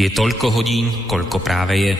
Je toľko hodín, koľko práve je.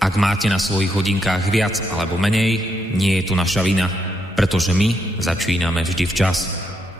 Ak máte na svojich hodinkách viac alebo menej, nie je tu naša vina, pretože my začíname vždy včas.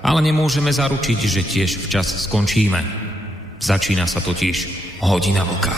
Ale nemôžeme zaručiť, že tiež včas skončíme. Začína sa totiž hodina vlka.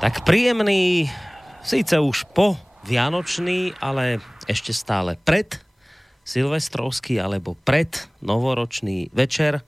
Tak príjemný, síce už po Vianočný, ale ešte stále pred Silvestrovský alebo pred novoročný večer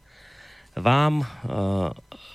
vám e,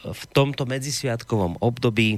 v tomto medzisviatkovom období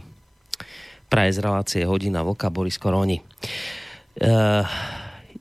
praje z relácie Hodina Vlka Boris Koroni. E,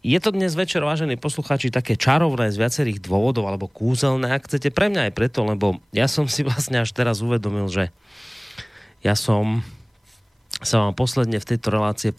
je to dnes večer, vážení poslucháči, také čarovné z viacerých dôvodov, alebo kúzelné, ak chcete. Pre mňa aj preto, lebo ja som si vlastne až teraz uvedomil, že ja som sa vám posledne v tejto relácie,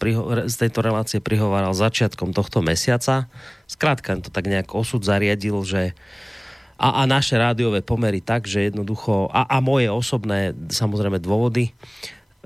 z tejto relácie prihováral začiatkom tohto mesiaca. Skrátka to tak nejak osud zariadil, že a, a naše rádiové pomery tak, že jednoducho, a, a moje osobné samozrejme dôvody,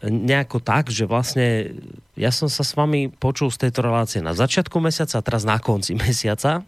nejako tak, že vlastne ja som sa s vami počul z tejto relácie na začiatku mesiaca a teraz na konci mesiaca.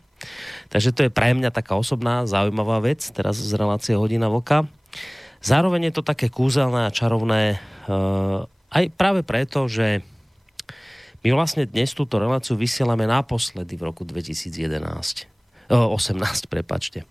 Takže to je pre mňa taká osobná, zaujímavá vec, teraz z relácie Hodina Voka. Zároveň je to také kúzelné a čarovné uh, aj práve preto, že my vlastne dnes túto reláciu vysielame naposledy v roku 2011. O, 18, prepačte.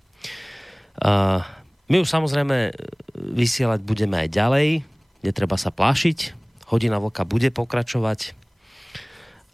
My už samozrejme vysielať budeme aj ďalej, netreba sa plášiť. Hodina vlka bude pokračovať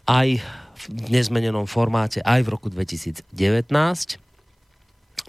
aj v nezmenenom formáte aj v roku 2019.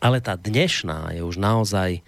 Ale tá dnešná je už naozaj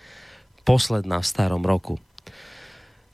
posledná v starom roku.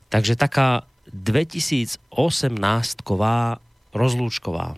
Takže taká 2018-ková rozlúčková.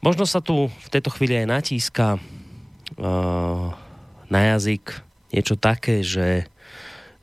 Možno sa tu v tejto chvíli aj natíska uh, na jazyk niečo také, že,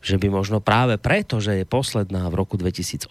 že by možno práve preto, že je posledná v roku 2018,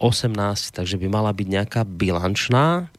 takže by mala byť nejaká bilančná.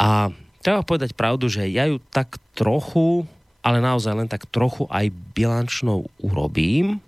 A treba povedať pravdu, že ja ju tak trochu, ale naozaj len tak trochu aj bilančnou urobím,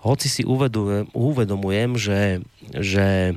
hoci si uvedomujem, uvedomujem že, že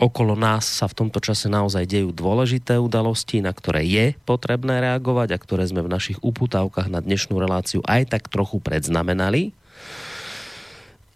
okolo nás sa v tomto čase naozaj dejú dôležité udalosti, na ktoré je potrebné reagovať a ktoré sme v našich uputávkach na dnešnú reláciu aj tak trochu predznamenali.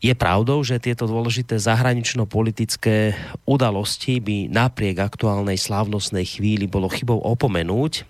Je pravdou, že tieto dôležité zahranično-politické udalosti by napriek aktuálnej slávnostnej chvíli bolo chybou opomenúť.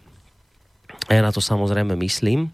Ja na to samozrejme myslím.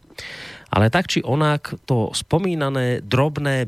Ale tak či onak to spomínané drobné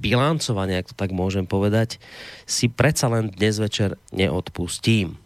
bilancovanie, ak to tak môžem povedať, si predsa len dnes večer neodpustím.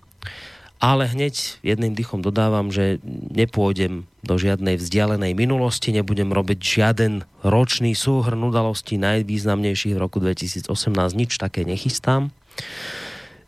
Ale hneď jedným dychom dodávam, že nepôjdem do žiadnej vzdialenej minulosti, nebudem robiť žiaden ročný súhrn udalostí najvýznamnejších v roku 2018, nič také nechystám.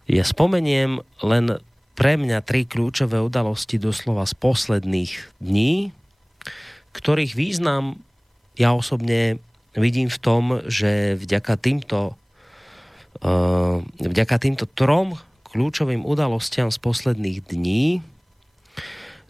Ja spomeniem len pre mňa tri kľúčové udalosti doslova z posledných dní, ktorých význam ja osobne vidím v tom, že vďaka týmto, uh, vďaka týmto trom kľúčovým udalostiam z posledných dní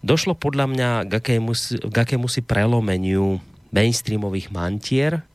došlo podľa mňa k akému, k akému si prelomeniu mainstreamových mantier,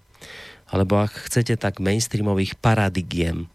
alebo ak chcete, tak mainstreamových paradigiem.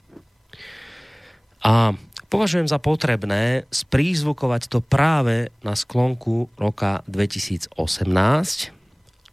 A považujem za potrebné sprízvukovať to práve na sklonku roka 2018,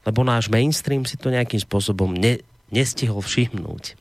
lebo náš mainstream si to nejakým spôsobom ne, nestihol všimnúť.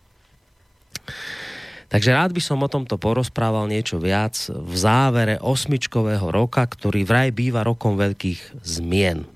Takže rád by som o tomto porozprával niečo viac v závere osmičkového roka, ktorý vraj býva rokom veľkých zmien.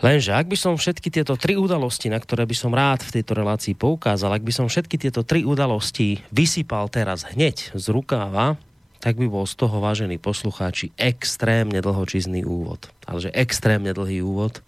Lenže ak by som všetky tieto tri udalosti, na ktoré by som rád v tejto relácii poukázal, ak by som všetky tieto tri udalosti vysypal teraz hneď z rukáva, tak by bol z toho, vážení poslucháči, extrémne dlhočizný úvod. Ale že extrémne dlhý úvod.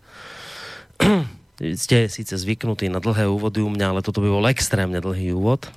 Ste síce zvyknutí na dlhé úvody u mňa, ale toto by bol extrémne dlhý úvod.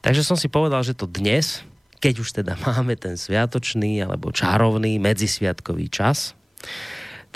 Takže som si povedal, že to dnes, keď už teda máme ten sviatočný alebo čarovný medzisviatkový čas,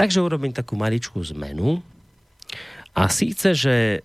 takže urobím takú maličkú zmenu. A síce, že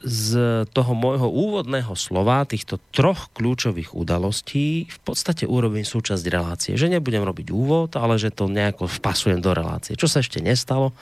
z toho môjho úvodného slova, týchto troch kľúčových udalostí, v podstate urobím súčasť relácie. Že nebudem robiť úvod, ale že to nejako vpasujem do relácie. Čo sa ešte nestalo,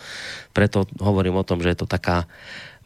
preto hovorím o tom, že je to taká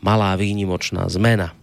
malá výnimočná zmena.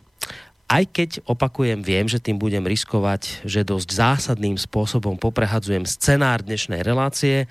Aj keď, opakujem, viem, že tým budem riskovať, že dosť zásadným spôsobom poprehadzujem scenár dnešnej relácie,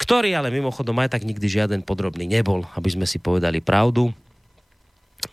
ktorý ale mimochodom aj tak nikdy žiaden podrobný nebol, aby sme si povedali pravdu.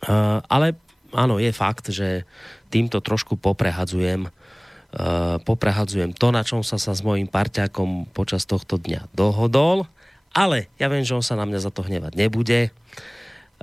Uh, ale áno, je fakt, že týmto trošku poprehadzujem uh, poprehadzujem to, na čom sa sa s mojím parťákom počas tohto dňa dohodol, ale ja viem, že on sa na mňa za to hnevať nebude.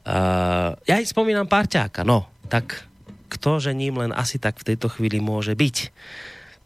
Uh, ja aj spomínam parťáka, no, tak kto že ním len asi tak v tejto chvíli môže byť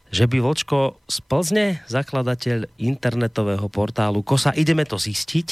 že by Vočko z Plzne, zakladateľ internetového portálu KOSA, ideme to zistiť,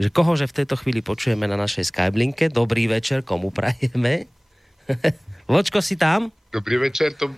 že koho že v tejto chvíli počujeme na našej Skyblinke. Dobrý večer, komu prajeme? Vočko, si tam? Dobrý večer, to...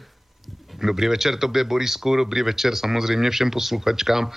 Dobrý večer tobě, Borisku, dobrý večer samozřejmě všem posluchačkám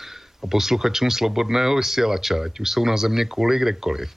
a posluchačům Slobodného vysílača, ať už jsou na země kvůli kdekoliv.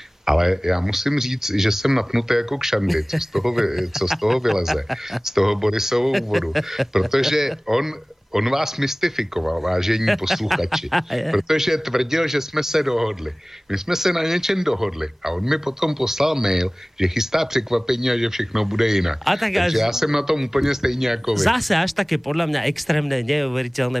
Ale já musím říct, že jsem napnutý jako kšandy, co z toho, vy, co z toho vyleze, z toho Borisovou úvodu. Protože on on vás mystifikoval, vážení posluchači, protože tvrdil, že jsme se dohodli. My jsme se na něčem dohodli a on mi potom poslal mail, že chystá překvapení a že všechno bude jinak. A tak Takže až... já jsem na tom úplně stejně jako vy. Zase až také podľa mňa extrémne neuveriteľné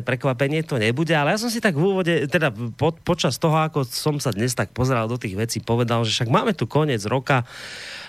prekvapenie to nebude, ale ja som si tak v úvode, teda po, počas toho, ako som sa dnes tak pozeral do tých vecí, povedal, že však máme tu koniec roka,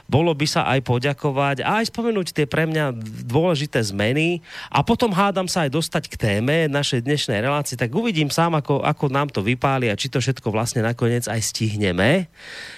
bolo by sa aj poďakovať a aj spomenúť tie pre mňa dôležité zmeny a potom hádam sa aj dostať k téme našej dnešnej relácie, tak uvidím sám, ako, ako nám to vypáli a či to všetko vlastne nakoniec aj stihneme.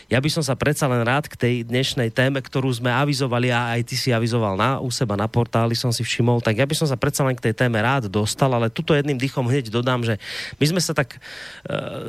Ja by som sa predsa len rád k tej dnešnej téme, ktorú sme avizovali a aj ty si avizoval na, u seba na portáli, som si všimol, tak ja by som sa predsa len k tej téme rád dostal, ale tuto jedným dychom hneď dodám, že my sme sa tak e,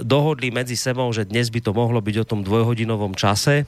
dohodli medzi sebou, že dnes by to mohlo byť o tom dvojhodinovom čase,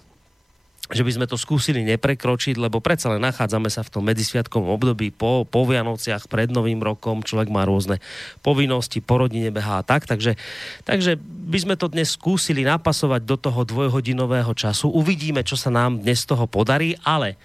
že by sme to skúsili neprekročiť, lebo predsa len nachádzame sa v tom medzisviatkovom období po, po Vianociach, pred Novým rokom, človek má rôzne povinnosti, po rodine behá a tak, takže, takže by sme to dnes skúsili napasovať do toho dvojhodinového času. Uvidíme, čo sa nám dnes z toho podarí, ale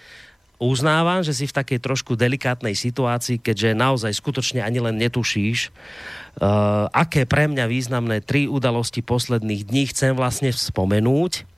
uznávam, že si v takej trošku delikátnej situácii, keďže naozaj skutočne ani len netušíš, uh, aké pre mňa významné tri udalosti posledných dní chcem vlastne spomenúť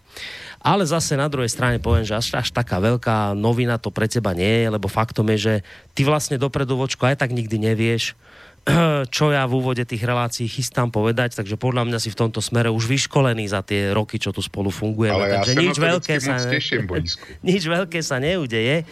ale zase na druhej strane poviem, že až, až taká veľká novina to pre teba nie je, lebo faktom je, že ty vlastne dopredu vočko aj tak nikdy nevieš, čo ja v úvode tých relácií chystám povedať, takže podľa mňa si v tomto smere už vyškolený za tie roky, čo tu spolu fungujeme. Ale takže ja nič veľké sa teším, nič veľké sa neudeje.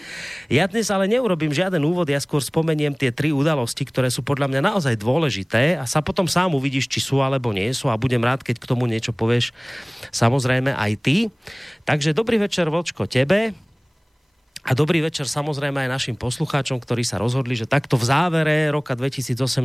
Ja dnes ale neurobím žiaden úvod, ja skôr spomeniem tie tri udalosti, ktoré sú podľa mňa naozaj dôležité a sa potom sám uvidíš, či sú alebo nie sú a budem rád, keď k tomu niečo povieš samozrejme aj ty. Takže dobrý večer, Vočko, tebe. A dobrý večer samozrejme aj našim poslucháčom, ktorí sa rozhodli, že takto v závere roka 2018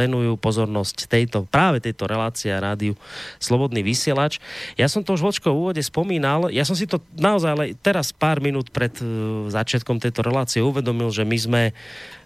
venujú pozornosť tejto, práve tejto relácie a rádiu Slobodný vysielač. Ja som to už vočko v úvode spomínal, ja som si to naozaj ale teraz pár minút pred uh, začiatkom tejto relácie uvedomil, že my sme,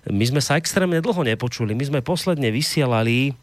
my sme sa extrémne dlho nepočuli. My sme posledne vysielali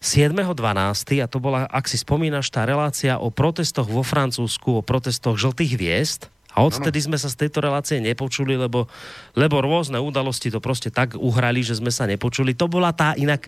7.12. a to bola, ak si spomínaš, tá relácia o protestoch vo Francúzsku, o protestoch žltých hviezd a odtedy sme sa z tejto relácie nepočuli, lebo, lebo rôzne udalosti to proste tak uhrali, že sme sa nepočuli. To bola tá inak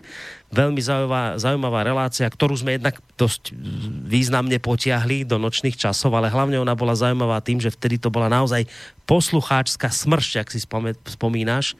veľmi zaujímavá, zaujímavá relácia, ktorú sme jednak dosť významne potiahli do nočných časov, ale hlavne ona bola zaujímavá tým, že vtedy to bola naozaj poslucháčská smršť, ak si spomínaš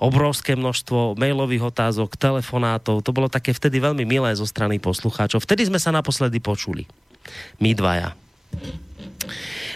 obrovské množstvo mailových otázok, telefonátov. To bolo také vtedy veľmi milé zo strany poslucháčov. Vtedy sme sa naposledy počuli. My dvaja.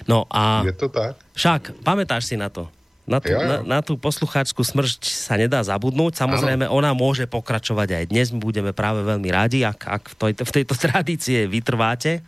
No a... Je to tak? Však, pamätáš si na to? Na tú, ja. Na, na tú poslucháčskú smršť sa nedá zabudnúť. Samozrejme, ano. ona môže pokračovať aj dnes. My budeme práve veľmi radi, ak, ak v, tejto, v tejto tradície vytrváte.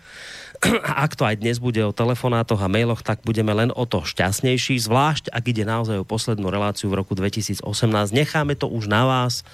ak to aj dnes bude o telefonátoch a mailoch, tak budeme len o to šťastnejší. Zvlášť, ak ide naozaj o poslednú reláciu v roku 2018. Necháme to už na vás,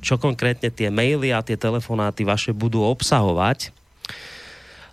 čo konkrétne tie maily a tie telefonáty vaše budú obsahovať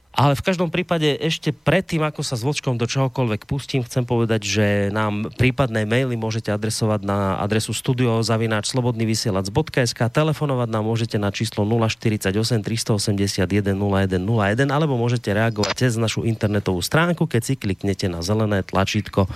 ale v každom prípade ešte predtým, ako sa s Vlčkom do čohokoľvek pustím, chcem povedať, že nám prípadné maily môžete adresovať na adresu studiozavináčslobodnyvysielac.sk telefonovať nám môžete na číslo 048 381 0101 alebo môžete reagovať cez našu internetovú stránku, keď si kliknete na zelené tlačítko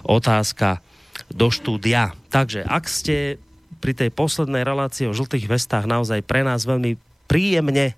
otázka do štúdia. Takže ak ste pri tej poslednej relácii o žltých vestách naozaj pre nás veľmi príjemne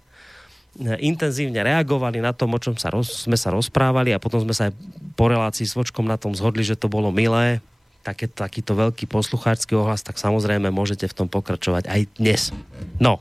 intenzívne reagovali na tom, o čom sa roz, sme sa rozprávali a potom sme sa aj po relácii s Vočkom na tom zhodli, že to bolo milé, také, takýto veľký poslucháčsky ohlas, tak samozrejme môžete v tom pokračovať aj dnes. No,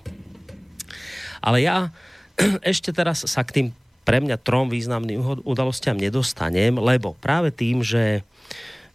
ale ja ešte teraz sa k tým pre mňa trom významným udalostiam nedostanem, lebo práve tým, že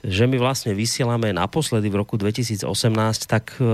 že my vlastne vysielame naposledy v roku 2018, tak e,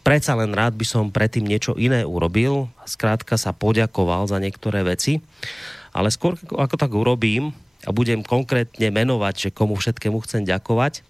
predsa len rád by som predtým niečo iné urobil. Skrátka sa poďakoval za niektoré veci. Ale skôr ako tak urobím a budem konkrétne menovať, že komu všetkému chcem ďakovať,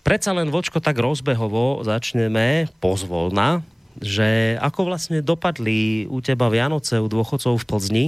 predsa len vočko tak rozbehovo začneme pozvolna, že ako vlastne dopadli u teba Vianoce u dôchodcov v Plzni,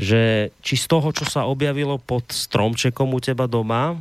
že či z toho, čo sa objavilo pod stromčekom u teba doma,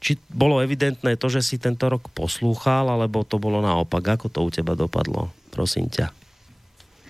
či bolo evidentné to, že si tento rok poslúchal, alebo to bolo naopak? Ako to u teba dopadlo? Prosím ťa.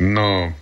No,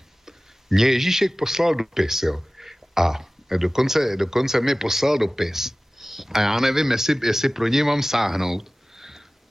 mě Ježíšek poslal dopis, jo. A dokonce, dokonce mi poslal dopis. A já nevím, jestli, jestli pro něj mám sáhnout,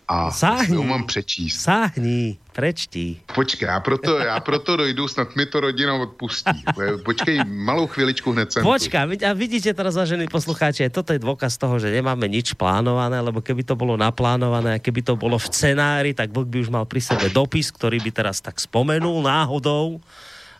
a Sáhni. ho mám přečíst. Sáhni, prečti. Počkej, já proto, já proto dojdu, snad mi to rodina odpustí. Počkej, malou chviličku hned sem Počkaj, a vidíte teraz, vážení poslucháči, toto je dôkaz toho, že nemáme nič plánované, lebo keby to bolo naplánované, keby to bolo v scenári, tak Boh by už mal pri sebe dopis, ktorý by teraz tak spomenul náhodou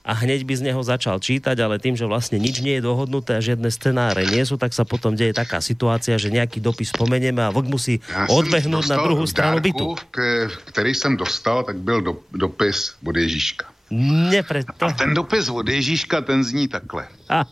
a hneď by z neho začal čítať, ale tým, že vlastne nič nie je dohodnuté a žiadne scenáre nie sú, tak sa potom deje taká situácia, že nejaký dopis spomenieme a vlk musí ja odbehnúť na druhú stranu bytu. Který jsem dostal, tak byl do, dopis od Ježíška. Nepreto. A ten dopis od Ježíška, ten zní takhle. A.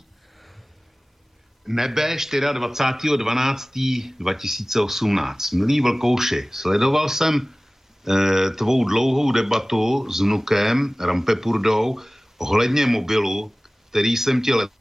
Nebe 24.12.2018. Milý Vlkouši, sledoval jsem e, tvou dlouhou debatu s vnukem Rampepurdou ohledně mobilu, který jsem ti let,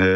e,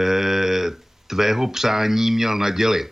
tvého přání měl nadělit.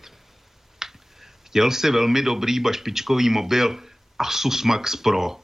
Chtěl si velmi dobrý bašpičkový mobil Asus Max Pro.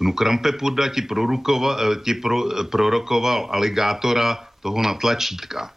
Vnuk Rampepurda ti, prorokoval, eh, ti pro, prorokoval aligátora toho na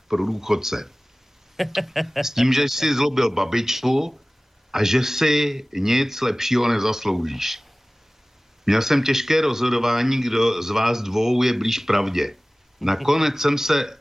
pro důchodce. S tím, že jsi zlobil babičku a že si nic lepšího nezasloužíš. Měl jsem těžké rozhodování, kdo z vás dvou je blíž pravdě. Nakonec jsem se e,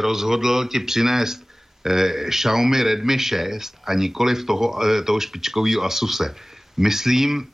rozhodl ti přinést e, Xiaomi Redmi 6 a nikoli v toho, e, toho špičkového Asuse. Myslím,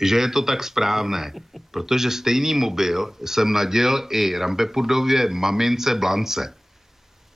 že je to tak správné, protože stejný mobil jsem naděl i Rampepudově mamince Blance.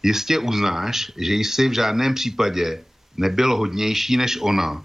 Jistě uznáš, že jsi v žádném případě nebyl hodnější než ona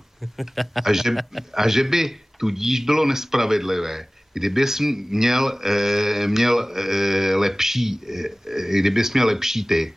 a že, a že by tudíž bylo nespravedlivé, kdybys měl, e, měl e, lepší, e, kdybys měl lepší ty.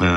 E,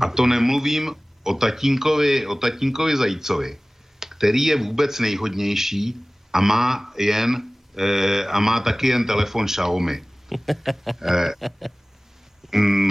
a to nemluvím o tatínkovi, o tatínkovi Zajícovi, který je vůbec nejhodnější a má jen e, a má taky jen telefon Xiaomi. E,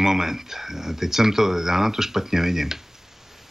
moment, teď jsem to, já na to špatně vidím.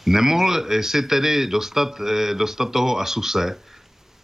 Nemohl si tedy dostat, eh, dostat toho Asuse,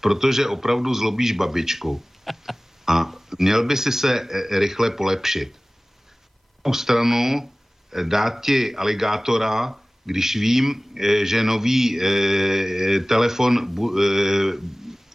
protože opravdu zlobíš babičku a měl by si se eh, rychle polepšit. Na stranu eh, dát ti aligátora, když vím, že nový telefon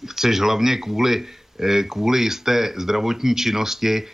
chceš hlavně kvůli, kvůli jisté zdravotní činnosti,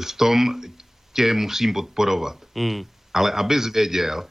v tom tě musím podporovat. Mm. Ale abys věděl,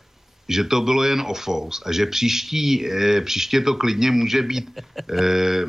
že to bylo jen o fous a že příští, e, příště to klidně může být, e,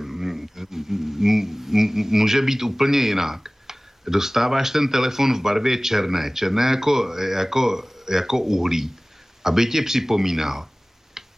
může být úplně jinak. Dostáváš ten telefon v barvě černé, černé jako, jako, jako uhlí, aby ti připomínal,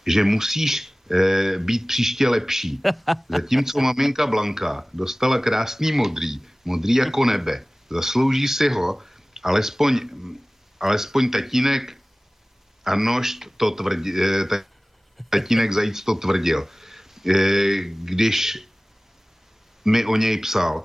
že musíš e, být příště lepší. Zatímco maminka Blanka dostala krásný modrý, modrý jako nebe. Zaslouží si ho, alespoň, alespoň tatínek Arnošt to tvrdí, eh, tatínek Zajíc to tvrdil, eh, když mi o něj psal.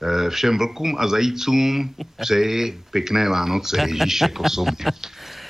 Eh, všem vlkům a zajícům přeji pěkné Vánoce, Ježíše osobně.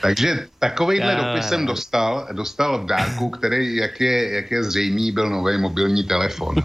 Takže takovýhle dopis jsem dostal, dostal v dárku, který, jak je, jak je zřejmý, byl nový mobilní telefon.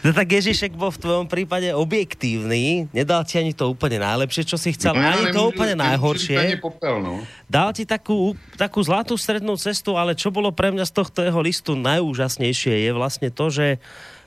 No tak Ježišek bol v tvojom prípade objektívny, nedal ti ani to úplne najlepšie, čo si chcel, no, ani to úplne najhoršie. Popel, no. Dal ti takú, takú zlatú strednú cestu, ale čo bolo pre mňa z tohto jeho listu najúžasnejšie je vlastne to, že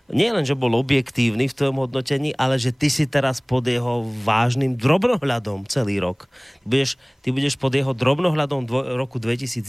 nie len, že bol objektívny v tvojom hodnotení, ale že ty si teraz pod jeho vážnym drobnohľadom celý rok. Ty budeš, ty budeš pod jeho drobnohľadom dvo, roku 2019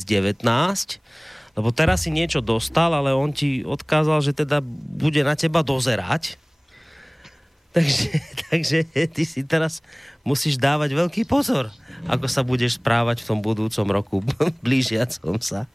Lebo teraz si niečo dostal, ale on ti odkázal, že teda bude na teba dozerať. Takže, takže ty si teraz musíš dávať veľký pozor, ako sa budeš správať v tom budúcom roku, blížiacom sa.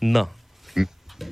No.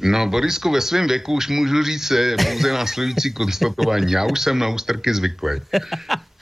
No, Borisku, ve svém věku už můžu říct pouze následující konstatování. Já už jsem na ústrky zvyklý.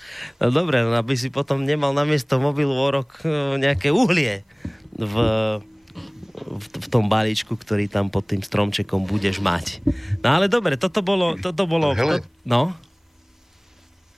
No dobre, no aby si potom nemal na miesto mobilu o rok eh, nejaké uhlie v, v, v tom balíčku, ktorý tam pod tým stromčekom budeš mať. No ale dobre, toto bolo... Toto bolo Hele, to, no?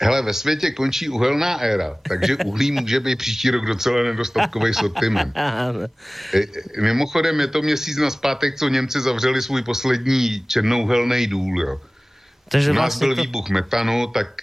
Hele, ve světě končí uhelná éra, takže uhlí může být příští rok docela nedostatkový sortiment. E, mimochodem je to měsíc na zpátek, co Němci zavřeli svůj poslední černouhelný důl. Jo. Takže nás vlastně byl to... výbuch metanu, tak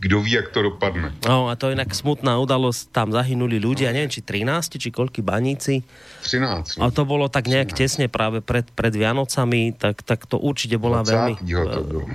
e, kdo ví, jak to dopadne. No a to je inak smutná udalosť, tam zahynuli ľudia, neviem, či 13, či koľky baníci. 13. No. A to bolo tak nejak 13. tesne práve pred, pred Vianocami, tak, tak to určite bola veľmi,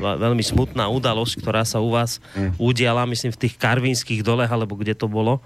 veľmi smutná udalosť, ktorá sa u vás mm. udiala, myslím, v tých karvínskych dolech, alebo kde to bolo.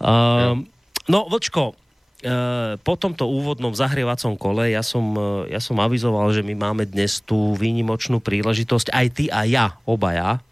Uh, no, Vlčko, Uh, po tomto úvodnom zahrievacom kole ja som, uh, ja som avizoval, že my máme dnes tú výnimočnú príležitosť, aj ty a ja, obaja,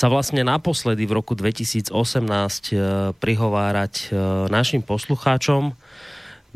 sa vlastne naposledy v roku 2018 e, prihovárať e, našim poslucháčom.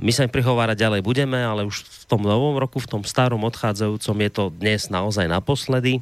My sa im prihovárať ďalej budeme, ale už v tom novom roku, v tom starom odchádzajúcom je to dnes naozaj naposledy.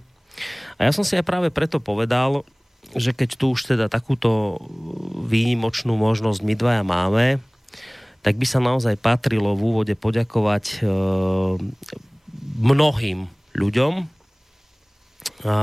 A ja som si aj práve preto povedal, že keď tu už teda takúto výnimočnú možnosť my dvaja máme, tak by sa naozaj patrilo v úvode poďakovať e, mnohým ľuďom. A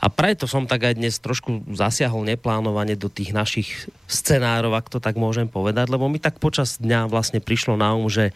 a preto som tak aj dnes trošku zasiahol neplánovane do tých našich scenárov, ak to tak môžem povedať, lebo mi tak počas dňa vlastne prišlo na um, že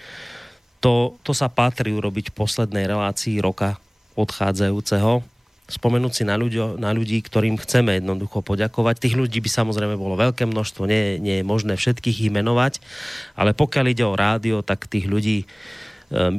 to, to sa patrí urobiť v poslednej relácii roka odchádzajúceho. Spomenúť si na, ľudio, na ľudí, ktorým chceme jednoducho poďakovať. Tých ľudí by samozrejme bolo veľké množstvo, nie, nie je možné všetkých ich menovať, ale pokiaľ ide o rádio, tak tých ľudí e,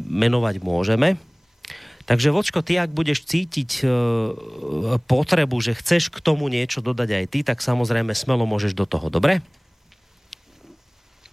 menovať môžeme. Takže Vočko, ty ak budeš cítiť e, potrebu, že chceš k tomu niečo dodať aj ty, tak samozrejme smelo môžeš do toho, dobre?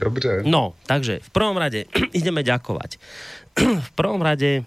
Dobre. No, takže v prvom rade ideme ďakovať. v prvom rade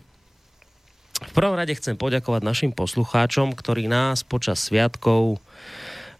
v prvom rade chcem poďakovať našim poslucháčom, ktorí nás počas sviatkov,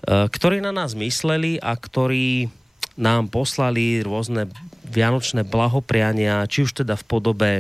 e, ktorí na nás mysleli a ktorí nám poslali rôzne vianočné blahopriania, či už teda v podobe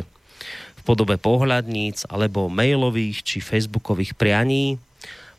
podobe pohľadníc alebo mailových či facebookových prianí.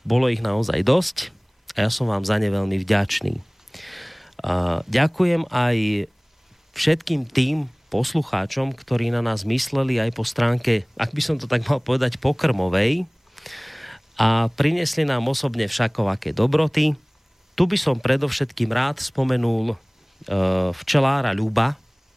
Bolo ich naozaj dosť a ja som vám za ne veľmi vďačný. Ďakujem aj všetkým tým poslucháčom, ktorí na nás mysleli aj po stránke, ak by som to tak mal povedať, pokrmovej a priniesli nám osobne všakovaké dobroty. Tu by som predovšetkým rád spomenul e, včelára Ľuba,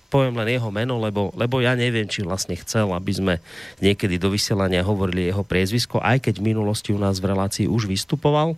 poviem len jeho meno, lebo, lebo ja neviem, či vlastne chcel, aby sme niekedy do vysielania hovorili jeho priezvisko, aj keď v minulosti u nás v relácii už vystupoval.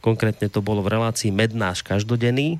Konkrétne to bolo v relácii Mednáš každodenný.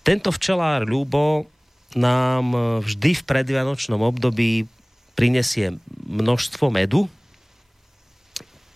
Tento včelár Ľubo nám vždy v predvianočnom období prinesie množstvo medu,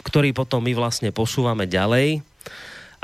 ktorý potom my vlastne posúvame ďalej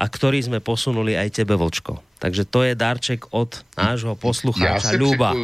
a ktorý sme posunuli aj tebe, Vlčko. Takže to je darček od nášho poslucháča Ľuba.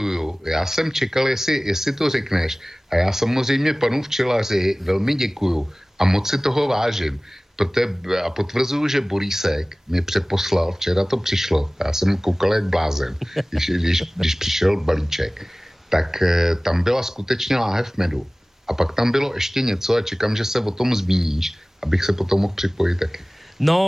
Já jsem čekal, jestli, jestli to řekneš. A já samozřejmě panu včelaři velmi děkuju a moc si toho vážím. Proto, a potvrzuju, že Borísek mi přeposlal, včera to přišlo, já jsem koukal jak blázen, když, když, když přišel balíček, tak e, tam byla skutečně láhev medu. A pak tam bylo ještě něco a čekám, že se o tom zmíníš, abych se potom mohl připojit taky. No,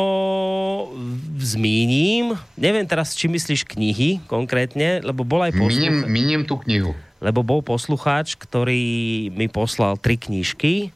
zmíním, neviem teraz, či myslíš knihy konkrétne, lebo bol aj poslucháč... Mínim, tú knihu. Lebo bol poslucháč, ktorý mi poslal tri knižky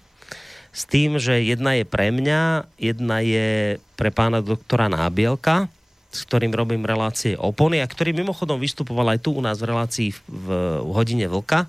s tým, že jedna je pre mňa, jedna je pre pána doktora Nábielka, s ktorým robím relácie opony a ktorý mimochodom vystupoval aj tu u nás v relácii v, v, hodine vlka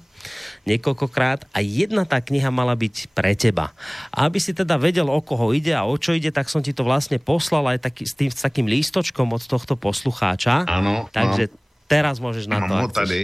niekoľkokrát a jedna tá kniha mala byť pre teba. A aby si teda vedel, o koho ide a o čo ide, tak som ti to vlastne poslal aj taký, s, tým, s takým lístočkom od tohto poslucháča. Áno. Takže no. teraz môžeš na mám to. Ho tady.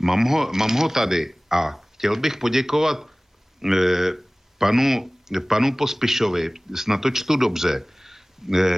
Mám ho, mám ho tady a chtěl bych poděkovat e, panu, panu Pospišovi, snad to čtu dobře,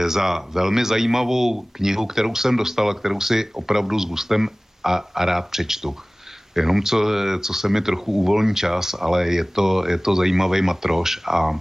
za velmi zajímavou knihu, kterou jsem dostal a kterou si opravdu s gustem a, a rád přečtu. Jenom co, co se mi trochu uvolní čas, ale je to, je to zajímavý matroš a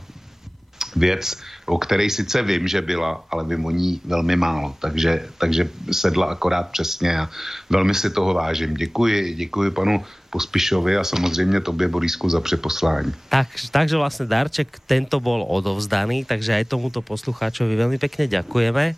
věc, o které sice vím, že byla, ale vím o ní velmi málo, takže, takže sedla akorát přesně a velmi si toho vážím. Děkuji, děkuji panu Pospišovi a samozřejmě tobě, Borisku, za přeposlání. Tak, takže vlastně darček tento bol odovzdaný, takže aj tomuto poslucháčovi veľmi pekne ďakujeme.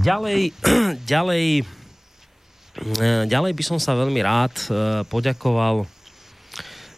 Ďalej, ďalej, eh, ďalej by som sa veľmi rád eh, poďakoval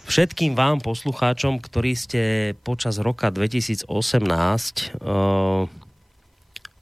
všetkým vám poslucháčom, ktorí ste počas roka 2018 uh,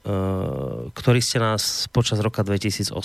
uh, ktorí ste nás počas roka 2018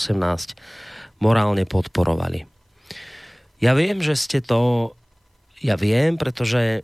morálne podporovali. Ja viem, že ste to ja viem, pretože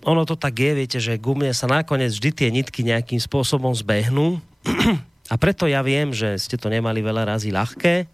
ono to tak je, viete, že ku mne sa nakoniec vždy tie nitky nejakým spôsobom zbehnú a preto ja viem, že ste to nemali veľa razy ľahké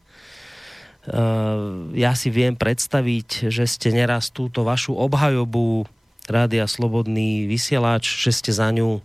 Eh, ja si viem predstaviť, že ste neraz túto vašu obhajobu Rádia Slobodný vysielač, že ste za ňu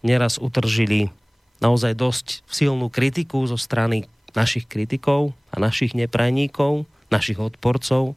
neraz utržili naozaj dosť silnú kritiku zo strany našich kritikov a našich neprajníkov, našich odporcov.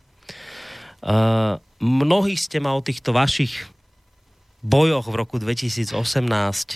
Uh, mnohí ste ma o týchto vašich bojoch v roku 2018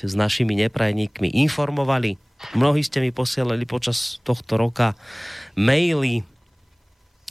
s našimi neprajníkmi informovali. Mnohí ste mi posielali počas tohto roka maily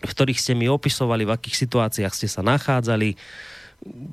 v ktorých ste mi opisovali, v akých situáciách ste sa nachádzali.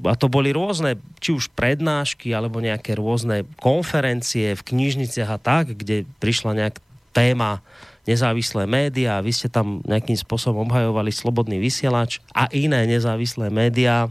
A to boli rôzne, či už prednášky, alebo nejaké rôzne konferencie v knižniciach a tak, kde prišla nejak téma nezávislé médiá vy ste tam nejakým spôsobom obhajovali slobodný vysielač a iné nezávislé médiá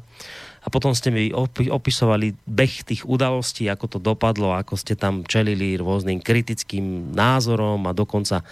a potom ste mi opisovali beh tých udalostí, ako to dopadlo, ako ste tam čelili rôznym kritickým názorom a dokonca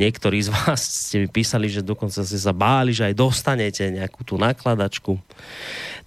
niektorí z vás ste mi písali, že dokonca ste sa báli, že aj dostanete nejakú tú nakladačku.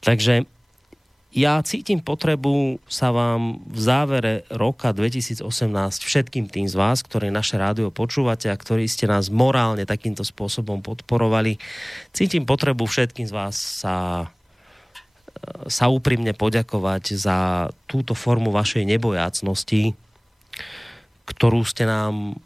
Takže ja cítim potrebu sa vám v závere roka 2018 všetkým tým z vás, ktorí naše rádio počúvate a ktorí ste nás morálne takýmto spôsobom podporovali, cítim potrebu všetkým z vás sa sa úprimne poďakovať za túto formu vašej nebojácnosti, ktorú ste nám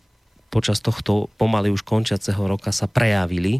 počas tohto pomaly už končiaceho roka sa prejavili.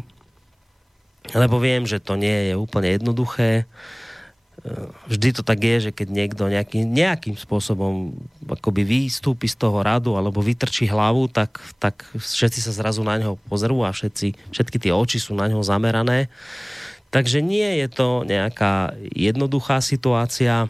Lebo viem, že to nie je úplne jednoduché. Vždy to tak je, že keď niekto nejaký, nejakým spôsobom akoby vystúpi z toho radu alebo vytrčí hlavu, tak, tak všetci sa zrazu na neho pozerú a všetci, všetky tie oči sú na neho zamerané. Takže nie je to nejaká jednoduchá situácia.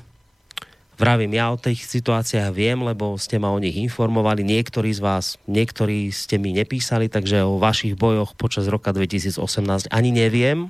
Vravím, ja o tých situáciách viem, lebo ste ma o nich informovali. Niektorí z vás, niektorí ste mi nepísali, takže o vašich bojoch počas roka 2018 ani neviem.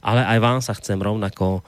Ale aj vám sa chcem rovnako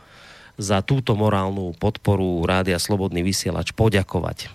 za túto morálnu podporu Rádia Slobodný vysielač poďakovať.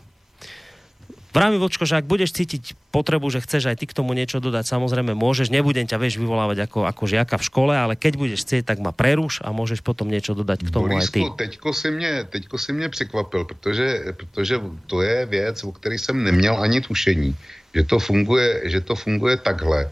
Vrámi Vočko, že ak budeš cítiť potrebu, že chceš aj ty k tomu niečo dodať, samozrejme môžeš, nebudem ťa vieš vyvolávať ako, ako žiaka v škole, ale keď budeš chcieť, tak ma preruš a môžeš potom niečo dodať k tomu Borisku, aj ty. Teďko si, mě, teďko si mě překvapil, protože, protože to je věc, o které jsem neměl ani tušení, že to funguje, že to funguje takhle.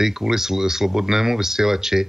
Ty kvůli slobodnému vysílači,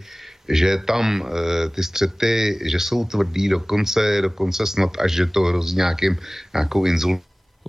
že tam e, ty střety, že jsou tvrdý, dokonce, dokonce snad až, že to hrozí nějakým, nějakou inzul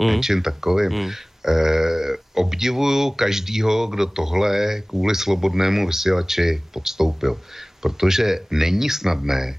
mm. takovým. Mm. Eh, obdivuju každýho, kdo tohle kvůli slobodnému vysílači podstoupil. Protože není snadné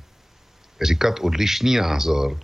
říkat odlišný názor,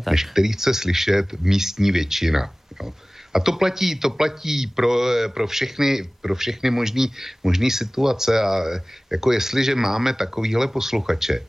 tak. než který chce slyšet místní většina. Jo. A to platí, to platí pro, pro všechny, pro všechny možný, možný situace a jako jestliže máme takovýhle posluchače,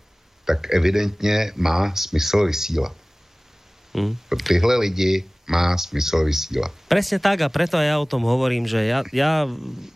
tak evidentně má smysl vysílat. Hmm. Pro tyhle lidi má smysl vysílať. Presne tak a preto ja o tom hovorím, že ja, ja,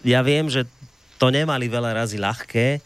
ja viem, že to nemali veľa razy ľahké,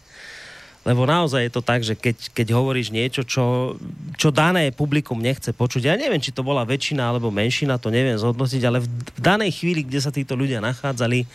lebo naozaj je to tak, že keď, keď hovoríš niečo, čo, čo dané publikum nechce počuť, ja neviem, či to bola väčšina alebo menšina, to neviem zhodnotiť, ale v, v danej chvíli, kde sa títo ľudia nachádzali,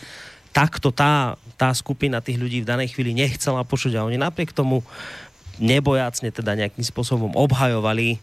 takto tá, tá skupina tých ľudí v danej chvíli nechcela počuť a oni napriek tomu nebojácne teda nejakým spôsobom obhajovali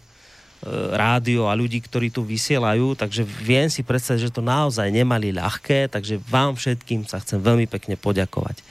E, rádio a ľudí, ktorí tu vysielajú, takže viem si predstaviť, že to naozaj nemali ľahké, takže vám všetkým sa chcem veľmi pekne poďakovať.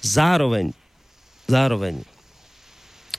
Zároveň, zároveň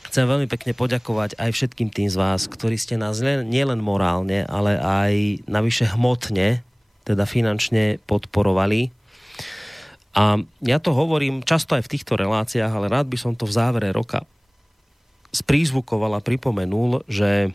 chcem veľmi pekne poďakovať aj všetkým tým z vás, ktorí ste nás nielen morálne, ale aj navyše hmotne, teda finančne podporovali. A ja to hovorím často aj v týchto reláciách, ale rád by som to v závere roka sprízvukoval a pripomenul, že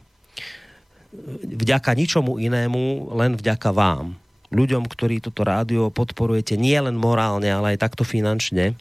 vďaka ničomu inému, len vďaka vám, ľuďom, ktorí toto rádio podporujete nie len morálne, ale aj takto finančne,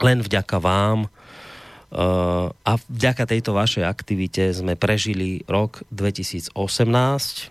len vďaka vám uh, a vďaka tejto vašej aktivite sme prežili rok 2018 uh,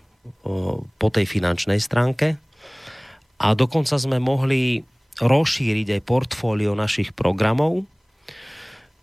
po tej finančnej stránke a dokonca sme mohli rozšíriť aj portfólio našich programov.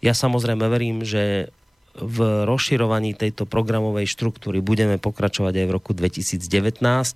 Ja samozrejme verím, že v rozširovaní tejto programovej štruktúry budeme pokračovať aj v roku 2019.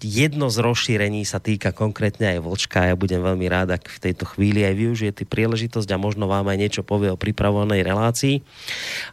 Jedno z rozšírení sa týka konkrétne aj Vlčka. Ja budem veľmi rád, ak v tejto chvíli aj využijete príležitosť a možno vám aj niečo povie o pripravovanej relácii.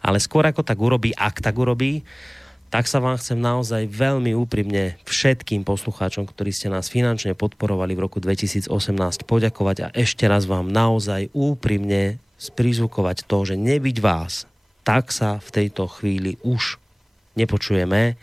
Ale skôr ako tak urobí, ak tak urobí, tak sa vám chcem naozaj veľmi úprimne všetkým poslucháčom, ktorí ste nás finančne podporovali v roku 2018 poďakovať a ešte raz vám naozaj úprimne sprizvukovať to, že nebyť vás, tak sa v tejto chvíli už nepočujeme,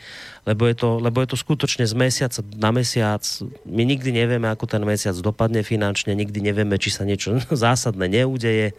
lebo je, to, lebo je to skutočne z mesiaca na mesiac. My nikdy nevieme, ako ten mesiac dopadne finančne, nikdy nevieme, či sa niečo zásadné neudeje.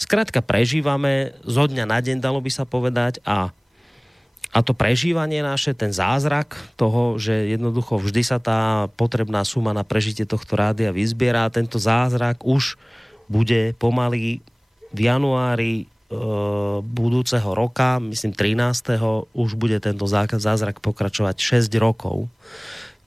Skrátka prežívame zo dňa na deň, dalo by sa povedať, a a to prežívanie naše, ten zázrak toho, že jednoducho vždy sa tá potrebná suma na prežitie tohto rádia vyzbiera, tento zázrak už bude pomaly v januári budúceho roka, myslím 13. už bude tento zázrak pokračovať 6 rokov.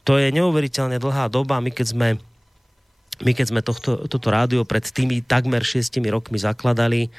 To je neuveriteľne dlhá doba. My keď sme, my keď sme tohto, toto rádio pred tými takmer 6 rokmi zakladali,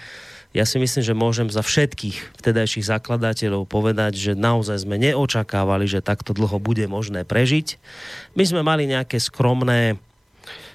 ja si myslím, že môžem za všetkých vtedajších zakladateľov povedať, že naozaj sme neočakávali, že takto dlho bude možné prežiť. My sme mali nejaké skromné,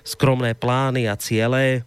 skromné plány a ciele,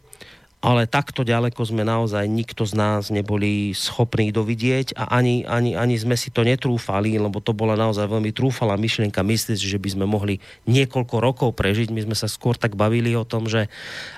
ale takto ďaleko sme naozaj nikto z nás neboli schopní dovidieť a ani, ani, ani sme si to netrúfali, lebo to bola naozaj veľmi trúfalá myšlienka myslieť, že by sme mohli niekoľko rokov prežiť. My sme sa skôr tak bavili o tom, že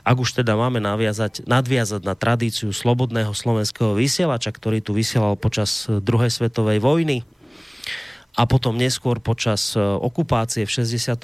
ak už teda máme naviazať, nadviazať na tradíciu slobodného slovenského vysielača, ktorý tu vysielal počas druhej svetovej vojny, a potom neskôr počas e, okupácie v 68.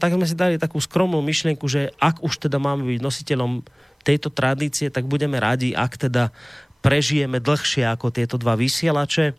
tak sme si dali takú skromnú myšlienku, že ak už teda máme byť nositeľom tejto tradície, tak budeme radi, ak teda prežijeme dlhšie ako tieto dva vysielače.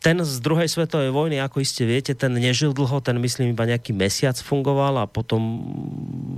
Ten z druhej svetovej vojny, ako iste viete, ten nežil dlho, ten myslím iba nejaký mesiac fungoval a potom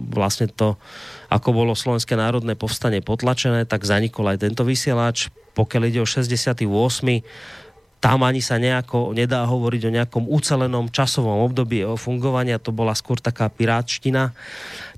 vlastne to, ako bolo Slovenské národné povstanie potlačené, tak zanikol aj tento vysielač. Pokiaľ ide o 68 tam ani sa nejako nedá hovoriť o nejakom ucelenom časovom období o fungovania, to bola skôr taká pirátština.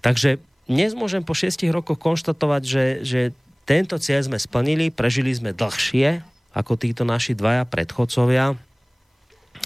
Takže dnes môžem po šiestich rokoch konštatovať, že, že tento cieľ sme splnili, prežili sme dlhšie ako títo naši dvaja predchodcovia.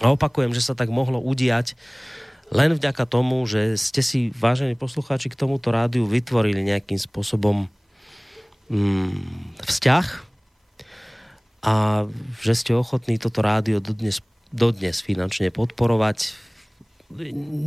A opakujem, že sa tak mohlo udiať len vďaka tomu, že ste si, vážení poslucháči, k tomuto rádiu vytvorili nejakým spôsobom mm, vzťah a že ste ochotní toto rádio dodnes, dodnes finančne podporovať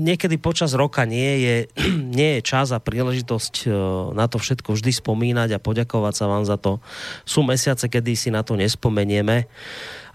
niekedy počas roka nie je, nie je čas a príležitosť e, na to všetko vždy spomínať a poďakovať sa vám za to. Sú mesiace, kedy si na to nespomenieme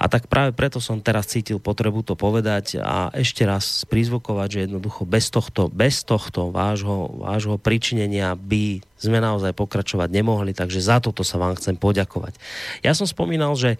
a tak práve preto som teraz cítil potrebu to povedať a ešte raz prizvukovať, že jednoducho bez tohto, bez tohto vášho, vášho pričinenia by sme naozaj pokračovať nemohli, takže za toto sa vám chcem poďakovať. Ja som spomínal, že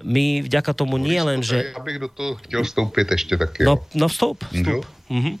my vďaka tomu nie len, že... Ja bych do toho chtěl vstoupit ještě taky. No, no vstup, vstup. Mhm.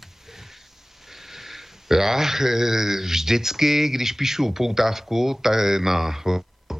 Já e, vždycky, když píšu poutávku tak na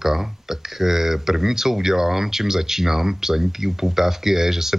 roka, tak e, první, co udělám, čím začínám psaní té upoutávky, je, že se,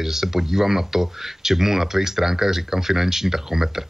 že se podívám na to, čemu na tvých stránkách říkám finanční tachometr.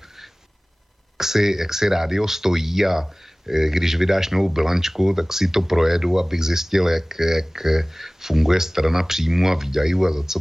Jak si, jak si rádio stojí a Eh, když vydáš novou bilančku, tak si to projedu, abych zjistil, jak, jak funguje strana příjmu a výdajů a za co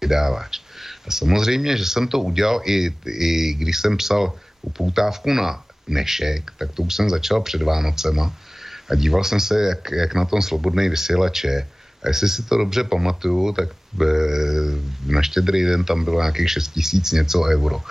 vydáváš. A samozřejmě, že jsem to udělal i, i když jsem psal upoutávku na dnešek, tak to už jsem začal před Vánocema a díval jsem se, jak, jak na tom slobodný vysílač je. A jestli si to dobře pamatuju, tak eh, na štědrý den tam bylo nějakých 6 tisíc něco euro.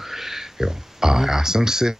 Jo. A mhm. já jsem si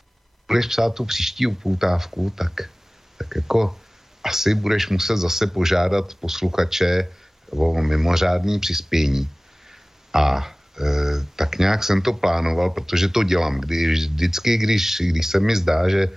budeš psát tu příští upoutávku, tak, tak jako asi budeš muset zase požádat posluchače o mimořádný přispění. A e, tak nějak jsem to plánoval, protože to dělám. Kdy, vždycky, když, když se mi zdá, že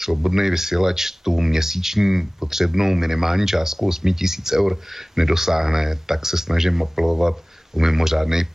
slobodný vysílač tu měsíční potřebnou minimální částku 8 tisíc eur nedosáhne, tak se snažím apelovat o mimořádný e,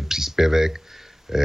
příspěvek e,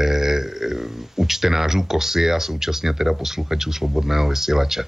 u čtenářů KOSY a současně teda posluchačů slobodného vysílače.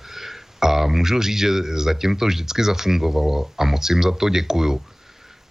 A můžu říct, že zatím to vždycky zafungovalo a moc jim za to děkuju.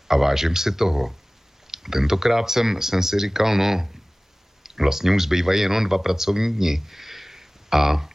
A vážím si toho. Tentokrát jsem, jsem si říkal, no, vlastně už zbývají jenom dva pracovní dny. A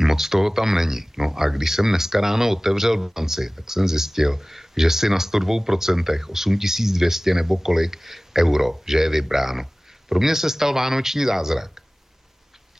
moc toho tam není. No a když jsem dneska ráno otevřel banci, tak jsem zjistil, že si na 102% 8200 nebo kolik euro, že je vybráno. Pro mě se stal vánoční zázrak.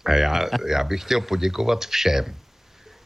A já, já bych chtěl poděkovat všem,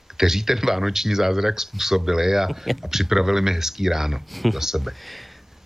kteří ten vánoční zázrak způsobili a, a připravili mi hezký ráno za sebe.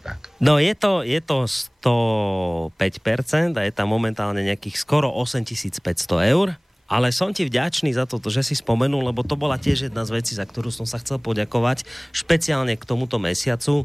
Tak. No je to, je to 105% a je tam momentálne nejakých skoro 8500 eur. Ale som ti vďačný za to, že si spomenul, lebo to bola tiež jedna z vecí, za ktorú som sa chcel poďakovať, špeciálne k tomuto mesiacu,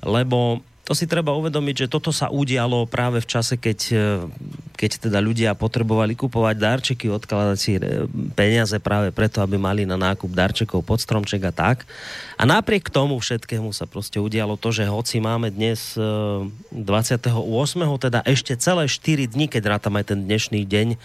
lebo to si treba uvedomiť, že toto sa udialo práve v čase, keď, e, keď teda ľudia potrebovali kupovať darčeky, odkladať si e, peniaze práve preto, aby mali na nákup darčekov pod stromček a tak. A napriek tomu všetkému sa proste udialo to, že hoci máme dnes 28. E, teda ešte celé 4 dní, keď rátam aj ten dnešný deň,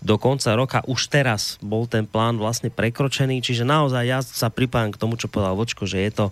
do konca roka už teraz bol ten plán vlastne prekročený, čiže naozaj ja sa pripájam k tomu, čo povedal Vočko, že je to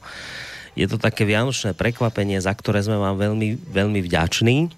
je to také vianočné prekvapenie, za ktoré sme vám veľmi, veľmi vďační.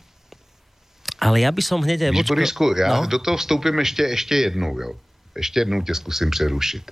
Ale ja by som hneď aj... Vočko... Borisku, já no? do toho vstoupím ještě, ještě jednou, jo. Ještě jednou tě zkusím přerušit.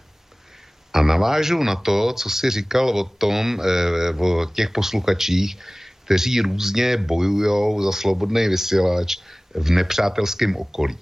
A navážu na to, co jsi říkal o tom, e, o těch posluchačích, kteří různě bojují za slobodný vysílač v nepřátelském okolí.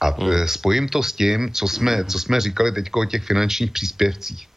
A hmm. spojím to s tím, co jsme, co jsme říkali teď o těch finančních příspěvcích.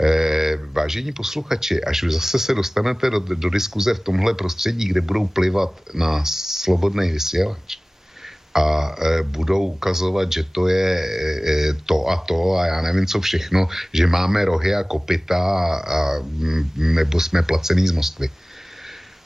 Eh, vážení posluchači, až zase se dostanete do, do diskuze v tomhle prostředí, kde budou plivat na slobodný vysílač a eh, budou ukazovat, že to je eh, to a to a já nevím co všechno, že máme rohy a kopita a, a mm, nebo jsme placený z Moskvy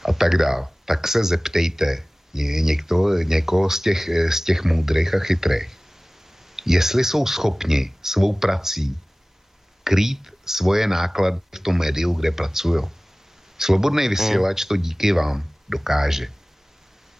a tak dále, tak se zeptejte někdo, někoho z těch, z těch moudrých a chytrých, jestli jsou schopni svou prací krýt svoje náklady v tom médiu, kde pracují. Slobodný vysílač to díky vám dokáže.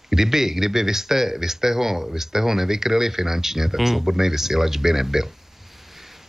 Kdyby, kdyby vy, jste, vy, jste ho, vy jste ho nevykryli finančně, tak hmm. slobodný vysílač by nebyl.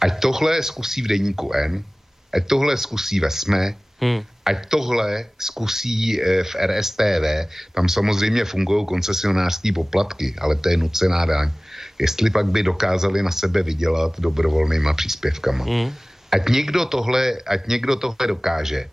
Ať tohle zkusí v deníku N, ať tohle zkusí ve SME, hmm. Ať tohle zkusí e, v RSTV, tam samozřejmě fungují koncesionářské poplatky, ale to je nucená daň. Jestli pak by dokázali na sebe vydělat dobrovolnýma příspěvkama. Hmm. Ať někdo tohle, ať někdo tohle dokáže.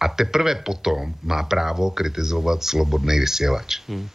A teprve potom má právo kritizovat slobodný vysielač. Hmm.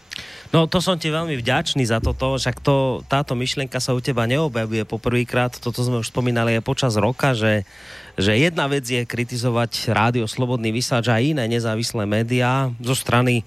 No to som ti veľmi vďačný za toto, však to, táto myšlienka sa u teba neobjavuje poprvýkrát, toto sme už spomínali aj počas roka, že, že jedna vec je kritizovať rádio Slobodný vysáč a iné nezávislé médiá zo strany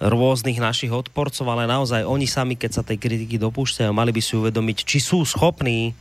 rôznych našich odporcov, ale naozaj oni sami, keď sa tej kritiky dopúšťajú, mali by si uvedomiť, či sú schopní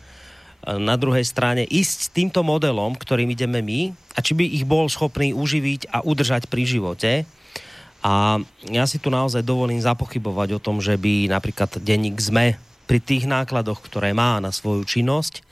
na druhej strane ísť týmto modelom, ktorým ideme my a či by ich bol schopný uživiť a udržať pri živote. A ja si tu naozaj dovolím zapochybovať o tom, že by napríklad denník ZME pri tých nákladoch, ktoré má na svoju činnosť,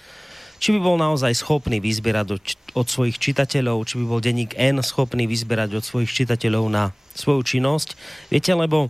či by bol naozaj schopný vyzbierať od, svojich čitateľov, či by bol denník N schopný vyzbierať od svojich čitateľov na svoju činnosť. Viete, lebo,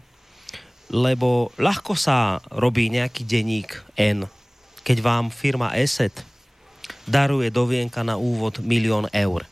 lebo ľahko sa robí nejaký denník N, keď vám firma ESET daruje do vienka na úvod milión eur.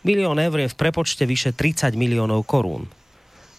Milión eur je v prepočte vyše 30 miliónov korún.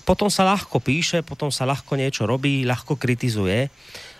Potom sa ľahko píše, potom sa ľahko niečo robí, ľahko kritizuje,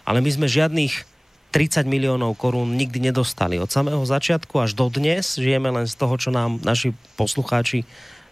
ale my sme žiadnych 30 miliónov korún nikdy nedostali. Od samého začiatku až do dnes žijeme len z toho, čo nám naši poslucháči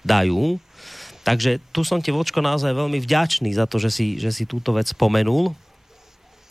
dajú. Takže tu som ti, Vočko, naozaj veľmi vďačný za to, že si, že si túto vec spomenul,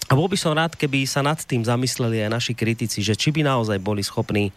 a bol by som rád, keby sa nad tým zamysleli aj naši kritici, že či by naozaj boli schopní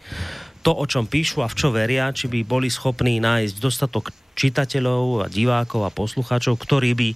to, o čom píšu a v čo veria, či by boli schopní nájsť dostatok čitateľov a divákov a poslucháčov, ktorí by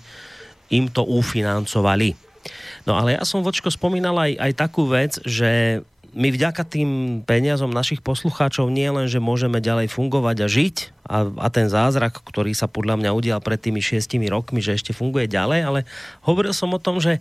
im to ufinancovali. No ale ja som, Vočko, spomínal aj, aj takú vec, že my vďaka tým peniazom našich poslucháčov nie len, že môžeme ďalej fungovať a žiť a, a ten zázrak, ktorý sa podľa mňa udial pred tými šiestimi rokmi, že ešte funguje ďalej, ale hovoril som o tom, že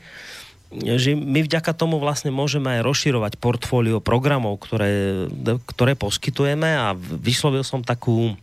že my vďaka tomu vlastne môžeme aj rozširovať portfólio programov, ktoré, ktoré poskytujeme a vyslovil som takú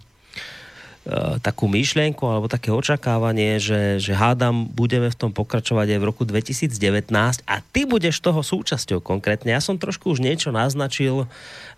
takú myšlienku alebo také očakávanie, že, že hádam, budeme v tom pokračovať aj v roku 2019 a ty budeš toho súčasťou konkrétne. Ja som trošku už niečo naznačil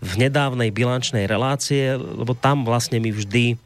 v nedávnej bilančnej relácie, lebo tam vlastne mi vždy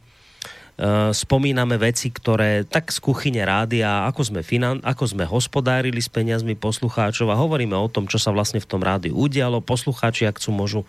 spomíname veci, ktoré tak z kuchyne rádia, ako sme, finan- ako sme hospodárili s peniazmi poslucháčov a hovoríme o tom, čo sa vlastne v tom rádiu udialo. Poslucháči, ak chcú, môžu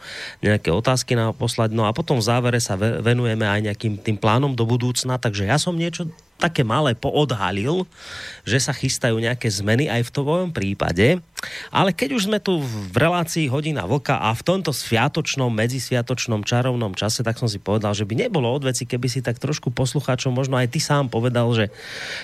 nejaké otázky nám poslať. No a potom v závere sa venujeme aj nejakým tým plánom do budúcna, takže ja som niečo také malé poodhalil, že sa chystajú nejaké zmeny aj v tvojom prípade. Ale keď už sme tu v relácii hodina vlka a v tomto sviatočnom, medzisviatočnom, čarovnom čase, tak som si povedal, že by nebolo od veci, keby si tak trošku poslucháčom, možno aj ty sám povedal, že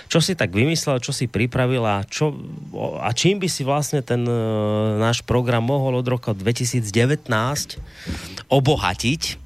čo si tak vymyslel, čo si pripravil a, čo, a čím by si vlastne ten e, náš program mohol od roka 2019 obohatiť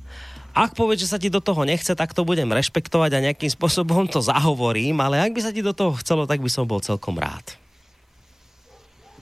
ak povieš, že sa ti do toho nechce, tak to budem rešpektovať a nejakým spôsobom to zahovorím, ale ak by sa ti do toho chcelo, tak by som bol celkom rád.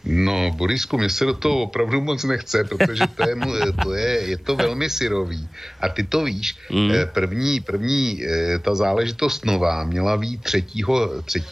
No, Borisku, mě se do toho opravdu moc nechce, protože to je, to je, je to velmi syrový. A ty to víš, mm. první, první eh, ta záležitost nová měla být 3. 3.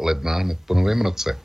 ledna, hned po novém roce.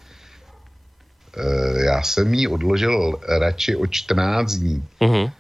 Eh, já jsem ji odložil radši o 14 dní. Mm-hmm.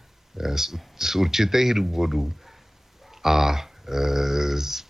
Z, z určitých důvodů. A e,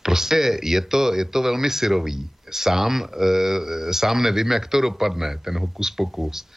prostě je to, je to velmi syrový. Sám, e, sám nevím, jak to dopadne, ten hokus pokus.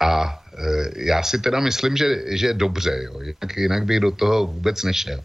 A e, já si teda myslím, že, že dobře, jo. Jinak, jinak bych do toho vůbec nešel.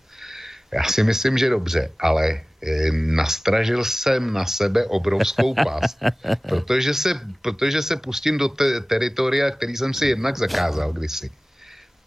Já si myslím, že dobře, ale e, nastražil jsem na sebe obrovskou pás, protože se, protože se pustím do te, teritoria, který jsem si jednak zakázal kdysi.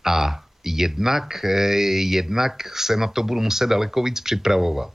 A jednak, eh, jednak se na to budu muset daleko víc připravovat,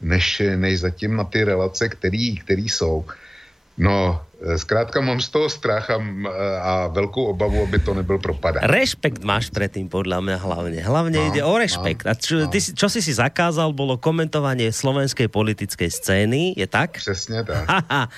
než, než zatím na ty relace, který, který jsou. No, eh, zkrátka mám z toho strach a, a veľkú obavu, aby to nebyl propadák. Rešpekt máš predtým, podľa mňa hlavne. Hlavne no, ide o rešpekt. No, a čo, no. ty, čo si si zakázal, bolo komentovanie slovenskej politickej scény, je tak? Přesně tak.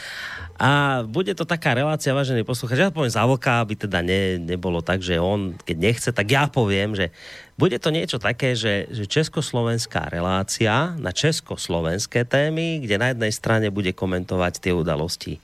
A bude to taká relácia, vážený poslucháč, ja poviem za vlka, aby teda ne, nebolo tak, že on, keď nechce, tak ja poviem, že bude to niečo také, že, že československá relácia na československé témy, kde na jednej strane bude komentovať tie udalosti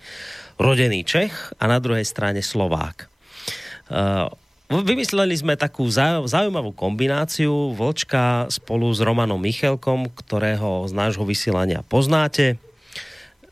rodený Čech a na druhej strane Slovák. Uh, Vymysleli sme takú zaujímavú kombináciu Vlčka spolu s Romanom Michelkom, ktorého z nášho vysielania poznáte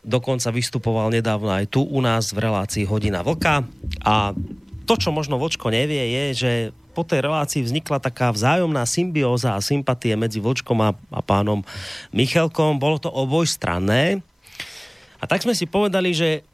dokonca vystupoval nedávno aj tu u nás v relácii Hodina Vlka a to, čo možno Vočko nevie, je, že po tej relácii vznikla taká vzájomná symbióza a sympatie medzi Vočkom a, a pánom Michalkom. Bolo to obojstranné. A tak sme si povedali, že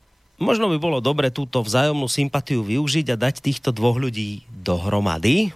možno by bolo dobre túto vzájomnú sympatiu využiť a dať týchto dvoch ľudí dohromady.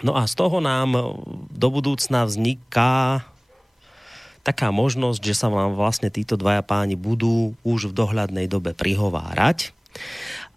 No a z toho nám do budúcna vzniká taká možnosť, že sa vám vlastne títo dvaja páni budú už v dohľadnej dobe prihovárať.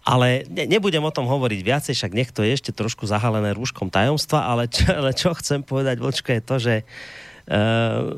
Ale ne, nebudem o tom hovoriť viacej, však nech to je ešte trošku zahalené rúškom tajomstva, ale čo, ale čo chcem povedať, Vlčko, je to, že uh,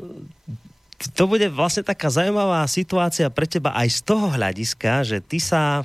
to bude vlastne taká zaujímavá situácia pre teba aj z toho hľadiska, že ty sa,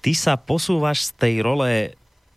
ty sa posúvaš z tej role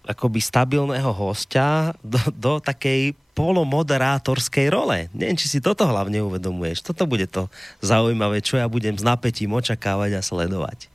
akoby stabilného hostia do, do takej polomoderátorskej role. Neviem, či si toto hlavne uvedomuješ. Toto bude to zaujímavé, čo ja budem s napätím očakávať a sledovať.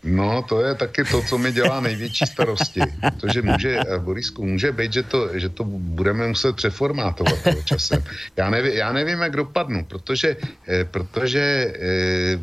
No, to je taky to, co mi dělá největší starosti. Protože může, eh, Borisku, může být, že to, že to budeme muset přeformátovat časem. Já nevím, já nevím, jak dopadnu, protože, eh, protože eh,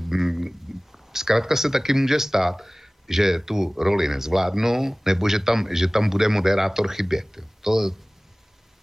zkrátka se taky může stát, že tu roli nezvládnu, nebo že tam, že tam bude moderátor chybět. To,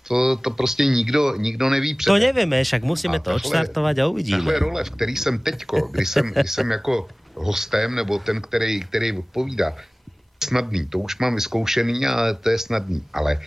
to, to prostě nikdo, nikdo neví předem. To nevíme, však musíme a to odstartovat a uvidíme. Takhle role, v který jsem teďko, když jsem, když jsem jako hostem, nebo ten, který, který odpovídá, snadný, to už mám vyzkoušený a to je snadný, ale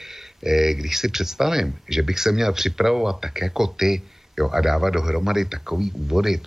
eh, když si představím, že bych se měl připravovat tak jako ty, jo, a dávat dohromady takový úvody,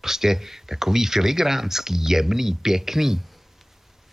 prostě takový filigránský, jemný, pěkný,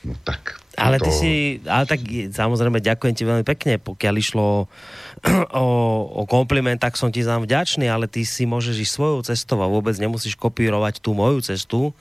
no tak ale ty si, ale tak samozrejme ďakujem ti veľmi pekne, pokiaľ išlo o, o kompliment, tak som ti zám vďačný, ale ty si môžeš ísť svojou cestou a vôbec nemusíš kopírovať tú moju cestu.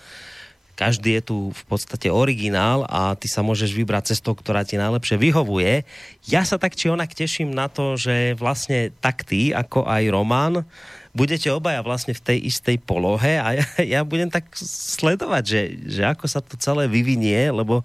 každý je tu v podstate originál a ty sa môžeš vybrať cestou, ktorá ti najlepšie vyhovuje. Ja sa tak či onak teším na to, že vlastne tak ty, ako aj Roman, budete obaja vlastne v tej istej polohe a ja, ja budem tak sledovať, že, že ako sa to celé vyvinie, lebo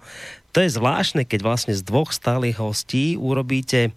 to je zvláštne, keď vlastne z dvoch stálych hostí urobíte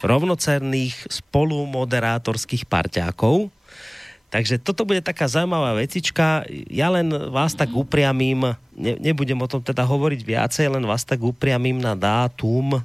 rovnocerných spolumoderátorských parťákov. Takže toto bude taká zaujímavá vecička. Ja len vás tak upriamím, ne, nebudem o tom teda hovoriť viacej, len vás tak upriamím na dátum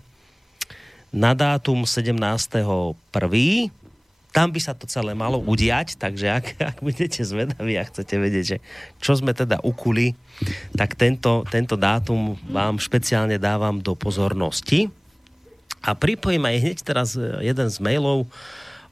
na dátum 17.1 tam by sa to celé malo udiať, takže ak, ak budete zvedaví a chcete vedieť, že čo sme teda ukuli, tak tento, tento dátum vám špeciálne dávam do pozornosti. A pripojím aj hneď teraz e, jeden z mailov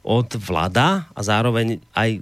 od Vlada a zároveň aj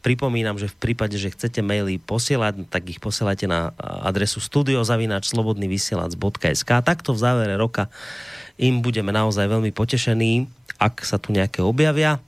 pripomínam, že v prípade, že chcete maily posielať, tak ich posielajte na adresu studiozavinač.slobodnyvysielac.sk Takto v závere roka im budeme naozaj veľmi potešení, ak sa tu nejaké objavia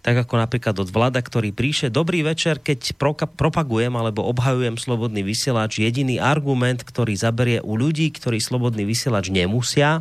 tak ako napríklad od vláda, ktorý príše. Dobrý večer, keď propagujem alebo obhajujem slobodný vysielač, jediný argument, ktorý zaberie u ľudí, ktorí slobodný vysielač nemusia,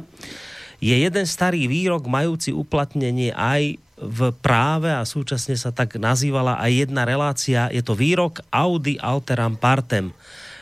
je jeden starý výrok majúci uplatnenie aj v práve a súčasne sa tak nazývala aj jedna relácia. Je to výrok Audi alteram partem.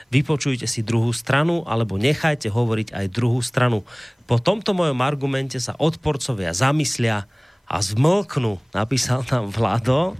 Vypočujte si druhú stranu alebo nechajte hovoriť aj druhú stranu. Po tomto mojom argumente sa odporcovia zamyslia a zmlknú, napísal nám Vlado.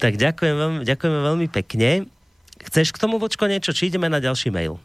Tak ďakujem veľmi, ďakujeme veľmi pekne. Chceš k tomu, Vočko, niečo, či ideme na ďalší mail?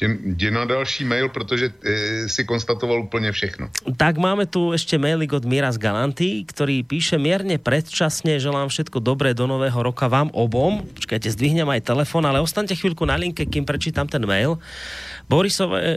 Jde na další mail, protože e, si konstatoval úplne všechno. Tak máme tu ešte mailik od Mira z Galanty, ktorý píše mierne predčasne, želám všetko dobré do nového roka vám obom. Počkajte, zdvihnem aj telefon, ale ostaňte chvíľku na linke, kým prečítam ten mail.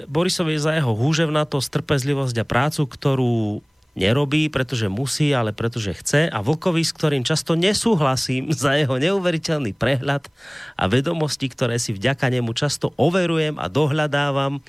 Borisovi za jeho húževnatosť, trpezlivosť a prácu, ktorú nerobí, pretože musí, ale pretože chce a Vlkovi, s ktorým často nesúhlasím za jeho neuveriteľný prehľad a vedomosti, ktoré si vďaka nemu často overujem a dohľadávam,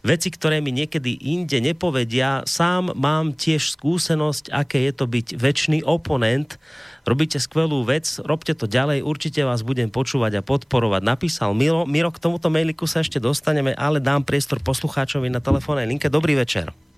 veci, ktoré mi niekedy inde nepovedia, sám mám tiež skúsenosť, aké je to byť väčší oponent, robíte skvelú vec, robte to ďalej, určite vás budem počúvať a podporovať. Napísal Miro, Miro k tomuto mailiku sa ešte dostaneme, ale dám priestor poslucháčovi na telefónnej linke. Dobrý večer.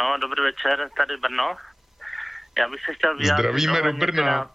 No, dobrý večer, tady Brno. Já bych se chtěl vyjádřit... Zdravíme do Brna. Teda,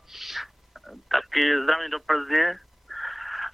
taky zdravím do Plzně.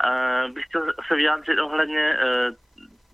Uh, bych chtěl se vyjádřit ohledně uh,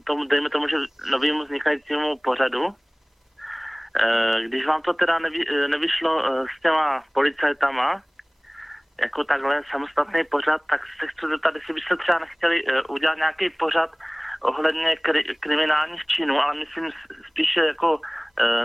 tomu, dejme tomu, že novému vznikajícímu pořadu. Uh, když vám to teda nevy, nevyšlo uh, s těma policajtama, jako takhle samostatný pořad, tak se chci zeptat, jestli byste třeba nechtěli uh, udělat nějaký pořad ohledně kri- kriminálních činů, ale myslím spíše jako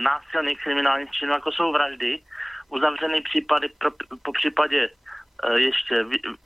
násilných kriminálních činů, jako jsou vraždy, uzavřený případy pro, po případě e, ještě,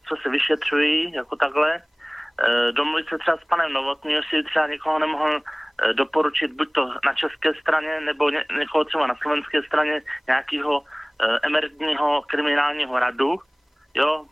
co se vyšetřují, jako takhle, e, domluvit se třeba s panem Novotným, jestli třeba někoho nemohl e, doporučit buď to na české straně, nebo ně, někoho třeba na slovenské straně nějakého e, emeritního kriminálního radu, jo,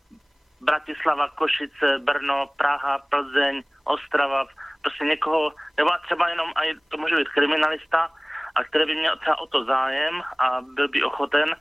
Bratislava, Košice, Brno, Praha, Plzeň, Ostrava, prostě někoho, nebo třeba jenom, aj to může být kriminalista, a který by měl třeba o to zájem a byl by ochoten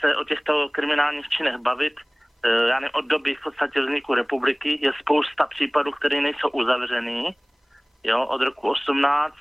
se o těchto kriminálních činech bavit. E, já nevím, od doby v podstatě vzniku republiky je spousta případů, které nejsou uzavřený. Jo, od roku 18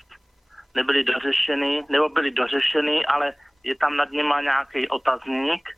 nebyly dořešeny, nebo byly dořešeny, ale je tam nad nima nějaký otazník,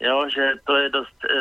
jo, že to je dost e,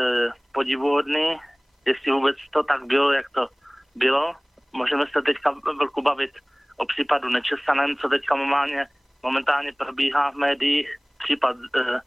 podivuhodný, jestli vůbec to tak bylo, jak to bylo. Můžeme se teďka velkou bavit o případu Nečesaném, co teďka momentálně, momentálně probíhá v médiích, případ uh,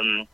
um,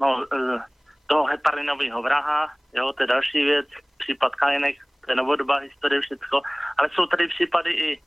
no, uh, toho heparinového vraha, jo, to je další věc, případ Kajenek, to je novodobá historie, všecko, ale jsou tady případy i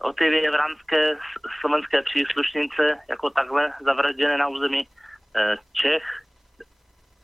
o ty věvranské slovenské příslušnice, jako takhle zavražděné na území uh, Čech,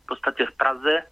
v podstatě v Praze,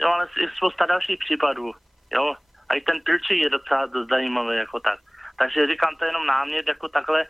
jo, ale i spousta dalších případů, jo, a i ten pilčí je docela zajímavý jako tak. Takže říkám to jenom námět jako takhle,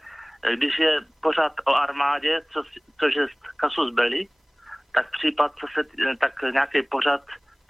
když je pořád o armádě, co, což je kasus belli, tak případ, co se, tak nějaký pořad,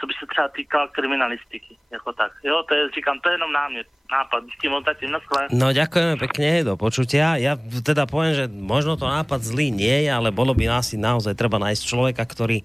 co by se třeba týkal kriminalistiky, jako tak. Jo, to je, říkám, to je jenom námět. Nápad. Díky moc zatím, No ďakujeme pekne, do počutia. Ja teda poviem, že možno to nápad zlý nie je, ale bolo by asi naozaj treba nájsť človeka, ktorý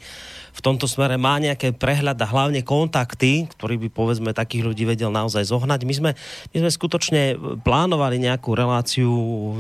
v tomto smere má nejaké prehľad a hlavne kontakty, ktorý by povedzme takých ľudí vedel naozaj zohnať. My sme, my sme skutočne plánovali nejakú reláciu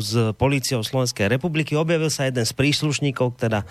s políciou Slovenskej republiky. Objavil sa jeden z príslušníkov, teda,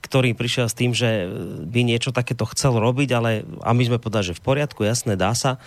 ktorý prišiel s tým, že by niečo takéto chcel robiť, ale a my sme povedali, že v poriadku, jasné, dá sa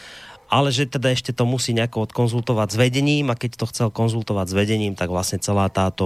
ale že teda ešte to musí nejako odkonzultovať s vedením a keď to chcel konzultovať s vedením, tak vlastne celá táto,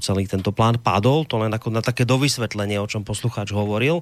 celý tento plán padol, to len ako na také dovysvetlenie, o čom poslucháč hovoril.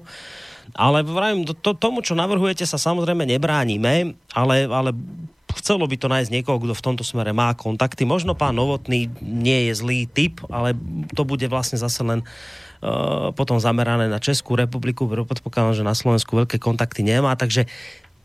Ale vravím, to, tomu, čo navrhujete, sa samozrejme nebránime, ale, ale chcelo by to nájsť niekoho, kto v tomto smere má kontakty. Možno pán Novotný nie je zlý typ, ale to bude vlastne zase len uh, potom zamerané na Českú republiku, predpokladám, že na Slovensku veľké kontakty nemá, takže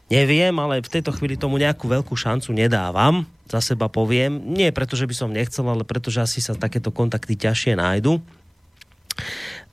Neviem, ale v tejto chvíli tomu nejakú veľkú šancu nedávam. Za seba poviem. Nie preto, že by som nechcel, ale preto, že asi sa takéto kontakty ťažšie nájdu.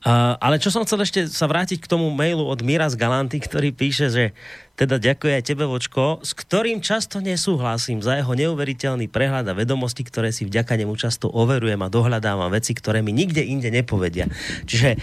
Uh, ale čo som chcel ešte sa vrátiť k tomu mailu od Mira z Galanty, ktorý píše, že teda ďakuje aj tebe, Vočko, s ktorým často nesúhlasím za jeho neuveriteľný prehľad a vedomosti, ktoré si vďaka nemu často overujem a dohľadávam veci, ktoré mi nikde inde nepovedia. Čiže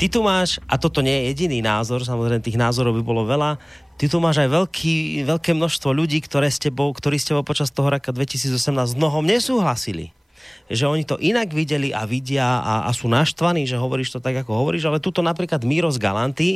ty tu máš, a toto nie je jediný názor, samozrejme tých názorov by bolo veľa, ty tu máš aj veľký, veľké množstvo ľudí, ktoré s tebou, ktorí s tebou počas toho roka 2018 mnohom nesúhlasili že oni to inak videli a vidia a, a sú naštvaní, že hovoríš to tak, ako hovoríš, ale tuto napríklad Miro z Galanty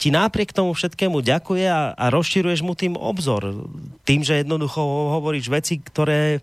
ti napriek tomu všetkému ďakuje a, a rozširuješ mu tým obzor. Tým, že jednoducho hovoríš veci, ktoré,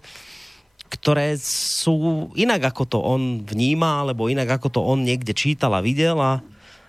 ktoré sú inak, ako to on vníma, alebo inak, ako to on niekde čítal a videl a,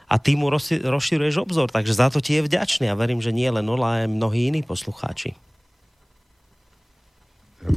a ty mu rozširuješ obzor. Takže za to ti je vďačný a verím, že nie len Ola, aj mnohí iní poslucháči.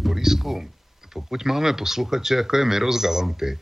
Borisku, pokud máme posluchače, jako je Miros Galanty,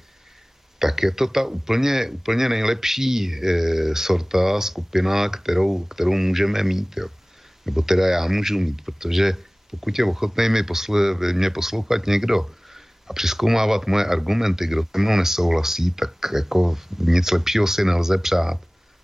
tak je to ta úplně, úplně nejlepší e, sorta, skupina, kterou, kterou můžeme mít. Jo. Nebo teda já můžu mít, protože pokud je ochotný mi poslu, mě poslouchat někdo a přeskoumávat moje argumenty, kdo se mnou nesouhlasí, tak jako nic lepšího si nelze přát.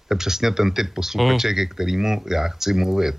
To je přesně ten typ posluchače, mm. ke kterému já chci mluvit.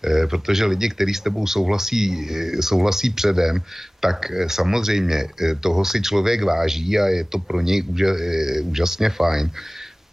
Eh, protože lidi, kteří s tebou souhlasí, eh, souhlasí předem, tak eh, samozřejmě toho si člověk váží a je to pro něj úžasně fajn.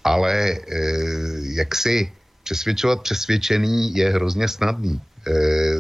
Ale jak si přesvědčovat přesvědčený je hrozně snadný.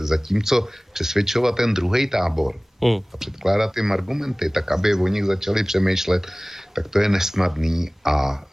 Zatímco přesvědčovat ten druhý tábor mm. a předkládat jim argumenty, tak aby o nich začali přemýšlet, tak to je nesnadný a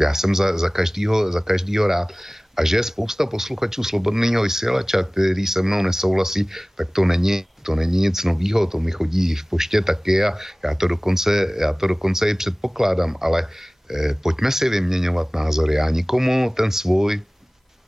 já jsem za, za, každýho, za každýho rád a že je spousta posluchačů slobodného vysílača, který se mnou nesouhlasí, tak to není, to není nic nového, to mi chodí v poště taky a já to dokonce, já to dokonce i předpokládám, ale eh, pojďme si vyměňovat názory. Já nikomu ten svůj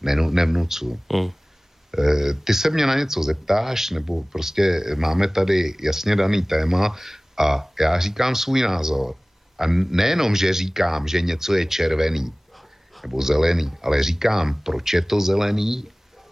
nenu, nevnucu. Mm. Eh, ty se mě na něco zeptáš, nebo prostě máme tady jasně daný téma a já říkám svůj názor. A nejenom, že říkám, že něco je červený, nebo zelený, ale říkám, proč je to zelený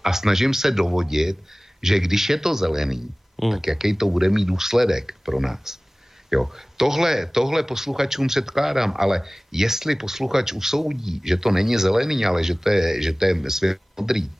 a snažím se dovodit, že když je to zelený, mm. tak jaký to bude mít důsledek pro nás. Jo. Tohle, tohle posluchačům předkládám, ale jestli posluchač usoudí, že to není zelený, ale že to je, že to je svět modrý,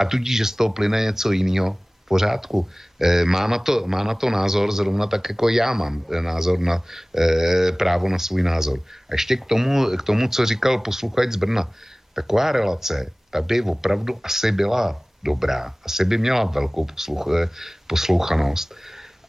a tudíž, že z toho plyne něco jiného, pořádku. E, má, na to, má na to názor zrovna tak, jako já mám e, názor na e, právo na svůj názor. A ještě k tomu, k tomu, co říkal posluchač z Brna. Taková relace, ta by opravdu asi byla dobrá. Asi by měla velkou posluch, e, poslouchanost.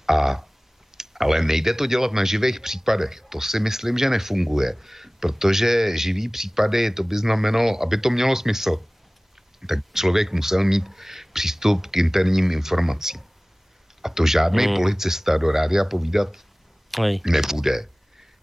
A, ale nejde to dělat na živých případech. To si myslím, že nefunguje. Protože živý případy, to by znamenalo, aby to mělo smysl, tak člověk musel mít přístup k interním informacím. A to žádný mm. policista do rádia povídat Oj. nebude.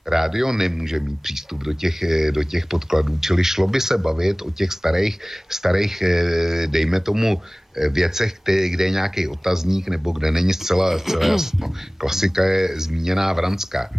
Rádio nemůže mít přístup do těch, eh, do těch podkladů, čili šlo by se bavit o těch starých, starých eh, dejme tomu, eh, věcech, kde, kde je nějaký otazník nebo kde není zcela, zcela jasno. Klasika je zmíněná Vranská.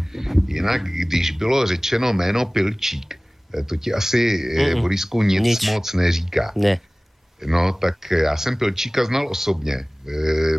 Jinak, když bylo řečeno jméno Pilčík, to ti asi, mm. Borisku, nic, nic moc neříká. Ne. No, tak já jsem Pilčíka znal osobně. E,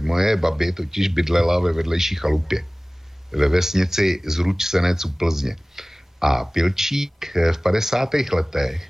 moje babi totiž bydlela ve vedlejší chalupě. Ve vesnici Zruč Senec u Plzně. A Pilčík e, v 50. letech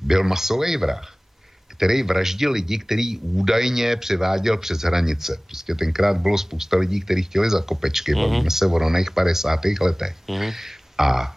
byl masový vrah, který vraždil lidi, který údajně převáděl přes hranice. Prostě tenkrát bylo spousta lidí, kteří chtěli za kopečky, mm-hmm. bavíme se o ronejch 50. letech. Mm-hmm. A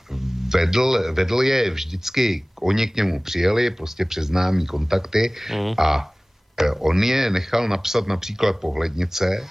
vedl, vedl je vždycky, oni k němu přijeli, prostě přes známý kontakty mm. a e, on je nechal napsat například pohlednice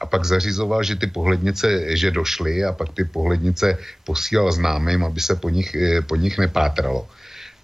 a pak zařizoval, že ty pohlednice, že došly a pak ty pohlednice posílal známým, aby se po nich, e, po nich nepátralo.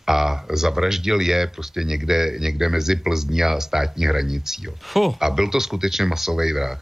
A zavraždil je prostě někde, někde mezi Plzní a státní hranicí. Jo. A byl to skutečně masový vrah.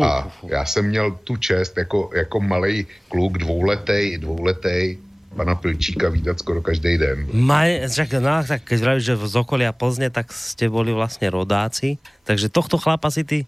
A já jsem měl tu čest jako, jako malý kluk, dvouletej, dvouletej, pana Pilčíka výdat skoro každý den. Maj, však, no, tak keď vravíš, že z okolia Plzne, tak ste boli vlastne rodáci, takže tohto chlapa si ty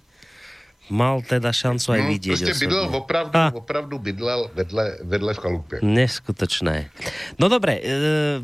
mal teda šancu aj no, vidieť. Prostě bydlel opravdu, a. opravdu bydlel vedle, vedle v chalupě. Neskutočné. No dobre, e,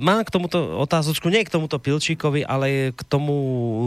mám k tomuto otázočku, nie k tomuto Pilčíkovi, ale k tomu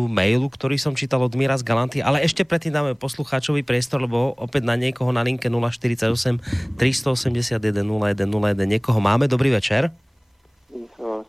mailu, ktorý som čítal od Mira z Galanty, ale ešte predtým dáme poslucháčový priestor, lebo opäť na niekoho na linke 048 381 0101 niekoho máme. Dobrý večer.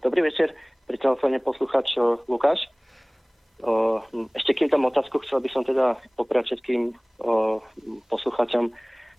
Dobrý večer. Pri telefóne poslucháč Lukáš. Ešte kým tam otázku, chcel by som teda popriať všetkým poslucháčom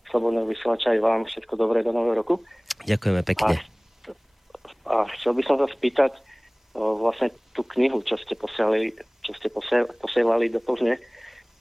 Slobodného vysielača aj vám všetko dobré do nového roku. Ďakujeme pekne. A, a chcel by som sa spýtať vlastne tú knihu, čo ste posielali, čo ste posielali do Plzne,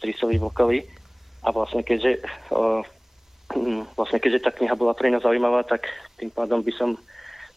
Trisovi Vlkovi. A vlastne keďže, o, vlastne keďže tá kniha bola pre nás zaujímavá, tak tým pádom by som,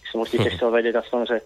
by som určite chcel vedieť aspoň, že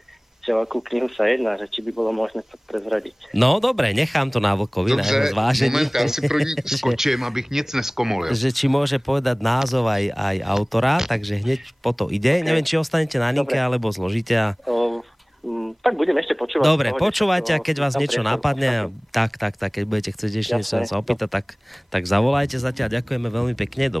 že o akú knihu sa jedná, že či by bolo možné to prezradiť. No dobre, nechám to na Vlkovi Dobře, na zvážení. moment, ja si pro ní skočím, abych nic neskomolil. Že či môže povedať názov aj, aj autora, takže hneď po to ide. Okay. Neviem, či ostanete na linke, alebo zložíte. A... O, m, mm, tak budem ešte počúvať. Dobre, počúvajte a keď vás niečo napadne, tak, tak, tak, keď budete chcieť ešte niečo sa opýtať, tak, tak zavolajte zatiaľ. Ďakujeme veľmi pekne, do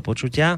počutia.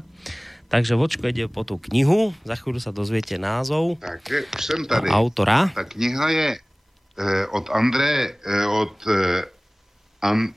Takže Vočko ide po tú knihu, za chvíľu sa dozviete názov. Takže už jsem tady. Autora. Ta kniha je eh, od André, eh, od eh, An,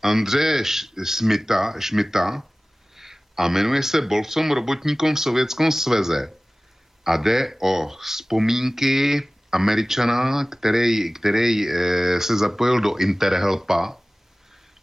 Andreje Šmita, Šmita a jmenuje se Bolcom robotníkom v Sovětskom sveze a jde o vzpomínky Američana, který, který eh, se zapojil do Interhelpa,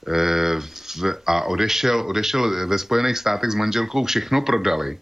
Eh, a odešel, odešel ve Spojených státech s manželkou, všechno prodali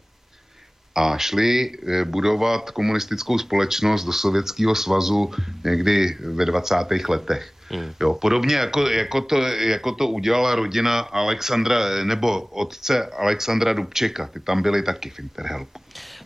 a šli eh, budovat komunistickou společnost do Sovětského svazu někdy ve 20. letech. Hmm. Jo, podobně jako, jako, to, jako to udělala rodina Alexandra, nebo otce Alexandra Dubčeka. Ty tam byli taky v Interhelpu.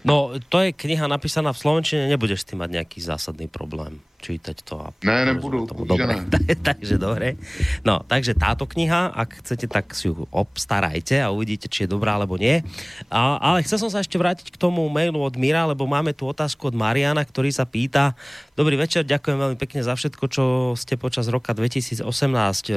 No, to je kniha napísaná v Slovenčine, nebudeš s tým mať nejaký zásadný problém čítať to. A ne, nebudú. Tomu. Dobre, ne. takže dobre. No, takže táto kniha, ak chcete, tak si ju obstarajte a uvidíte, či je dobrá alebo nie. A, ale chcel som sa ešte vrátiť k tomu mailu od Mira, lebo máme tu otázku od Mariana, ktorý sa pýta, Dobrý večer, ďakujem veľmi pekne za všetko, čo ste počas roka 2018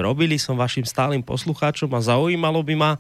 robili. Som vašim stálym poslucháčom a zaujímalo by ma,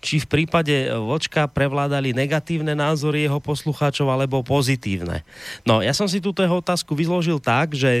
či v prípade Vočka prevládali negatívne názory jeho poslucháčov alebo pozitívne. No, ja som si túto jeho otázku vyzložil tak, že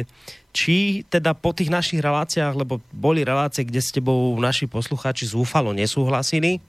či teda po tých našich reláciách, lebo boli relácie, kde s tebou naši poslucháči zúfalo nesúhlasili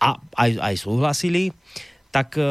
a aj, aj súhlasili, tak e,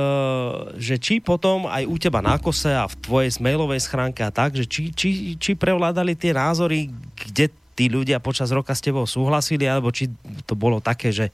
že či potom aj u teba na kose a v tvojej mailovej schránke a tak, že či, či, či prevládali tie názory, kde tí ľudia počas roka s tebou súhlasili, alebo či to bolo také, že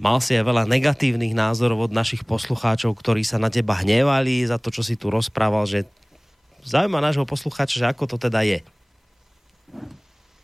mal si aj veľa negatívnych názorov od našich poslucháčov, ktorí sa na teba hnevali za to, čo si tu rozprával, že zaujíma nášho poslucháča, že ako to teda je.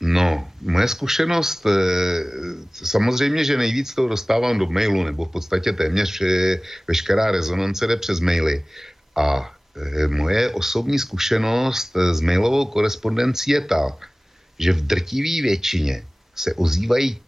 No, moje zkušenost, eh, samozřejmě, že nejvíc toho dostávám do mailu, nebo v podstatě téměř veškerá rezonance jde přes maily. A eh, moje osobní zkušenost s mailovou korespondencí je ta, že v drtivé většině se ozývají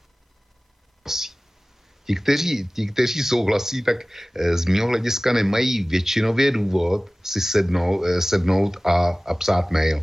ti, kteří, ti, kteří souhlasí, tak eh, z mého hlediska nemají většinově důvod si sednout, sednout a, a psát mail.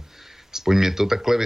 Aspoň mě to takhle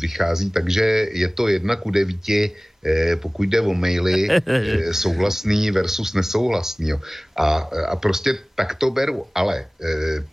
vychází, takže je to jedna ku devíti, eh, pokud jde o maily, eh, souhlasný versus nesouhlasný. A, a prostě tak to beru, ale eh,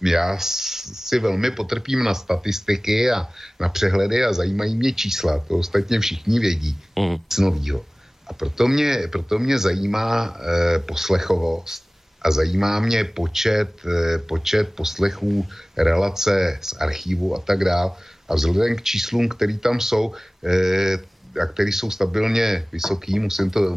já si velmi potrpím na statistiky a na přehledy a zajímají mě čísla, to ostatně všichni vědí, mm. z novýho. A proto mě, proto mě zajímá eh, poslechovost a zajímá mě počet, eh, počet poslechů, relace z archívu a tak dále A vzhledem k číslům, který tam jsou, eh, a který jsou stabilně vysoký, musím to,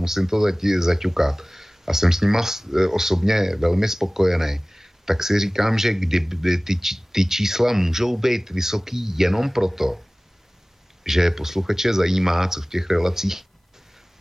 musím to zaťukat. A jsem s nima eh, osobně velmi spokojený. Tak si říkám, že kdyby ty, ty čísla můžou být vysoký jenom proto, že posluchače zajímá, co v těch relacích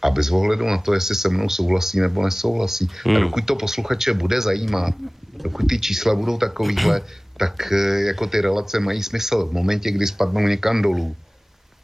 a bez ohledu na to, jestli se mnou souhlasí nebo nesouhlasí. Hmm. A dokud to posluchače bude zajímat, dokud ty čísla budou takovýhle, tak eh, jako ty relace mají smysl. V momentě, kdy spadnou někam dolů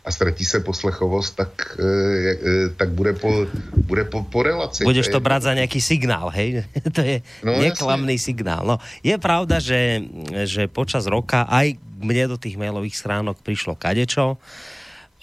a ztratí se poslechovost, tak, eh, eh, tak bude, po, bude po, po relaci. Budeš to brát za nějaký signál, hej? to je no, neklamný jasne. signál. No, je pravda, že, že počas roka aj mne do tých mailových stránok prišlo kadečo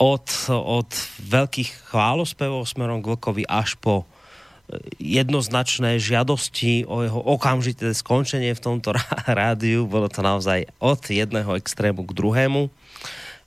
od, od veľkých chválospevov smerom k Vlkovi až po jednoznačné žiadosti o jeho okamžité skončenie v tomto rádiu. Bolo to naozaj od jedného extrému k druhému.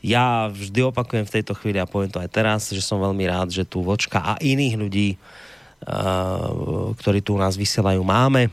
Ja vždy opakujem v tejto chvíli a poviem to aj teraz, že som veľmi rád, že tu Vočka a iných ľudí, uh, ktorí tu u nás vysielajú, máme.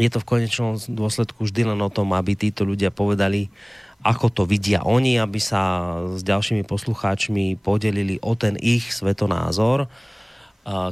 Je to v konečnom dôsledku vždy len o tom, aby títo ľudia povedali, ako to vidia oni, aby sa s ďalšími poslucháčmi podelili o ten ich svetonázor.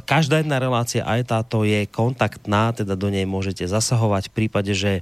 Každá jedna relácia, aj táto, je kontaktná, teda do nej môžete zasahovať v prípade, že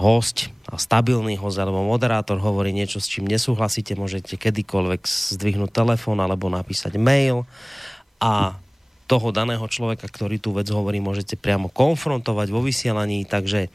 host, stabilný host alebo moderátor hovorí niečo, s čím nesúhlasíte, môžete kedykoľvek zdvihnúť telefón alebo napísať mail a toho daného človeka, ktorý tú vec hovorí, môžete priamo konfrontovať vo vysielaní, takže e,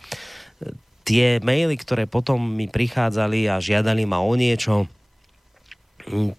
tie maily, ktoré potom mi prichádzali a žiadali ma o niečo,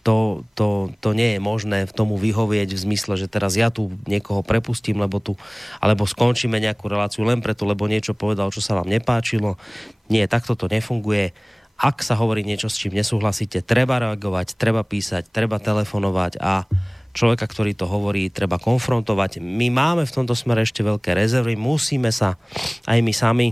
to, to, to nie je možné v tomu vyhovieť v zmysle, že teraz ja tu niekoho prepustím, lebo tu, alebo skončíme nejakú reláciu len preto, lebo niečo povedal, čo sa vám nepáčilo. Nie, takto to nefunguje. Ak sa hovorí niečo, s čím nesúhlasíte, treba reagovať, treba písať, treba telefonovať a človeka, ktorý to hovorí, treba konfrontovať. My máme v tomto smere ešte veľké rezervy, musíme sa aj my sami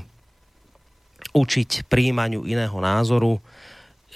učiť príjmaniu iného názoru,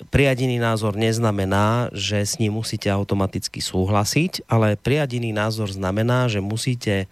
priadený názor neznamená, že s ním musíte automaticky súhlasiť, ale priadený názor znamená, že musíte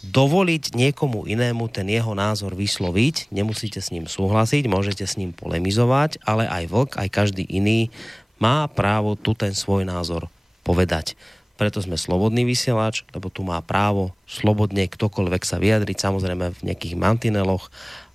dovoliť niekomu inému ten jeho názor vysloviť, nemusíte s ním súhlasiť, môžete s ním polemizovať, ale aj vlk, aj každý iný má právo tu ten svoj názor povedať. Preto sme slobodný vysielač, lebo tu má právo slobodne ktokoľvek sa vyjadriť, samozrejme v nejakých mantineloch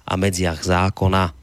a medziach zákona.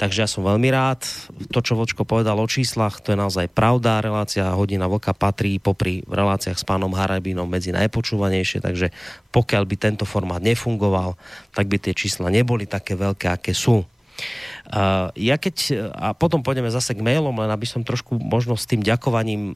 Takže ja som veľmi rád. To, čo Vočko povedal o číslach, to je naozaj pravda. Relácia Hodina Vlka patrí popri reláciách s pánom Harabinom medzi najpočúvanejšie, takže pokiaľ by tento formát nefungoval, tak by tie čísla neboli také veľké, aké sú. Uh, ja keď, a potom pôjdeme zase k mailom, len aby som trošku možno s tým ďakovaním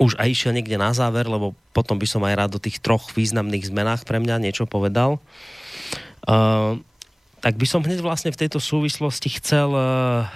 už aj išiel niekde na záver, lebo potom by som aj rád do tých troch významných zmenách pre mňa niečo povedal. Uh, tak by som hneď vlastne v tejto súvislosti chcel uh,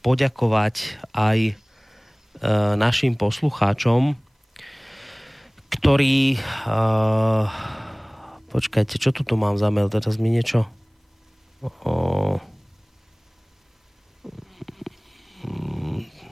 poďakovať aj uh, našim poslucháčom, ktorí... Počkajte, čo tu mám za mail? Teraz mi niečo... Uh,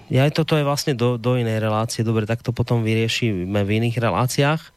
ja toto je vlastne do, do inej relácie. Dobre, tak to potom vyriešime v iných reláciách.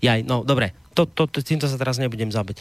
Ja, no dobre, to, to, týmto sa teraz nebudem zabiť.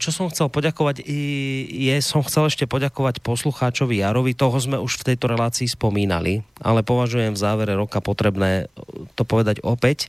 Čo som chcel poďakovať, je, som chcel ešte poďakovať poslucháčovi Jarovi, toho sme už v tejto relácii spomínali, ale považujem v závere roka potrebné to povedať opäť.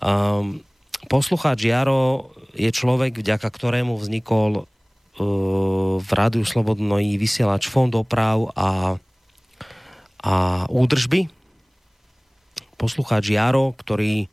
Um, poslucháč Jaro je človek, vďaka ktorému vznikol uh, v Rádiu Slobodný vysielač Fond oprav a, a údržby. Poslucháč Jaro, ktorý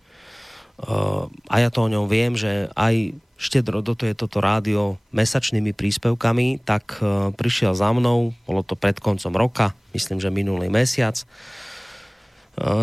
a ja to o ňom viem, že aj štedro dotuje toto rádio mesačnými príspevkami, tak e, prišiel za mnou, bolo to pred koncom roka, myslím, že minulý mesiac, e,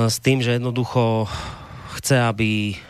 s tým, že jednoducho chce, aby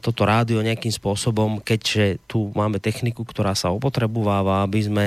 toto rádio nejakým spôsobom, keďže tu máme techniku, ktorá sa opotrebováva, aby sme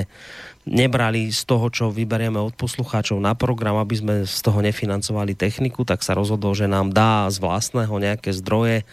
nebrali z toho, čo vyberieme od poslucháčov na program, aby sme z toho nefinancovali techniku, tak sa rozhodol, že nám dá z vlastného nejaké zdroje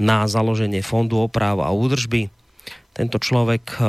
na založenie fondu oprav a údržby. Tento človek e,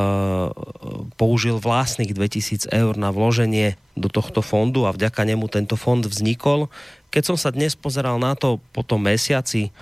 použil vlastných 2000 eur na vloženie do tohto fondu a vďaka nemu tento fond vznikol. Keď som sa dnes pozeral na to po tom mesiaci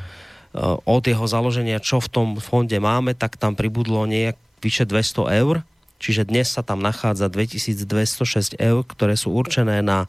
od jeho založenia, čo v tom fonde máme, tak tam pribudlo nejak vyše 200 eur čiže dnes sa tam nachádza 2206 eur, ktoré sú určené na,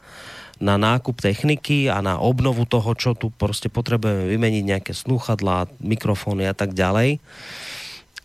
na nákup techniky a na obnovu toho, čo tu proste potrebujeme vymeniť, nejaké slúchadlá, mikrofóny a tak ďalej.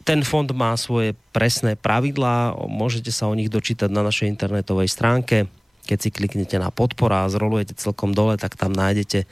Ten fond má svoje presné pravidlá, môžete sa o nich dočítať na našej internetovej stránke. Keď si kliknete na podpora a zrolujete celkom dole, tak tam nájdete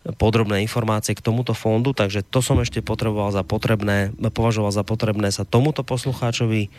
podrobné informácie k tomuto fondu, takže to som ešte potreboval za potrebné, považoval za potrebné sa tomuto poslucháčovi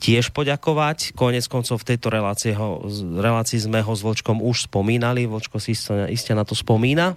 tiež poďakovať. Konec koncov v tejto relácii, ho, relácii sme ho s Vlčkom už spomínali. Vlčko si iste na to spomína.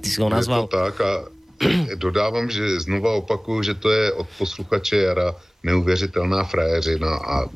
Ty si ho nazval... Je to tak a dodávám, že znova opakuju, že to je od posluchače Jara neuvěřitelná frajeřina a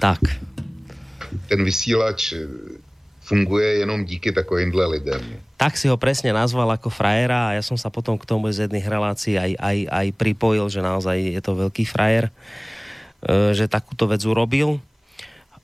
tak. ten vysílač funguje jenom díky takovýmhle lidem. Tak si ho presne nazval ako frajera a ja som sa potom k tomu z jedných relácií aj, aj, aj pripojil, že naozaj je to veľký frajer, e, že takúto vec urobil.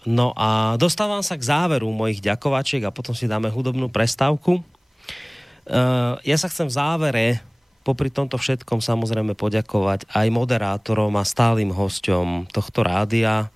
No a dostávam sa k záveru mojich ďakovačiek a potom si dáme hudobnú prestávku. E, ja sa chcem v závere popri tomto všetkom samozrejme poďakovať aj moderátorom a stálym hosťom tohto rádia,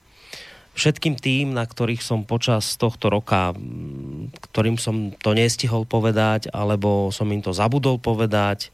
všetkým tým, na ktorých som počas tohto roka, ktorým som to nestihol povedať, alebo som im to zabudol povedať,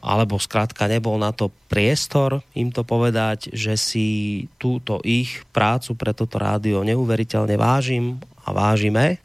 alebo skrátka nebol na to priestor im to povedať, že si túto ich prácu pre toto rádio neuveriteľne vážim a vážime.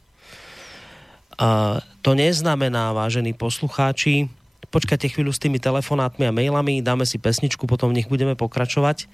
To neznamená, vážení poslucháči, počkajte chvíľu s tými telefonátmi a mailami, dáme si pesničku, potom v nich budeme pokračovať.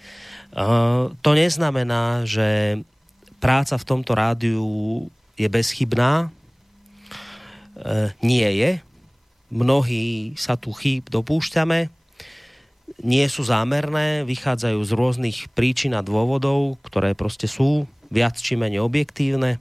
Uh, to neznamená, že práca v tomto rádiu je bezchybná. Uh, nie je. Mnohí sa tu chýb dopúšťame. Nie sú zámerné, vychádzajú z rôznych príčin a dôvodov, ktoré proste sú viac či menej objektívne.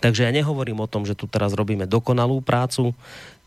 Takže ja nehovorím o tom, že tu teraz robíme dokonalú prácu,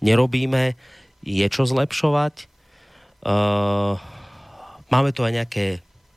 nerobíme je čo zlepšovať. Uh, máme tu aj nejaké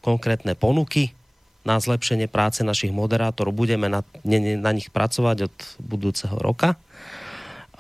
konkrétne ponuky na zlepšenie práce našich moderátorov. Budeme na, ne, na nich pracovať od budúceho roka.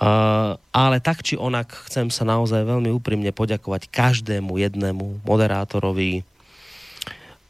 Uh, ale tak či onak chcem sa naozaj veľmi úprimne poďakovať každému jednému moderátorovi,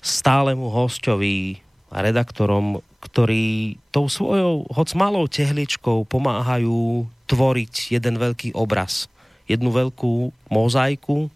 stálemu hostovi a redaktorom, ktorí tou svojou, hoc malou tehličkou pomáhajú tvoriť jeden veľký obraz jednu veľkú mozaiku,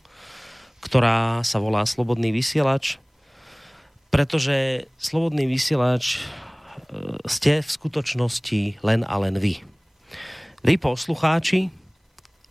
ktorá sa volá Slobodný vysielač, pretože Slobodný vysielač e, ste v skutočnosti len a len vy. Vy poslucháči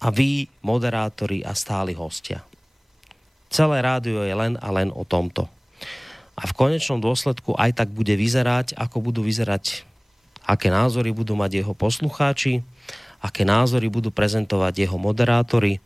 a vy moderátori a stáli hostia. Celé rádio je len a len o tomto. A v konečnom dôsledku aj tak bude vyzerať, ako budú vyzerať, aké názory budú mať jeho poslucháči, aké názory budú prezentovať jeho moderátori,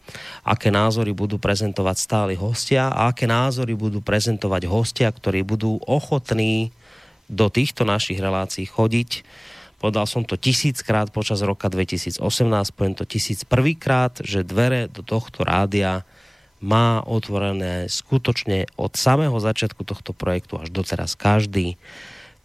aké názory budú prezentovať stáli hostia? A aké názory budú prezentovať hostia, ktorí budú ochotní do týchto našich relácií chodiť. Podal som to tisíckrát počas roka 2018, poviem to tisíc prvýkrát, že dvere do tohto rádia má otvorené skutočne od samého začiatku tohto projektu až doteraz každý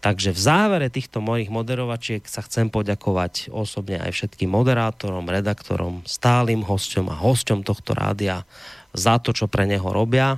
Takže v závere týchto mojich moderovačiek sa chcem poďakovať osobne aj všetkým moderátorom, redaktorom, stálym hosťom a hosťom tohto rádia za to, čo pre neho robia.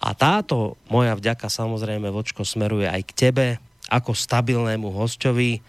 A táto moja vďaka samozrejme, Vočko, smeruje aj k tebe ako stabilnému hostovi,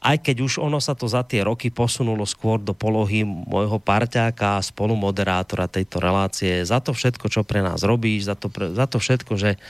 aj keď už ono sa to za tie roky posunulo skôr do polohy môjho parťáka a spolumoderátora tejto relácie. Za to všetko, čo pre nás robíš, za to, za to všetko, že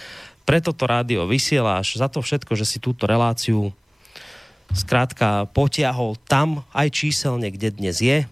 preto to rádio vysieláš, za to všetko, že si túto reláciu skrátka potiahol tam aj číselne, kde dnes je.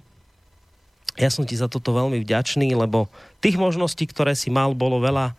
Ja som ti za toto veľmi vďačný, lebo tých možností, ktoré si mal, bolo veľa, e,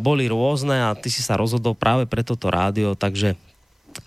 boli rôzne a ty si sa rozhodol práve pre toto rádio, takže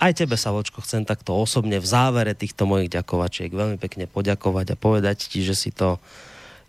aj tebe sa, Vočko, chcem takto osobne v závere týchto mojich ďakovačiek veľmi pekne poďakovať a povedať ti, že si to,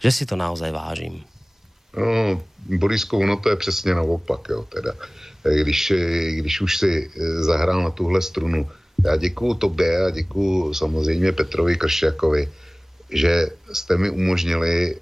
že si to naozaj vážim. No, Borisko, ono to je přesně naopak, jo, teda. Když, když už si eh, zahrál na tuhle strunu. Já děkuju tobě a děkuju samozřejmě Petrovi Kršakovi, že jste mi umožnili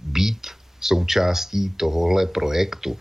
být součástí tohohle projektu.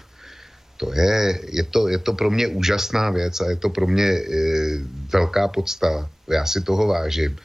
To je, je, to, je to pro mě úžasná věc a je to pro mě e, velká podsta. Já si toho vážím.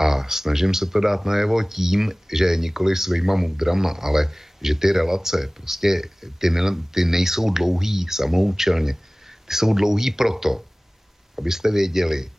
A snažím se to dát najevo tím, že nikoli svýma můdrama, ale že ty relace prostě ty, ty nejsou dlouhý samoučelně. Ty jsou dlouhý proto, abyste věděli,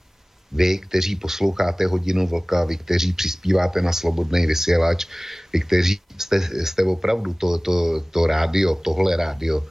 vy, kteří posloucháte hodinu vlka, vy, kteří přispíváte na slobodný vysílač, vy, kteří jste, jste opravdu to, to, to rádio, tohle rádio,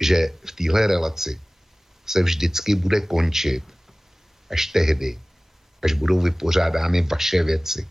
že v téhle relaci se vždycky bude končit až tehdy, až budou vypořádány vaše věci.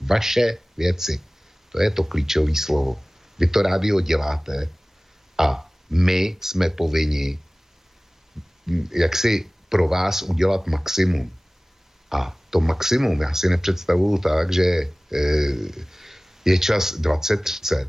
Vaše věci. To je to klíčové slovo. Vy to rádio děláte a my jsme povinni jak si pro vás udělat maximum. A to maximum já si nepředstavuju tak, že e, je čas 20.30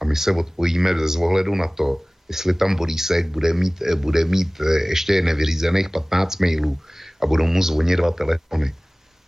a my se odpojíme bez ohledu na to, jestli tam Borísek bude mít, e, bude mít e, ještě nevyřízených 15 mailů a budou mu zvonit dva telefony.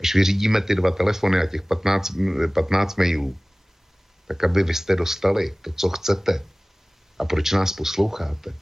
Až vyřídíme ty dva telefony a těch 15, 15 mailů, tak aby vy jste dostali to, co chcete a proč nás posloucháte,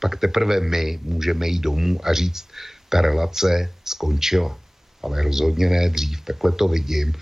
pak teprve my můžeme jít domů a říct, ta relace skončila. Ale rozhodně ne dřív, takhle to vidím.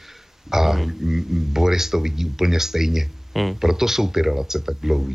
A mm. Boris to vidí úplně stejně. Mm. Proto jsou ty relace tak dlouhé.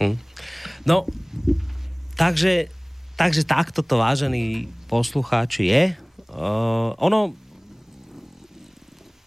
Mm. No, takže, takže takto to, vážení poslucháči, je. Uh, ono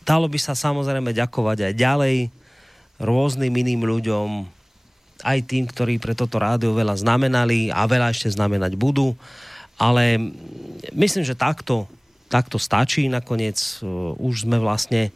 dalo by sa samozrejme ďakovať aj ďalej rôznym iným ľuďom, aj tým, ktorí pre toto rádio veľa znamenali a veľa ešte znamenať budú ale myslím, že takto, takto stačí. Nakoniec uh, už sme vlastne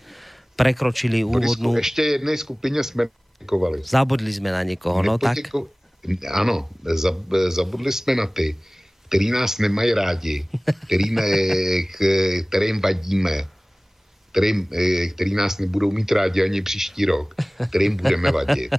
prekročili úvodnú... Ešte jednej skupine sme poděkovali. Zabudli sme na niekoho, no tak... Ano, zab, zabudli jsme na ty, který nás nemají rádi, který ne, kterým vadíme, kterým, který nás nebudou mít rádi ani příští rok, kterým budeme vadit.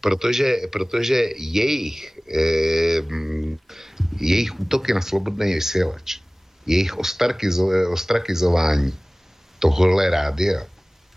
Protože, protože jejich, eh, jejich útoky na slobodný vysílač, jejich ostarkizo, ostrakizování tohle rádia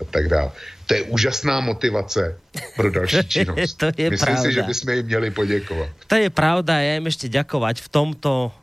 a tak dále. To je úžasná motivace pro další činnost. to je Myslím pravda. si, že bychom jim měli poděkovat. To je pravda, ja im ešte ďakovať v tomto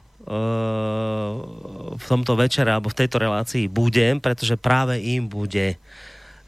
v tomto večere alebo v tejto relácii budem, pretože práve im bude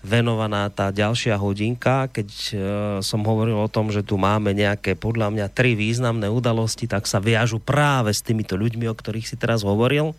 venovaná tá ďalšia hodinka. Keď uh, som hovoril o tom, že tu máme nejaké podľa mňa tri významné udalosti, tak sa viažu práve s týmito ľuďmi, o ktorých si teraz hovoril.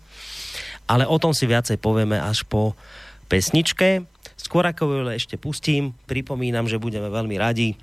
Ale o tom si viacej povieme až po pesničke. Skôr ako ju ešte pustím, pripomínam, že budeme veľmi radi,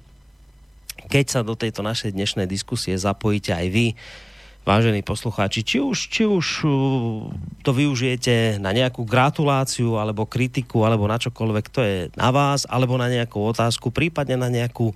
keď sa do tejto našej dnešnej diskusie zapojíte aj vy vážení poslucháči, či už, či už uh, to využijete na nejakú gratuláciu, alebo kritiku, alebo na čokoľvek, to je na vás, alebo na nejakú otázku, prípadne na nejakú,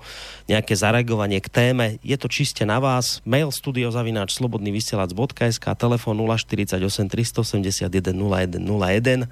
nejaké zareagovanie k téme. Je to čiste na vás. Mail studiozavináč slobodnyvysielac.sk, telefon 048 381 0101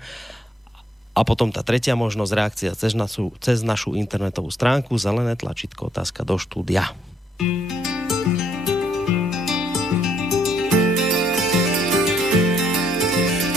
a potom tá tretia možnosť reakcia cez našu, cez našu internetovú stránku zelené tlačítko otázka do štúdia.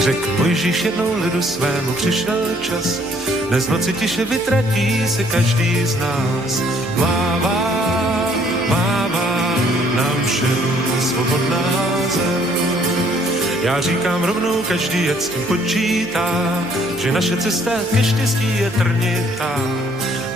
Řek Mojžíš jednou lidu svému přišel čas, dnes noci tiše vytratí se každý z nás. Mává, mává nám všem svobodná zem. Já říkám rovnou, každý ať s tím počítá, že naše cesta ke štěstí je trnitá.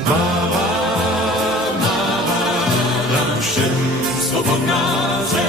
Mává, mává nám všem svobodná zem.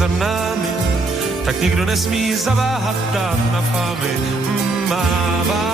Za námi, tak nikdo nesmí zaváhat dát na fámy. Mává,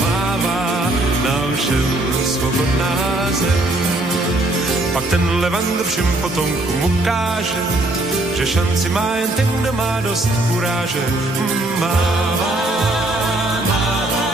mává nám všem svobodná zem. Pak ten Levandr všem potomkům ukáže, že šanci má jen ten, kdo má dost kuráže. Mává, mává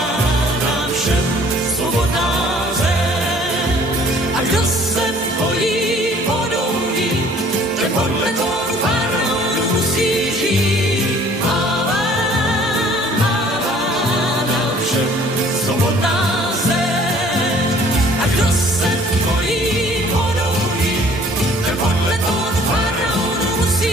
nám všem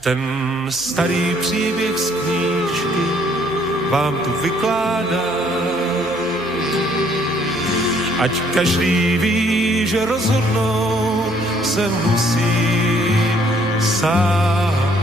ten starý příběh z knížky vám tu vykládá. Ať každý ví, že rozhodnout se musí sám.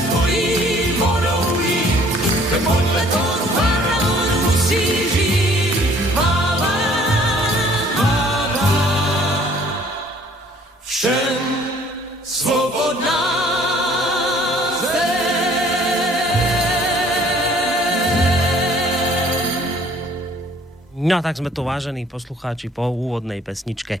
No tak sme tu vážení poslucháči po úvodnej pesničke,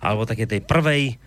alebo také tej prvej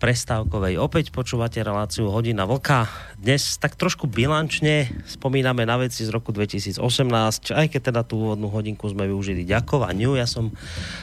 prestávkovej. Opäť počúvate reláciu Hodina Vlka. Dnes tak trošku bilančne spomíname na veci z roku 2018, aj keď teda tú úvodnú hodinku sme využili ďakovaniu. Ja som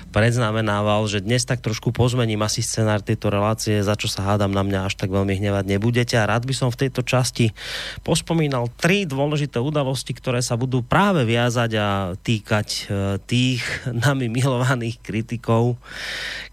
predznamenával, že dnes tak trošku pozmením asi scenár tejto relácie, za čo sa hádam na mňa až tak veľmi hnevať nebudete. A rád by som v tejto časti pospomínal tri dôležité udalosti, ktoré sa budú práve viazať a týkať e, tých nami milovaných kritikov,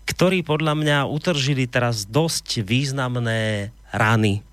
ktorí podľa mňa utržili teraz dosť významné rany.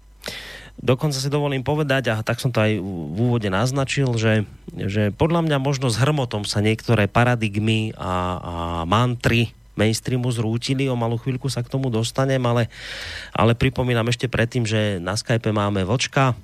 Dokonca si dovolím povedať, a tak som to aj v úvode naznačil, že, že podľa mňa možno s hrmotom sa niektoré paradigmy a, a mantry mainstreamu zrútili, o malú chvíľku sa k tomu dostanem, ale, ale pripomínam ešte predtým, že na Skype máme Vočka,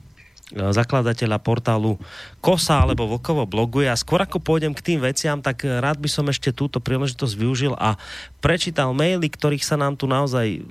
zakladateľa portálu Kosa alebo Vlkovo bloguje a skôr ako pôjdem k tým veciam, tak rád by som ešte túto príležitosť využil a prečítal maily, ktorých sa nám tu naozaj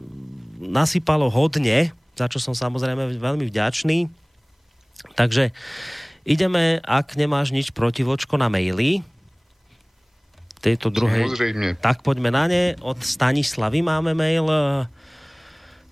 nasypalo hodne, za čo som samozrejme veľmi vďačný. Takže ideme, ak nemáš nič proti vočko na maily, tejto druhej. Samozrejme. Tak poďme na ne. Od Stanislavy máme mail.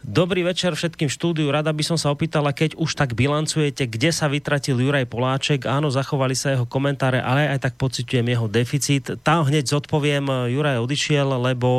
Dobrý večer všetkým štúdiu. Rada by som sa opýtala, keď už tak bilancujete, kde sa vytratil Juraj Poláček. Áno, zachovali sa jeho komentáre, ale aj tak pociťujem jeho deficit. Tam hneď zodpoviem, Juraj odišiel, lebo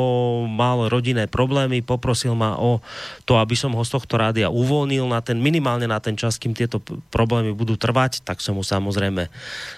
mal rodinné problémy, poprosil ma o to, aby som ho z tohto rádia uvoľnil na ten, minimálne na ten čas, kým tieto problémy budú trvať, tak som mu samozrejme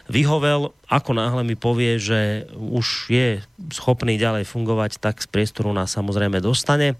vyhovel. Ako náhle mi povie, že už je schopný ďalej fungovať, tak z priestoru nás samozrejme dostane.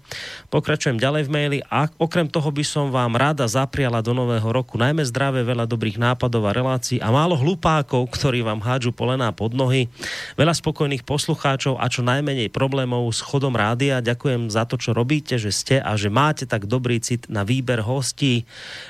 Pokračujem ďalej v maili a okrem toho by som vám rada zapriala do nového roku najmä zdravé, veľa dobrých nápadov a relácií a málo hlupákov, ktorí vám hádžu polená pod nohy, veľa spokojných poslucháčov a čo najmenej problémov s chodom rádia. Ďakujem za to, čo robíte, že ste a že máte tak dobrý cit na výber hostí,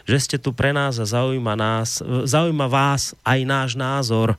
že ste tu pre nás a zaujíma, nás, zaujíma vás aj náš názor.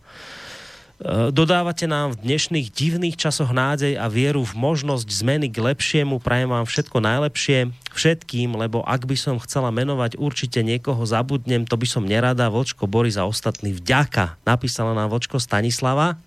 Eh, dodávate nám v dnešných divných časoch nádej a vieru v možnosť zmeny k lepšiemu. Prajem vám všetko najlepšie všetkým, lebo ak by som chcela menovať určite niekoho zabudnem, to by som nerada. Vočko Boris a ostatný vďaka. Napísala nám Vočko Stanislava.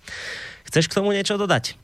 Chceš k tomu niečo dodať?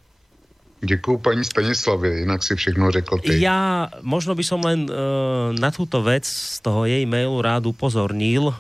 Děkuji paní Stanislavě, jinak si všechno řekl ty. Ja možno by som len uh, na túto vec z toho jej mailu rád upozornil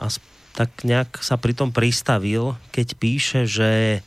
a tak nejak sa pri tom pristavil, keď píše, že,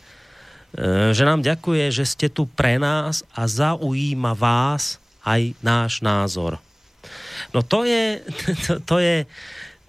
e, že nám ďakuje, že ste tu pre nás a zaujíma vás aj náš názor. No to je, to, to je,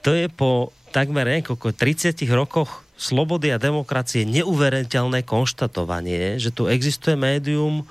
to je po takmer niekoľko 30 rokoch slobody a demokracie neuveriteľné konštatovanie, že tu existuje médium,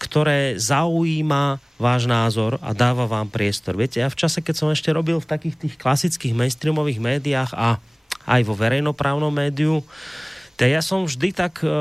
ktoré zaujíma váš názor a dáva vám priestor. Viete, ja v čase, keď som ešte robil v takých tých klasických mainstreamových médiách a aj vo verejnoprávnom médiu. Tak ja som vždy tak e, e,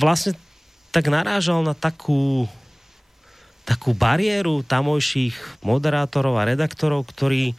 vlastne tak narážal na takú takú bariéru tamojších moderátorov a redaktorov, ktorí e,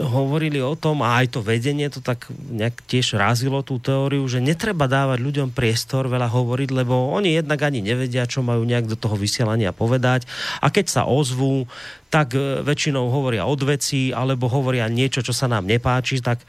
hovorili o tom, a aj to vedenie to tak nejak tiež razilo tú teóriu, že netreba dávať ľuďom priestor veľa hovoriť, lebo oni jednak ani nevedia, čo majú nejak do toho vysielania povedať. A keď sa ozvú, tak e, väčšinou hovoria od veci, alebo hovoria niečo, čo sa nám nepáči, tak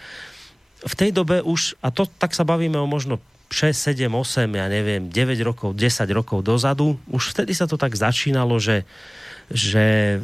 v tej dobe už, a to tak sa bavíme o možno 6, 7, 8, ja neviem, 9 rokov, 10 rokov dozadu, už vtedy sa to tak začínalo, že že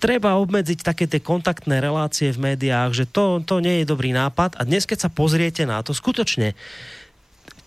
treba obmedziť také tie kontaktné relácie v médiách, že to, to nie je dobrý nápad. A dnes, keď sa pozriete na to, skutočne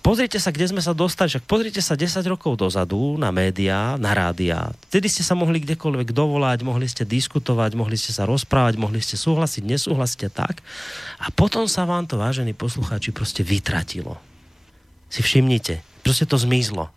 pozrite sa, kde sme sa dostali, však pozrite sa 10 rokov dozadu na médiá, na rádia. Vtedy ste sa mohli kdekoľvek dovolať, mohli ste diskutovať, mohli ste sa rozprávať, mohli ste súhlasiť, nesúhlasiť tak. A potom sa vám to, vážení poslucháči, proste vytratilo. Si všimnite, proste to zmizlo.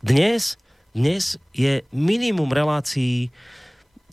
Dnes, dnes je minimum relácií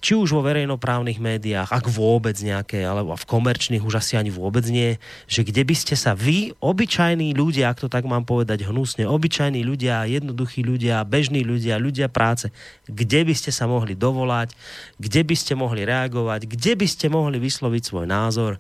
či už vo verejnoprávnych médiách, ak vôbec nejaké, alebo v komerčných už asi ani vôbec nie, že kde by ste sa vy, obyčajní ľudia, ak to tak mám povedať hnusne, obyčajní ľudia, jednoduchí ľudia, bežní ľudia, ľudia práce, kde by ste sa mohli dovolať, kde by ste mohli reagovať, kde by ste mohli vysloviť svoj názor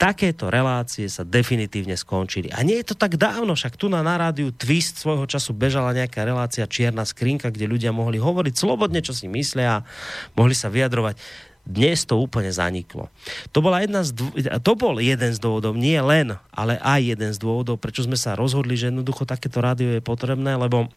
takéto relácie sa definitívne skončili. A nie je to tak dávno, však tu na, na rádiu Twist svojho času bežala nejaká relácia Čierna skrinka, kde ľudia mohli hovoriť slobodne, čo si myslia, mohli sa vyjadrovať. Dnes to úplne zaniklo. To, bola jedna z dvo- to bol jeden z dôvodov, nie len, ale aj jeden z dôvodov, prečo sme sa rozhodli, že jednoducho takéto rádio je potrebné, lebo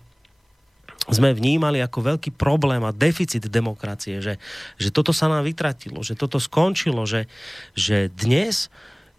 sme vnímali ako veľký problém a deficit demokracie, že, že toto sa nám vytratilo, že toto skončilo, že, že dnes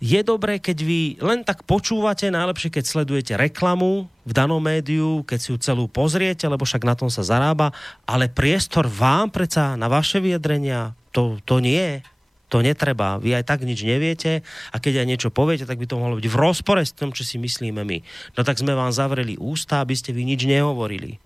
je dobré, keď vy len tak počúvate, najlepšie, keď sledujete reklamu v danom médiu, keď si ju celú pozriete, lebo však na tom sa zarába, ale priestor vám predsa na vaše vyjadrenia, to, to nie. To netreba. Vy aj tak nič neviete a keď aj niečo poviete, tak by to mohlo byť v rozpore s tom, čo si myslíme my. No tak sme vám zavreli ústa, aby ste vy nič nehovorili.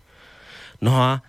No a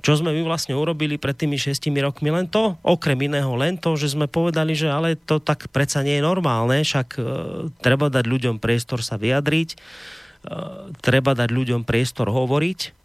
čo sme my vlastne urobili pred tými šestimi rokmi? Len to, okrem iného, len to, že sme povedali, že ale to tak predsa nie je normálne, však e, treba dať ľuďom priestor sa vyjadriť, e, treba dať ľuďom priestor hovoriť,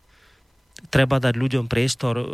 treba dať ľuďom priestor e,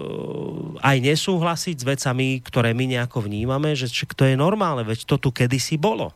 aj nesúhlasiť s vecami, ktoré my nejako vnímame, že to je normálne, veď to tu kedysi bolo.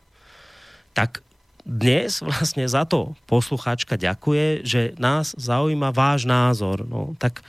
Tak dnes vlastne za to poslucháčka ďakuje, že nás zaujíma váš názor. No, tak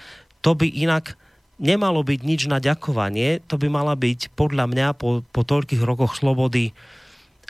to by inak nemalo byť nič na ďakovanie, to by mala byť podľa mňa po, po toľkých rokoch slobody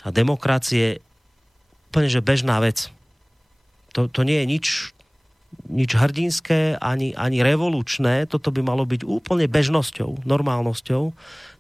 a demokracie úplne že bežná vec. To, to nie je nič, nič hrdinské ani, ani revolučné, toto by malo byť úplne bežnosťou, normálnosťou,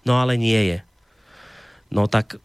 no ale nie je. No tak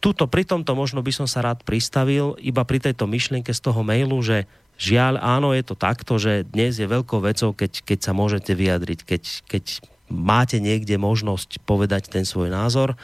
tuto, pri tomto možno by som sa rád pristavil, iba pri tejto myšlienke z toho mailu, že Žiaľ, áno, je to takto, že dnes je veľkou vecou, keď, keď sa môžete vyjadriť, keď, keď máte niekde možnosť povedať ten svoj názor.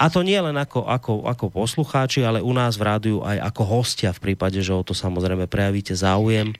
A to nie len ako, ako, ako poslucháči, ale u nás v rádiu aj ako hostia v prípade, že o to samozrejme prejavíte záujem,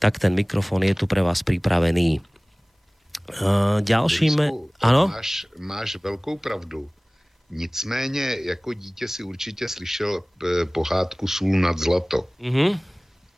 tak ten mikrofón je tu pre vás pripravený. Uh, ďalším... Ano? Máš, máš velkou pravdu. Nicméně jako dítě si určitě slyšel eh, pohádku Sůl nad zlato. Uh-huh.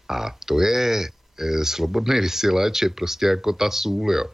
A to je e, slobodný vysílač, je prostě jako ta sůl, jo.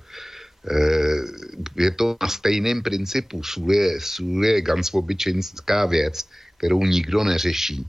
E, je to na stejném principu. Sůl je, sůl je ganz obyčejnská věc, kterou nikdo neřeší.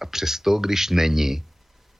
A přesto, když není,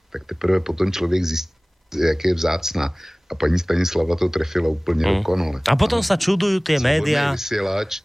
tak teprve potom člověk zjistí, jak je vzácná. A paní Stanislava to trefila úplně hmm. dokonale. A potom sa čudujú tie médiá. Vysielač,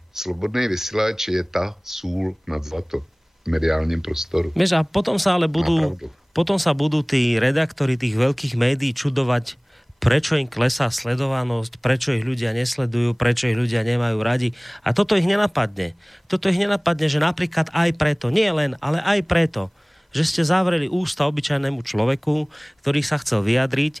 slobodný vysielač je ta sůl nad zlato mediálnym prostoru. Vieš, a potom sa ale budú, potom sa budú tí redaktori tých veľkých médií čudovať, prečo im klesá sledovanosť, prečo ich ľudia nesledujú, prečo ich ľudia nemajú radi. A toto ich nenapadne. Toto ich nenapadne, že napríklad aj preto, nie len, ale aj preto, že ste zavreli ústa obyčajnému človeku, ktorý sa chcel vyjadriť,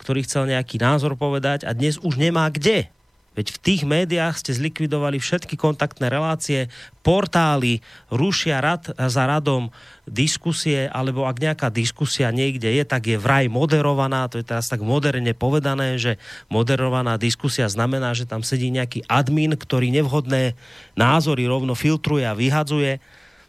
ktorý chcel nejaký názor povedať a dnes už nemá kde. Veď v tých médiách ste zlikvidovali všetky kontaktné relácie, portály, rušia rad za radom diskusie, alebo ak nejaká diskusia niekde je, tak je vraj moderovaná, to je teraz tak moderne povedané, že moderovaná diskusia znamená, že tam sedí nejaký admin, ktorý nevhodné názory rovno filtruje a vyhadzuje.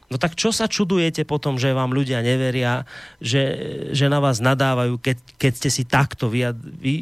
No tak čo sa čudujete potom, že vám ľudia neveria, že, že na vás nadávajú, keď, keď ste si takto vy, vy,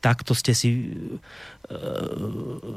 takto ste si e,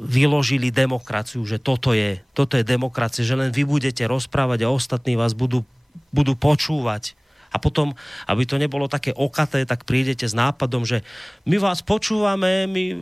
vyložili demokraciu, že toto je, toto je demokracia, že len vy budete rozprávať a ostatní vás budú, budú počúvať. A potom, aby to nebolo také okaté, tak prídete s nápadom, že my vás počúvame, my,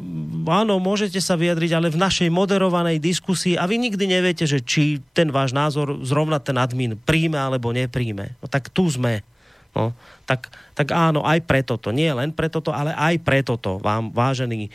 áno, môžete sa vyjadriť, ale v našej moderovanej diskusii a vy nikdy neviete, že či ten váš názor zrovna ten admin príjme alebo nepríjme. No tak tu sme. No, tak, tak áno, aj preto to. Nie len preto to, ale aj preto to vám, vážení e,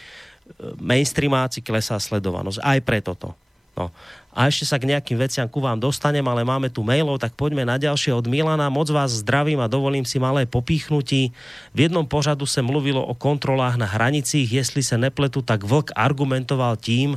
mainstreamáci, klesá sledovanosť. Aj preto to. No. A ešte sa k nejakým veciam ku vám dostanem, ale máme tu mailov, tak poďme na ďalšie od Milana. Moc vás zdravím a dovolím si malé popíchnutí. V jednom pořadu sa mluvilo o kontrolách na hranicích. Jestli sa nepletu, tak Vlk argumentoval tím,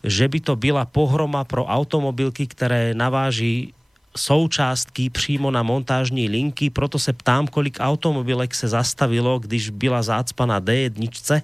že by to byla pohroma pro automobilky, ktoré naváží součástky přímo na montážní linky, proto se ptám, kolik automobilek se zastavilo, když byla zácpa na D1,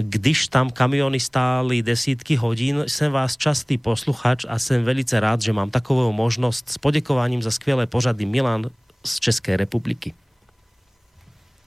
když tam kamiony stály desítky hodín. Jsem vás častý posluchač a jsem velice rád, že mám takovou možnost s poděkováním za skvělé pořady Milan z České republiky.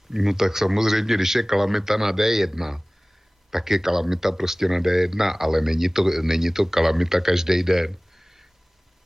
No tak samozřejmě, když je kalamita na D1, tak je kalamita prostě na D1, ale není to, není to kalamita každý den.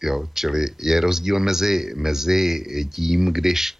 Jo, čili je rozdíl mezi, mezi tím, když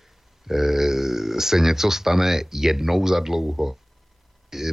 e, se něco stane jednou za dlouho,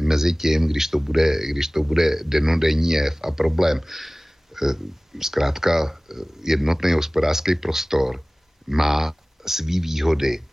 mezi tím, když to bude, když to bude denodenní jev a problém. E, zkrátka jednotný hospodářský prostor má svý výhody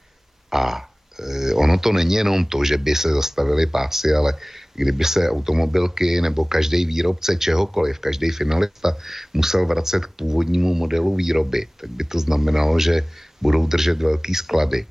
a e, ono to není jenom to, že by se zastavili pásy, ale kdyby se automobilky nebo každý výrobce čehokoliv, každý finalista musel vracet k původnímu modelu výroby, tak by to znamenalo, že budou držet velký sklady.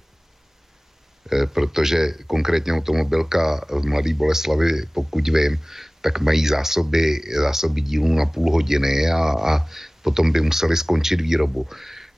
E, protože konkrétně automobilka v Mladé Boleslavi, pokud vím, tak mají zásoby, zásoby dílů na půl hodiny a, a potom by museli skončit výrobu.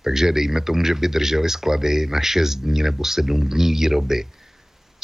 Takže dejme tomu, že by drželi sklady na 6 dní nebo 7 dní výroby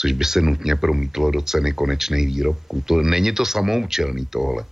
což by se nutně promítlo do ceny konečných výrobků. To, není to samoučelný tohle.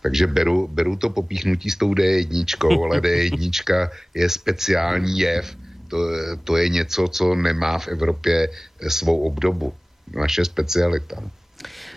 Takže beru, beru to popíchnutí s tou D1, ale D1 je speciální jev. To, to je něco, co nemá v Evropě svou obdobu. Naše specialita.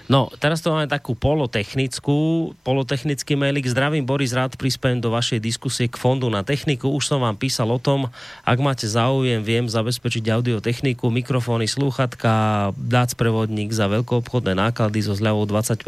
No, teraz to máme takú polotechnickú, polotechnický mailik. Zdravím, Boris, rád prispiem do vašej diskusie k fondu na techniku. Už som vám písal o tom, ak máte záujem, viem zabezpečiť audiotechniku, mikrofóny, slúchatka, dát prevodník za veľkoobchodné náklady so zľavou 25%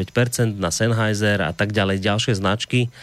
na Sennheiser a tak ďalej, ďalšie značky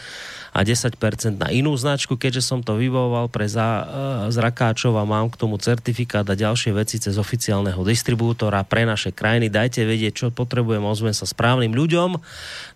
a 10% na inú značku, keďže som to vybavoval pre za, e, zrakáčov a mám k tomu certifikát a ďalšie veci cez oficiálneho distribútora pre naše krajiny. Dajte vedieť, čo potrebujem, ozvem sa správnym ľuďom.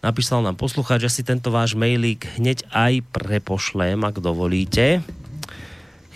Napísal nám poslucháč, že si tento váš mailík hneď aj prepošlem, ak dovolíte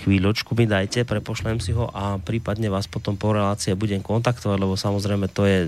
chvíľočku mi dajte, prepošlem si ho a prípadne vás potom po relácii budem kontaktovať, lebo samozrejme to je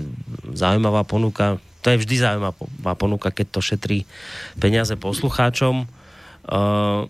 zaujímavá ponuka to je vždy zaujímavá ponuka, keď to šetrí peniaze poslucháčom. Uh,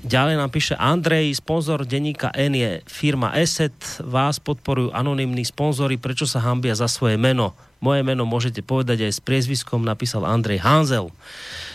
Ďalej nám píše Andrej, sponzor denníka N je firma Eset, vás podporujú anonimní sponzory, prečo sa hambia za svoje meno? Moje meno môžete povedať aj s priezviskom, napísal Andrej Hanzel.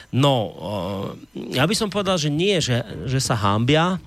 No, uh, ja by som povedal, že nie, že, že sa hambia.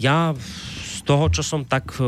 Ja toho, čo som tak e,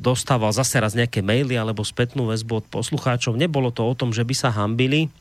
dostával zase raz nejaké maily alebo spätnú väzbu od poslucháčov, nebolo to o tom, že by sa hambili,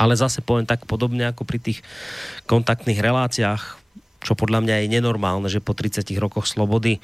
ale zase poviem tak podobne ako pri tých kontaktných reláciách, čo podľa mňa je nenormálne, že po 30 rokoch slobody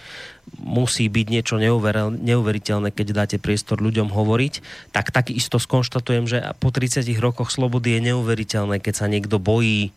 musí byť niečo neuveriteľné, keď dáte priestor ľuďom hovoriť, tak takisto skonštatujem, že po 30 rokoch slobody je neuveriteľné, keď sa niekto bojí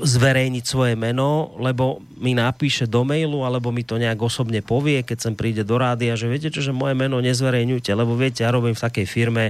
zverejniť svoje meno, lebo mi napíše do mailu, alebo mi to nejak osobne povie, keď sem príde do rádia, že viete čo, že moje meno nezverejňujte, lebo viete, ja robím v takej firme,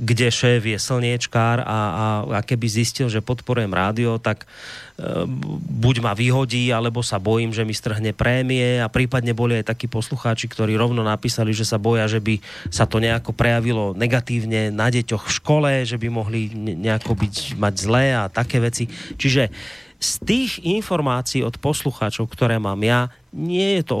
kde šéf je slniečkár a, a, a keby zistil, že podporujem rádio, tak e, buď ma vyhodí, alebo sa bojím, že mi strhne prémie a prípadne boli aj takí poslucháči, ktorí rovno napísali, že sa boja, že by sa to nejako prejavilo negatívne na deťoch v škole, že by mohli nejako byť, mať zlé a také veci. Čiže z tých informácií od poslucháčov, ktoré mám ja, nie je to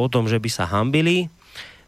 o tom, že by sa hambili,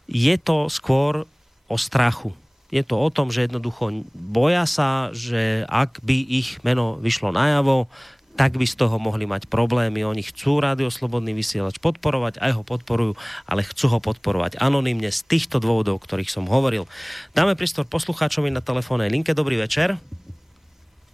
je to skôr o strachu. Je to o tom, že jednoducho boja sa, že ak by ich meno vyšlo najavo, tak by z toho mohli mať problémy. Oni chcú Rádio Slobodný vysielač podporovať, aj ho podporujú, ale chcú ho podporovať anonymne z týchto dôvodov, o ktorých som hovoril. Dáme prístor poslucháčovi na telefónnej linke. Dobrý večer.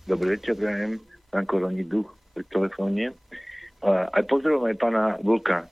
Dobrý večer, prajem. Pán Koroni Duch pri telefóne. Aj pozdravujem aj pána Vlka.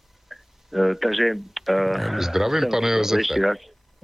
E, takže... E, Zdravím, pane Jozefe.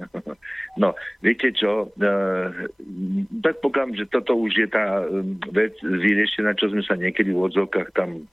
No, viete čo, e, tak pokladám, že toto už je tá vec vyriešená, čo sme sa niekedy v odzovkách tam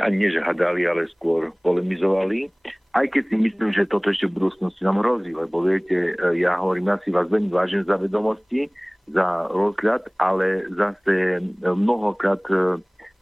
ani nie že hadali, ale skôr polemizovali. Aj keď si myslím, že toto ešte v budúcnosti nám hrozí, lebo viete, ja hovorím, ja si vás veľmi vážim za vedomosti, za rozhľad, ale zase mnohokrát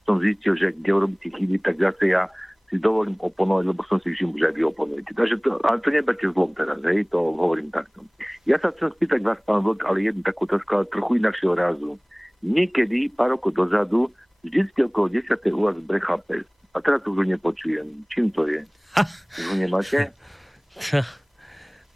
som zistil, že kde urobíte chyby, tak zase ja si dovolím oponovať, lebo som si všimol, že aj vy oponujete. Takže to, ale to neberte zlom teraz, hej, to hovorím takto. Ja sa chcem spýtať vás, pán Vlk, ale jednu takú otázku, ale trochu inakšieho rázu. Niekedy, pár rokov dozadu, vždy okolo 10. u vás brecha pes. A teraz už ho nepočujem. Čím to je? Už ho nemáte?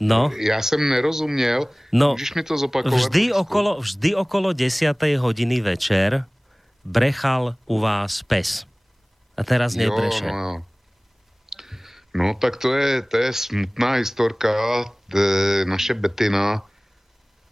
No. Já jsem nerozuměl. No, Můžeš mi to zopakovat? Vždy okolo, vždy okolo 10. hodiny večer brechal u vás pes. A teraz nebreše. Jo, no, jo. no tak to je, to je smutná historka. T, naše Betina,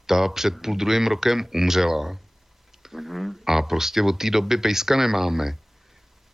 ta před půl druhým rokem umřela. Mhm. A prostě od té doby pejska nemáme.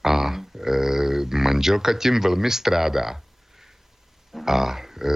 A e, manželka tím velmi strádá. A e,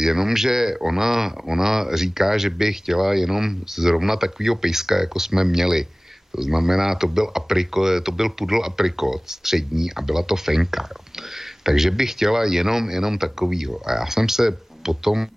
jenomže ona, ona říká, že by chtěla jenom zrovna takového pejska, jako jsme měli. To znamená, to byl, apriko, to byl pudl aprikot střední a byla to fenka. Jo. Takže bych chtěla jenom, jenom takovýho. A já jsem se potom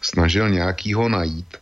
snažil nějakýho najít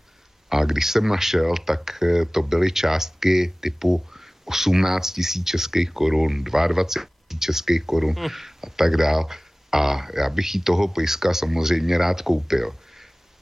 a když jsem našel, tak eh, to byly částky typu 18 tisíc českých korun, 22 tisíc českých korun a tak dál. A já bych jí toho pejska samozřejmě rád koupil.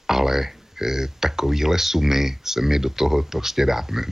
Ale e, takovýhle sumy se mi do toho prostě dát ne.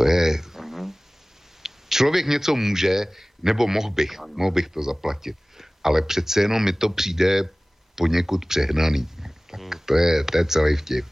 To je... Člověk něco může, nebo mohl bych, mohl bych to zaplatit. Ale přece jenom mi to přijde poněkud přehnaný. Tak to je, to je celý vtip.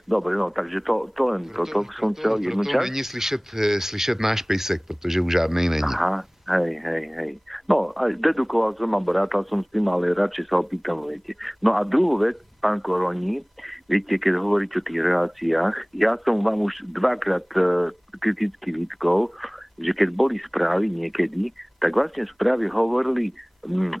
Dobre, no, takže to, to len toto som chcel jednu proto časť. není slyšet, eh, slyšet náš pejsek, protože už žádnej není. Aha, hej, hej, hej. No, aj dedukoval som, alebo rátal som s tým, ale radšej sa opýtam, viete. No a druhú vec, pán Koroni, viete, keď hovoríte o tých reláciách, ja som vám už dvakrát e, kriticky vytkol, že keď boli správy niekedy, tak vlastne správy hovorili mm,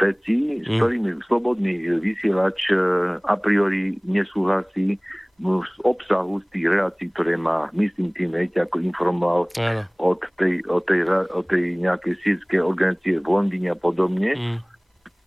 veci, s ktorými slobodný vysielač e, a priori nesúhlasí m, z obsahu z tých relácií, ktoré má, myslím tým, viete, ako informoval od tej, od tej, od tej nejakej sírskej organizácie v Londýne a podobne, Mm.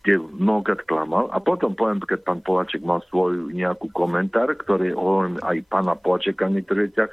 Kde mnohokrát klamal. A potom poviem, keď pán Polaček mal svoj nejakú komentár, ktorý hovorím aj pána Polačeka v niektorých veciach,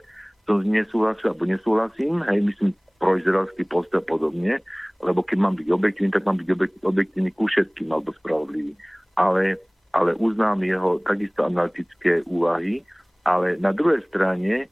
som nesúhlasil, alebo nesúhlasím, hej, myslím proizraelský postoj podobne, lebo keď mám byť objektívny, tak mám byť objek- objektívny ku všetkým, alebo spravodlivý. Ale, ale uznám jeho takisto analytické úvahy, ale na druhej strane e,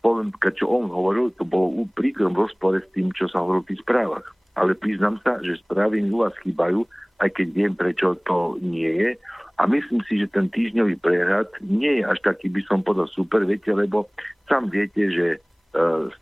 poviem, keď čo on hovoril, to bolo v rozpore s tým, čo sa hovorilo v tých správach. Ale priznám sa, že správy u vás chýbajú, aj keď viem, prečo to nie je. A myslím si, že ten týždňový prehľad nie je až taký, by som povedal, super, viete, lebo sám viete, že e,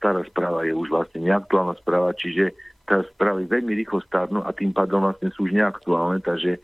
stará správa je už vlastne neaktuálna správa, čiže tá správy veľmi rýchlo starnú a tým pádom vlastne sú už neaktuálne, takže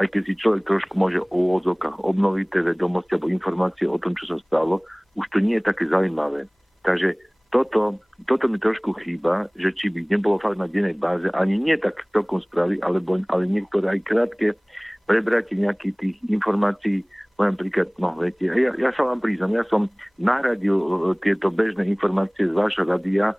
aj keď si človek trošku môže o úvodzokách obnoviť tie vedomosti alebo informácie o tom, čo sa stalo, už to nie je také zaujímavé. Takže toto, toto mi trošku chýba, že či by nebolo fakt na dennej báze, ani nie tak celkom správy, alebo, ale niektoré aj krátke prebratie nejakých tých informácií, poviem príklad, no viete, ja, ja sa vám priznam, ja som nahradil e, tieto bežné informácie z vášho radia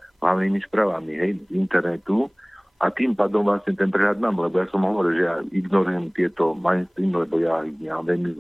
hlavnými správami, hej, z internetu. A tým pádom vlastne ten prehľad mám, lebo ja som hovoril, že ja ignorujem tieto mainstream, lebo ja nemám veľmi,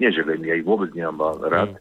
nie že veľmi, ja ich vôbec nemám rád.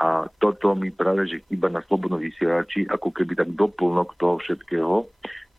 A toto mi práve, že chýba na slobodnom vysielači, ako keby tak doplnok toho všetkého,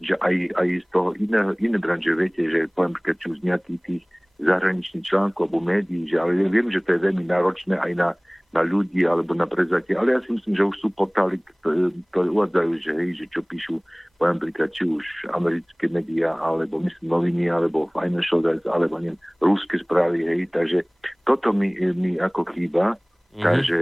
že aj, aj z toho iného, iné branže, viete, že poviem, keď či už z nejakých tých zahraničných článkov alebo médií, že ale ja viem, že to je veľmi náročné aj na, na ľudí alebo na prezatie, ale ja si myslím, že už sú portály, ktoré, uvádzajú, že hej, že čo píšu, poviem príklad, či už americké médiá, alebo myslím noviny, alebo Financial Times, alebo neviem, rúske správy, hej, takže toto mi, mi ako chýba, mm-hmm. takže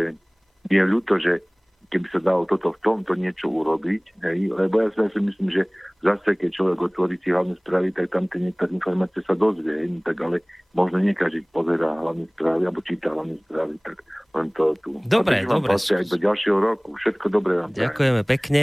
je ľúto, že keby sa dalo toto v tomto niečo urobiť, hej, lebo ja si, myslím, že zase, keď človek otvorí si hlavné správy, tak tam tie niektoré informácie sa dozvie, hej, no tak ale možno nie každý pozerá hlavné správy, alebo číta hlavné správy, tak len to tu. Dobre, dobre. aj do ďalšieho roku. Všetko dobré vám prajem. Ďakujeme pekne.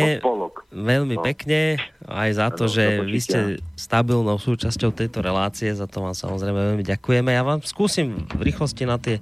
Veľmi No. pekne aj za to, Áno, že do vy ste stabilnou súčasťou tejto relácie, za to vám samozrejme veľmi ďakujeme. Ja vám skúsim v rýchlosti na tie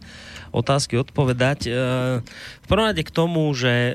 otázky odpovedať. E, V prvom rade k tomu, že e,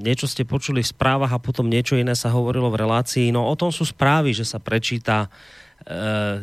niečo ste počuli v správach a potom niečo iné sa hovorilo v relácii. No o tom sú správy, že sa prečíta e,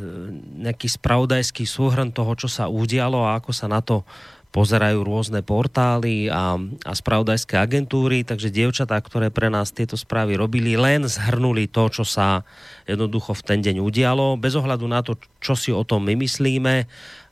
nejaký spravodajský súhrn toho, čo sa udialo a ako sa na to pozerajú rôzne portály a, a spravodajské agentúry, takže dievčatá, ktoré pre nás tieto správy robili, len zhrnuli to, čo sa jednoducho v ten deň udialo, bez ohľadu na to, čo si o tom my myslíme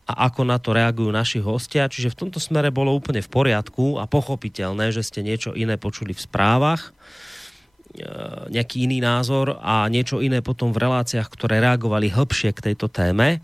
a ako na to reagujú naši hostia. Čiže v tomto smere bolo úplne v poriadku a pochopiteľné, že ste niečo iné počuli v správach e, nejaký iný názor a niečo iné potom v reláciách, ktoré reagovali hĺbšie k tejto téme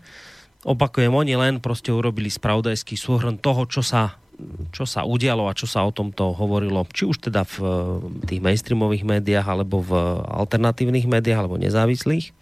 opakujem, oni len proste urobili spravodajský súhrn toho, čo sa, čo sa udialo a čo sa o tomto hovorilo, či už teda v tých mainstreamových médiách, alebo v alternatívnych médiách, alebo nezávislých.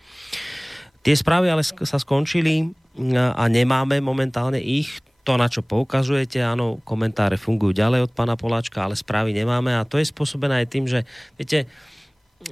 Tie správy ale sa skončili a nemáme momentálne ich. To, na čo poukazujete, áno, komentáre fungujú ďalej od pána Poláčka, ale správy nemáme a to je spôsobené aj tým, že viete, E,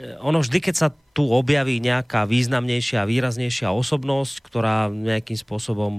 ono vždy, keď sa tu objaví nejaká významnejšia a výraznejšia osobnosť, ktorá nejakým spôsobom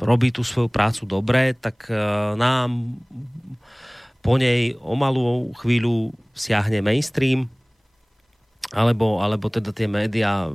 robí tú svoju prácu dobre, tak e, nám po nej o malú chvíľu siahne mainstream, alebo, alebo teda tie médiá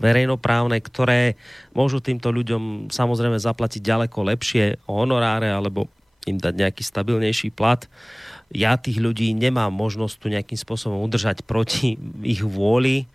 verejnoprávne, ktoré môžu týmto ľuďom samozrejme zaplatiť ďaleko lepšie honoráre, alebo im dať nejaký stabilnejší plat. Uh, ja tých ľudí nemám možnosť tu nejakým spôsobom udržať proti ich vôli.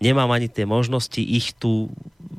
Nemám ani tie možnosti ich tu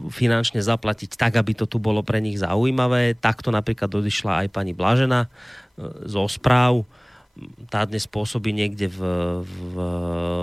finančne zaplatiť tak, aby to tu bolo pre nich zaujímavé. Takto napríklad odišla aj pani Blažena e, zo správ. Tá dnes pôsobí niekde v, v,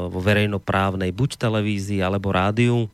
vo verejnoprávnej buď televízii alebo rádiu.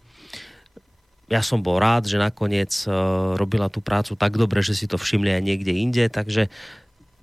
Ja som bol rád, že nakoniec uh, robila tú prácu tak dobre, že si to všimli aj niekde inde, takže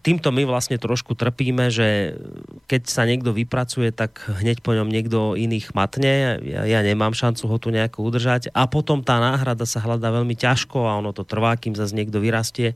týmto my vlastne trošku trpíme, že keď sa niekto vypracuje, tak hneď po ňom niekto iný chmatne. Ja, ja nemám šancu ho tu nejako udržať. A potom tá náhrada sa hľadá veľmi ťažko a ono to trvá, kým zase niekto vyrastie.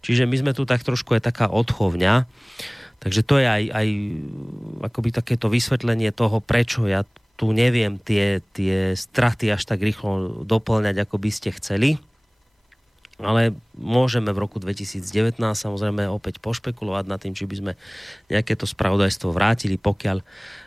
Čiže my sme tu tak trošku je taká odchovňa. Takže to je aj, aj akoby takéto vysvetlenie toho, prečo ja tu neviem tie, tie straty až tak rýchlo doplňať, ako by ste chceli ale môžeme v roku 2019 samozrejme opäť pošpekulovať nad tým, či by sme nejaké to spravodajstvo vrátili, pokiaľ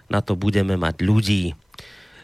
na to budeme mať ľudí.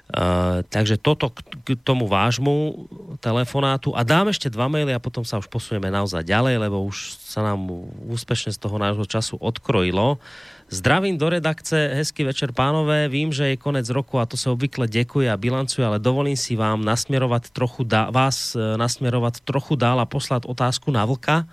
Uh, takže toto k, k tomu vášmu telefonátu a dám ešte dva maily a potom sa už posunieme naozaj ďalej, lebo už sa nám úspešne z toho nášho času odkrojilo. Uh, Zdravím do redakce, hezký večer pánové, vím, že je konec roku a to sa obvykle dekuje a bilancuje, ale dovolím si vám nasmerovať trochu dá, vás e, nasmerovať trochu dál a poslať otázku na Vlka.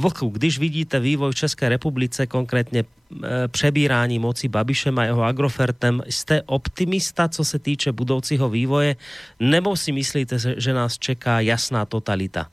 Vlku, když vidíte vývoj v České republice, konkrétně e, přebírání moci Babišem a jeho Agrofertem, jste optimista, co se týče budoucího vývoje, nebo si myslíte, že nás čeká jasná totalita?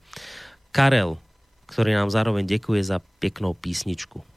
Karel, ktorý nám zároveň děkuje za pěknou písničku.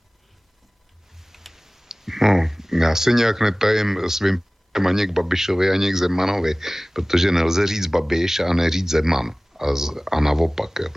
No, já se nějak netajím svým ani k Babišovi, ani k Zemanovi, protože nelze říct Babiš a neříct Zeman a, z, a naopak. Jo.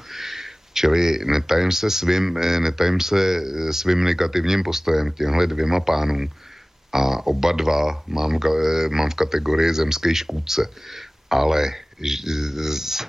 Čili netajím se, svým, eh, netajím se eh, svým negativním postojem těmhle dvěma pánům a oba dva mám, eh, mám v kategorii zemské škůdce. Ale z,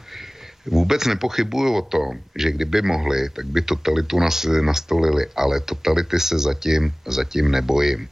Vůbec nepochybuju o tom, že kdyby mohli, tak by totalitu nas, nastolili, ale totality se zatím, zatím nebojím.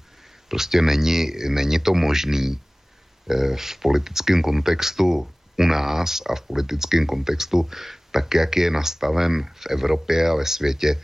Prostě není, není to možný eh, v politickém kontextu u nás a v politickém kontextu tak, jak je nastaven v Evropě a ve světě,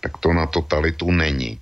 tak to na totalitu není.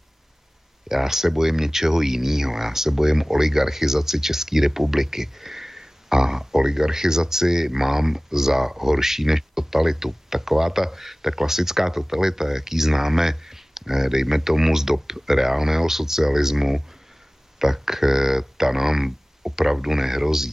Já se bojím něčeho jiného. Já se bojím oligarchizaci České republiky a oligarchizaci mám za horší než totalitu. Taková ta, ta klasická totalita, jaký známe, eh, dejme tomu z dob reálného socialismu, tak eh, ta nám opravdu nehrozí.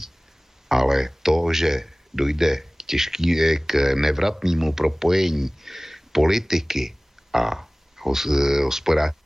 Ale to, že dojde k, těžký, eh, k nevratnému propojení politiky a hospodářství,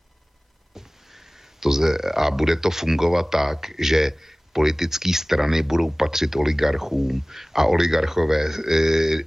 a bude to fungovat tak, že politické strany budou patřit oligarchům a oligarchové e,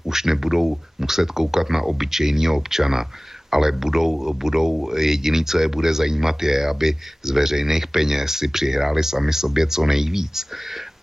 už nebudou muset koukat na obyčejného občana, ale budou, budou jediný, co je bude zajímat, je, aby z veřejných peněz si přihráli sami sobě co nejvíc.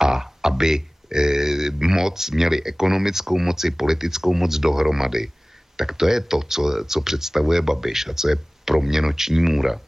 A aby e, moc, měli ekonomickou moc i politickou moc dohromady, tak to je to, co, co představuje Babiš a co je pro mě noční můra.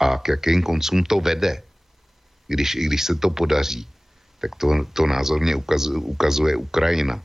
A k jakým koncům to vede když, i když se to podaří, tak to, to názorně ukazuje, ukazuje Ukrajina.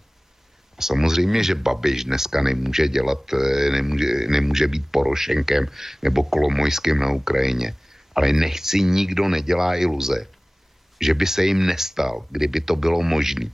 A samozřejmě, že Babiš dneska nemůže dělat, eh, nemůže, nemůže být Porošenkem nebo Kolomojským na Ukrajině. Ale nechci, nikdo nedělá iluze, že by se jim nestal, kdyby to bylo možné.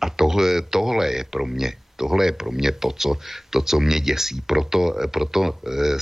A tohle, tohle je pro mě tohle je pro mě to, co, to, co mě děsí. Proto, proto eh,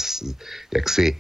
jak si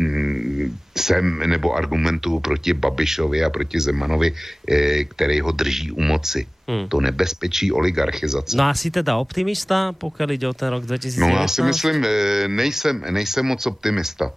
mm, jsem nebo argumentuju proti Babišovi a proti Zemanovi, eh, který ho drží u moci. Hmm. To nebezpečí oligarchizace. No a si teda optimista, pokud jde o ten rok 2019? No já si myslím, eh, nejsem, nejsem moc optimista.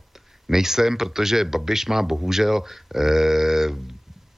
Nejsem, protože Babiš má bohužel eh,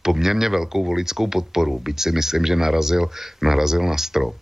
poměrně velkou volickou podporu, byť si myslím, že narazil, narazil na strop.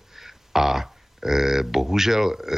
A e, bohužel e,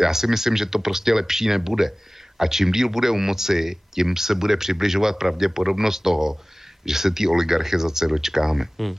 já si myslím, že to prostě lepší nebude. A čím díl bude u moci, tím se bude přibližovat pravděpodobnost toho, že se té oligarchizace dočkáme. Hmm.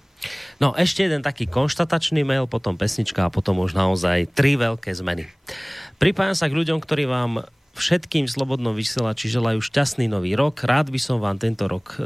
No ešte jeden taký konštatačný mail, potom pesnička a potom už naozaj tri veľké zmeny. Pripájam sa k ľuďom, ktorí vám všetkým slobodnom vysielači želajú šťastný nový rok. Rád by som vám tento rok, e,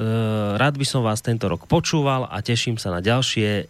rád by som vás tento rok počúval a teším sa na ďalšie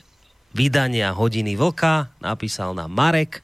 vydania Hodiny Vlka. Napísal nám Marek.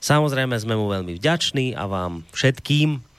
Samozrejme sme mu veľmi vďační a vám všetkým,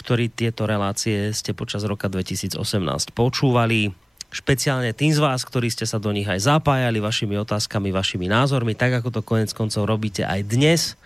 ktorí tieto relácie ste počas roka 2018 počúvali. Špeciálne tým z vás, ktorí ste sa do nich aj zapájali vašimi otázkami, vašimi názormi, tak ako to konec koncov robíte aj dnes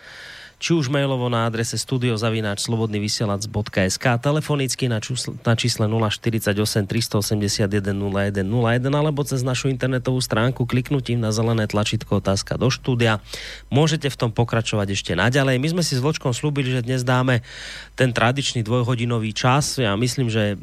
či už mailovo na adrese studiozavináč.slobodnyvysielac.sk telefonicky na, čísle, na čísle 048 381 0101 alebo cez našu internetovú stránku kliknutím na zelené tlačítko otázka do štúdia. Môžete v tom pokračovať ešte naďalej. My sme si s Vlčkom slúbili, že dnes dáme ten tradičný dvojhodinový čas. Ja myslím, že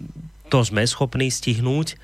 to sme schopní stihnúť,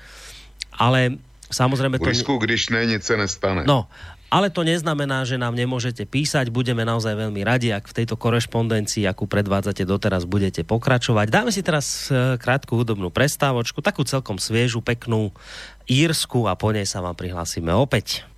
ale samozrejme... To... Borisku, když ne, nic se nestane. No, ale to neznamená, že nám nemôžete písať. Budeme naozaj veľmi radi, ak v tejto korešpondencii, akú predvádzate doteraz, budete pokračovať. Dáme si teraz e, krátku hudobnú prestávočku, takú celkom sviežu, peknú írsku a po nej sa vám prihlásime opäť.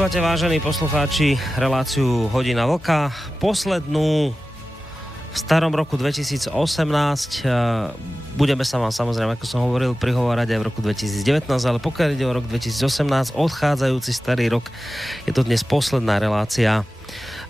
Počúvate, vážení poslucháči, reláciu Hodina Vlka. Poslednú v starom roku 2018. Budeme sa vám samozrejme, ako som hovoril, prihovárať aj v roku 2019, ale pokiaľ ide o rok 2018, odchádzajúci starý rok, je to dnes posledná relácia.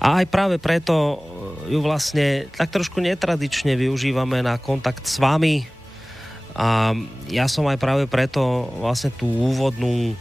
A aj práve preto ju vlastne tak trošku netradične využívame na kontakt s vami. A ja som aj práve preto vlastne tú úvodnú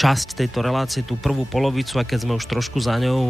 časť tejto relácie, tú prvú polovicu, a keď sme už trošku za ňou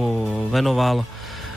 venoval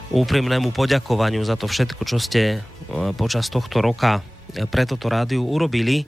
úprimnému poďakovaniu za to všetko, čo ste e, počas tohto roka pre toto rádiu urobili.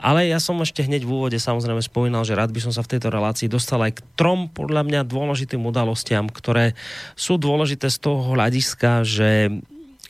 ale ja som ešte hneď v úvode samozrejme spomínal, že rád by som sa v tejto relácii dostal aj k trom podľa mňa dôležitým udalostiam, ktoré sú dôležité z toho hľadiska, že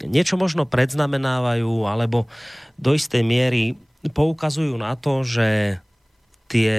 niečo možno predznamenávajú alebo do istej miery poukazujú na to, že tie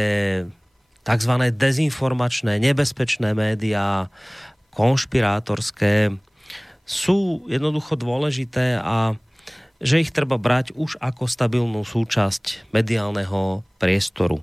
tzv. dezinformačné, nebezpečné médiá, konšpirátorské, sú jednoducho dôležité a že ich treba brať už ako stabilnú súčasť mediálneho priestoru.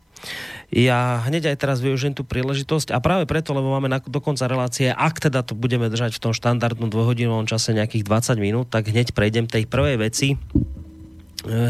Ja hneď aj teraz využijem tú príležitosť a práve preto, lebo máme na, do konca relácie, ak teda to budeme držať v tom štandardnom dvojhodinovom čase nejakých 20 minút, tak hneď prejdem tej prvej veci, e,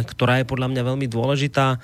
ktorá je podľa mňa veľmi dôležitá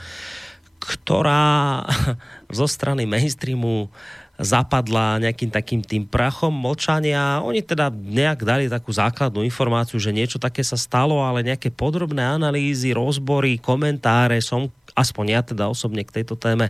ktorá zo strany mainstreamu zapadla nejakým takým tým prachom mlčania. Oni teda nejak dali takú základnú informáciu, že niečo také sa stalo, ale nejaké podrobné analýzy, rozbory, komentáre som, aspoň ja teda osobne k tejto téme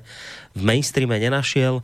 v mainstreame nenašiel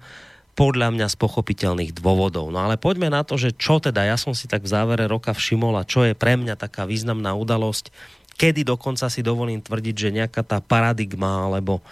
podľa mňa z pochopiteľných dôvodov. No ale poďme na to, že čo teda, ja som si tak v závere roka všimol a čo je pre mňa taká významná udalosť, kedy dokonca si dovolím tvrdiť, že nejaká tá paradigma alebo,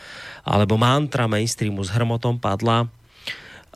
alebo mantra mainstreamu s hrmotom padla.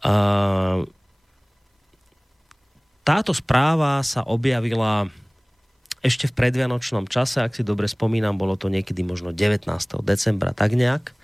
Uh, táto správa sa objavila ešte v predvianočnom čase, ak si dobre spomínam, bolo to niekedy možno 19. decembra, tak nejak,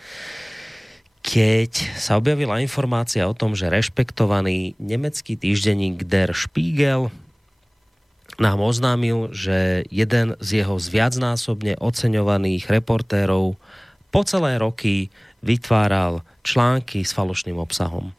keď sa objavila informácia o tom, že rešpektovaný nemecký týždenník Der Spiegel nám oznámil, že jeden z jeho zviacnásobne oceňovaných reportérov po celé roky vytváral články s falošným obsahom.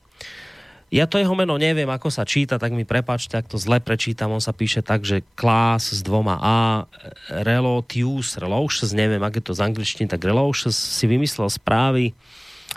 Ja to jeho meno neviem, ako sa číta, tak mi prepačte, ak to zle prečítam. On sa píše tak, že Klaas s dvoma A, Relotius, Relotius, neviem, aké to z angličtiny, tak Relotius si vymyslel správy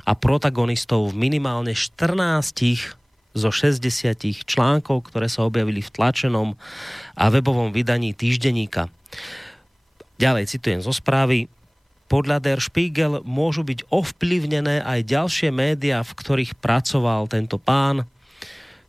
a protagonistov v minimálne 14 zo 60 článkov, ktoré sa objavili v tlačenom a webovom vydaní týždenníka. Ďalej citujem zo správy. Podľa Der Spiegel môžu byť ovplyvnené aj ďalšie médiá, v ktorých pracoval tento pán,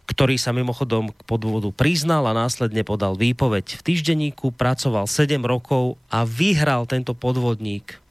ktorý sa mimochodom k podvodu priznal a následne podal výpoveď. V týždenníku pracoval 7 rokov a vyhral tento podvodník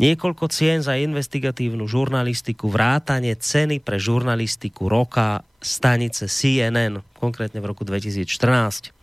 Niekoľko cien za investigatívnu žurnalistiku, vrátanie ceny pre žurnalistiku roka stanice CNN, konkrétne v roku 2014.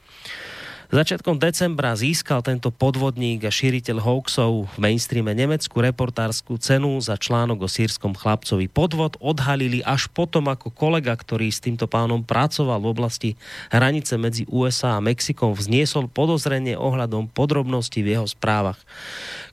Začiatkom decembra získal tento podvodník a šíriteľ hoaxov v mainstreame nemeckú reportárskú cenu za článok o sírskom chlapcovi. Podvod odhalili až potom, ako kolega, ktorý s týmto pánom pracoval v oblasti hranice medzi USA a Mexikom, vzniesol podozrenie ohľadom podrobností v jeho správach.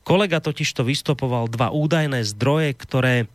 Kolega totižto vystopoval dva údajné zdroje, ktoré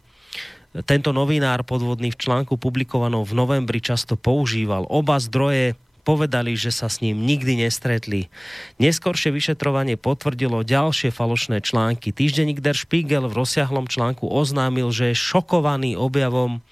tento novinár podvodný v článku publikovanom v novembri často používal. Oba zdroje povedali, že sa s ním nikdy nestretli. Neskoršie vyšetrovanie potvrdilo ďalšie falošné články. Týždenník Der Spiegel v rozsiahlom článku oznámil, že je šokovaný objavom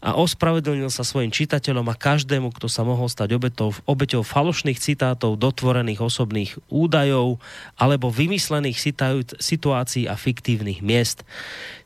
a ospravedlnil sa svojim čitateľom a každému, kto sa mohol stať obetou, obeťou falošných citátov, dotvorených osobných údajov alebo vymyslených situácií a fiktívnych miest.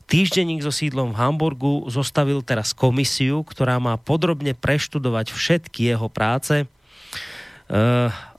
Týždenník so sídlom v Hamburgu zostavil teraz komisiu, ktorá má podrobne preštudovať všetky jeho práce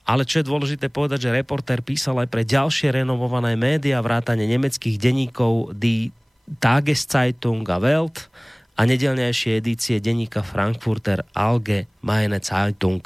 ale čo je dôležité povedať, že reportér písal aj pre ďalšie renovované médiá, vrátane nemeckých denníkov Die Tageszeitung a Welt a nedelnejšie edície denníka Frankfurter Allgemeine Zeitung.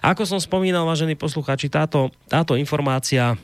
Ako som spomínal, vážení poslucháči, táto, táto informácia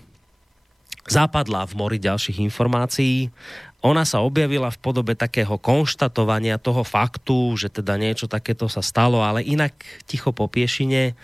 zapadla v mori ďalších informácií. Ona sa objavila v podobe takého konštatovania toho faktu, že teda niečo takéto sa stalo, ale inak ticho po piešine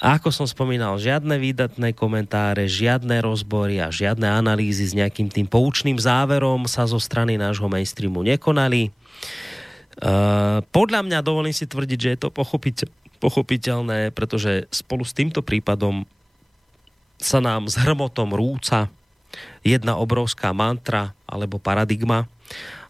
ako som spomínal, žiadne výdatné komentáre, žiadne rozbory a žiadne analýzy s nejakým tým poučným záverom sa zo strany nášho mainstreamu nekonali. podľa mňa dovolím si tvrdiť, že je to pochopiteľ, pochopiteľné, pretože spolu s týmto prípadom sa nám s hrmotom rúca jedna obrovská mantra alebo paradigma.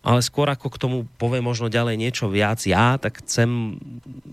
Ale skôr ako k tomu poviem možno ďalej niečo viac ja, tak chcem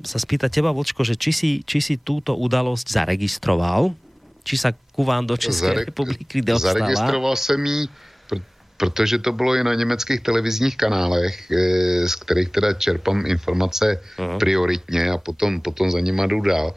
sa spýtať teba, Vlčko, že či si, či si túto udalosť zaregistroval, či sa ku vám do České Zare- republiky dostala. Zaregistroval jsem ji, pr- protože to bylo i na německých televizních kanálech, e, z kterých teda čerpám informace uh-huh. prioritně a potom, potom za nima jdu dál.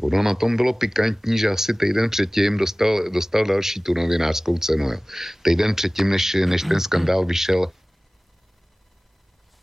Ono na tom bylo pikantní, že asi týden předtím dostal, dostal další tu novinářskou cenu. Jo. Týden předtím, než, než ten skandál vyšel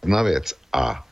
na věc. A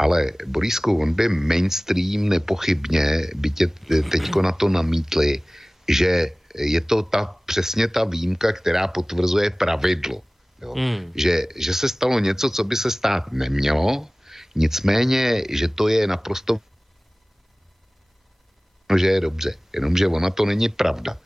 ale Borisku, on by mainstream nepochybně, by tě teďko na to namítli, že je to ta, přesně ta výjimka, která potvrzuje pravidlo. Jo? Mm. Že, že se stalo něco, co by se stát nemělo, nicméně, že to je naprosto že je dobře, jenomže ona to není pravda.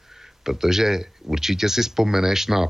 Protože určitě si vzpomeneš na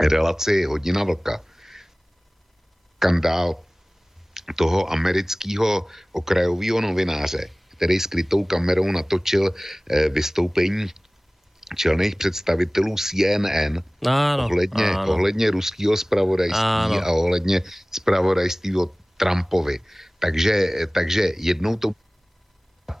relaci Hodina vlka. Skandál toho amerického okrajového novináře, který skrytou kamerou natočil eh, vystoupení čelných představitelů CNN ano, ohledně, ano. ohledně ruského spravodajství ano. a ohledně spravodajství o Trumpovi. Takže, takže jednou to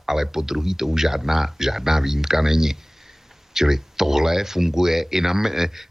ale po druhý to už žádná, žádná výjimka není. Čili tohle funguje i na,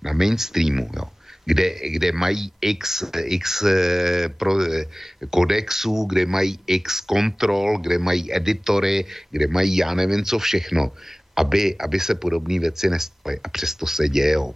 na mainstreamu. Jo kde, kde mají x, x eh, pro, eh, kodexů, kde mají x kontrol, kde mají editory, kde mají já nevím co všechno, aby, aby se podobné věci nestaly. A přesto se dějou.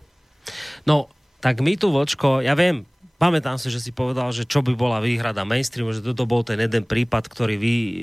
No, tak my tu, Vočko, ja viem, pamätám si, že si povedal, že čo by bola výhrada mainstreamu, že toto bol ten jeden prípad, ktorý vy, e,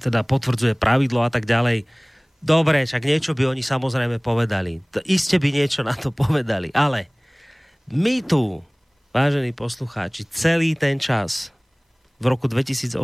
teda potvrdzuje pravidlo a tak ďalej. Dobre, však niečo by oni samozrejme povedali. Iste by niečo na to povedali, ale my tu, vážení poslucháči, celý ten čas v roku 2018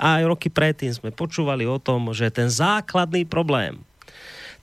a aj roky predtým sme počúvali o tom, že ten základný problém,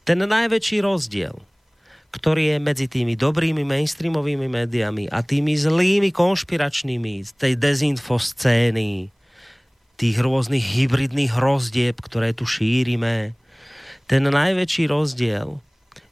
ten najväčší rozdiel, ktorý je medzi tými dobrými mainstreamovými médiami a tými zlými konšpiračnými tej dezinfo scény, tých rôznych hybridných rozdieb, ktoré tu šírime, ten najväčší rozdiel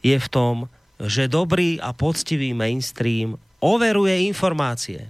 je v tom, že dobrý a poctivý mainstream overuje informácie,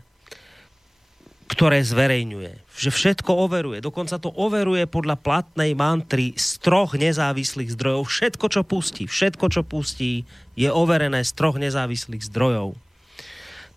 ktoré zverejňuje. Že všetko overuje. Dokonca to overuje podľa platnej mantry z troch nezávislých zdrojov. Všetko, čo pustí, všetko, čo pustí, je overené z troch nezávislých zdrojov.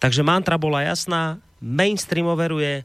Takže mantra bola jasná. Mainstream overuje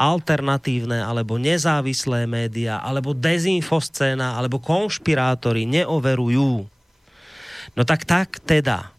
alternatívne alebo nezávislé médiá, alebo dezinfoscéna, alebo konšpirátori neoverujú No tak tak teda,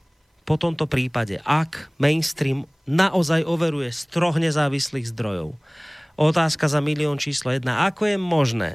po tomto prípade, ak mainstream naozaj overuje z troch nezávislých zdrojov, otázka za milión číslo jedna, ako je možné,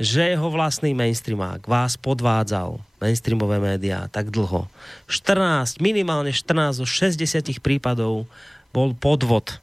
že jeho vlastný mainstreamák vás podvádzal, mainstreamové médiá, tak dlho. 14, minimálne 14 zo 60 prípadov bol podvod.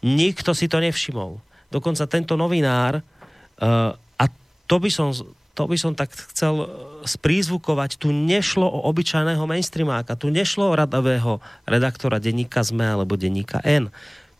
Nikto si to nevšimol. Dokonca tento novinár, uh, a to by som to by som tak chcel e, sprízvukovať, tu nešlo o obyčajného mainstreamáka, tu nešlo o radového redaktora denníka ZME alebo denníka N.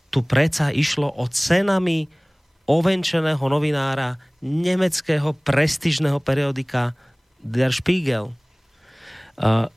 Tu preca išlo o cenami ovenčeného novinára nemeckého prestižného periodika Der Spiegel. Uh,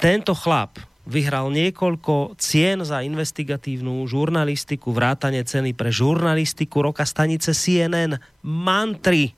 tento chlap vyhral niekoľko cien za investigatívnu žurnalistiku, vrátane ceny pre žurnalistiku roka stanice CNN, mantry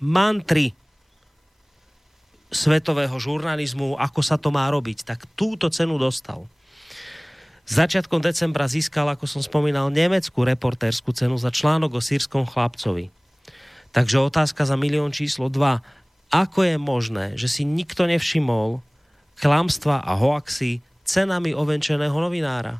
mantry svetového žurnalizmu, ako sa to má robiť, tak túto cenu dostal. Začiatkom decembra získal, ako som spomínal, nemeckú reportérskú cenu za článok o sírskom chlapcovi. Takže otázka za milión číslo 2. Ako je možné, že si nikto nevšimol klamstva a hoaxy cenami ovenčeného novinára?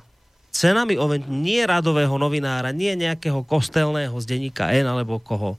Cenami oven... nie radového novinára, nie nejakého kostelného z denníka N alebo koho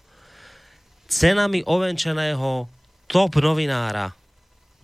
cenami ovenčeného top novinára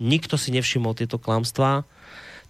nikto si nevšimol tieto klamstvá,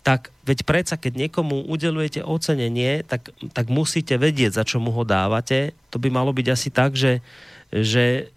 tak veď predsa, keď niekomu udelujete ocenenie, tak, tak musíte vedieť, za čo mu ho dávate. To by malo byť asi tak, že, že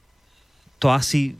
to asi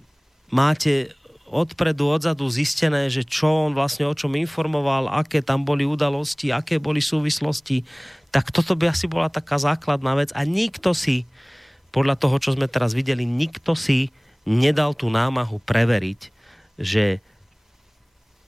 máte odpredu, odzadu zistené, že čo on vlastne o čom informoval, aké tam boli udalosti, aké boli súvislosti, Tak toto by asi bola taká základná vec a nikto si, podľa toho, čo sme teraz videli, nikto si nedal tú námahu preveriť, že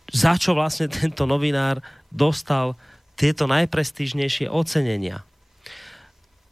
za čo vlastne tento novinár dostal tieto najprestížnejšie ocenenia.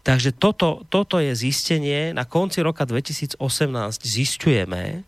Takže toto, toto je zistenie. Na konci roka 2018 zistujeme,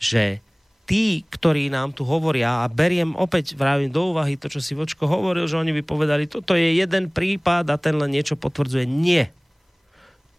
že tí, ktorí nám tu hovoria, a beriem opäť vravím do úvahy to, čo si Vočko hovoril, že oni by povedali, toto je jeden prípad a ten len niečo potvrdzuje. Nie.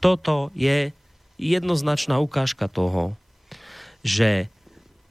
Toto je jednoznačná ukážka toho, že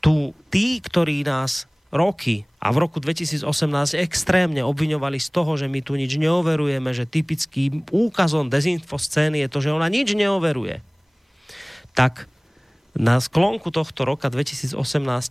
tu tí, ktorí nás roky a v roku 2018 extrémne obviňovali z toho, že my tu nič neoverujeme, že typickým úkazom dezinfoscény je to, že ona nič neoveruje. Tak na sklonku tohto roka 2018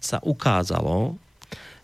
sa ukázalo,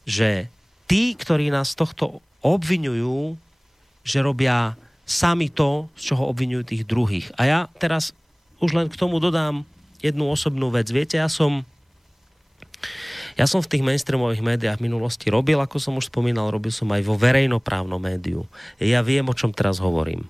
že tí, ktorí nás tohto obvinujú, že robia sami to, z čoho obvinujú tých druhých. A ja teraz už len k tomu dodám jednu osobnú vec. Viete, ja som ja som v tých mainstreamových médiách v minulosti robil, ako som už spomínal, robil som aj vo verejnoprávnom médiu. Ja viem, o čom teraz hovorím.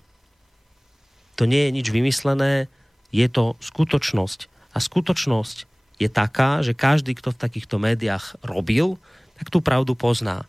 To nie je nič vymyslené, je to skutočnosť. A skutočnosť je taká, že každý, kto v takýchto médiách robil, tak tú pravdu pozná.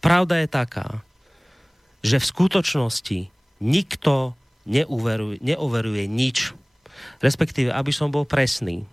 Pravda je taká, že v skutočnosti nikto neuveruje, neuveruje nič. Respektíve, aby som bol presný,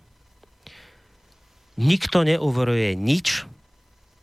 nikto neuveruje nič,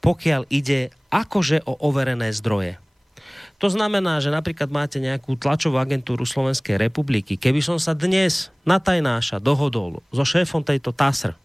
pokiaľ ide akože o overené zdroje. To znamená, že napríklad máte nejakú tlačovú agentúru Slovenskej republiky. Keby som sa dnes na tajnáša dohodol so šéfom tejto TASR,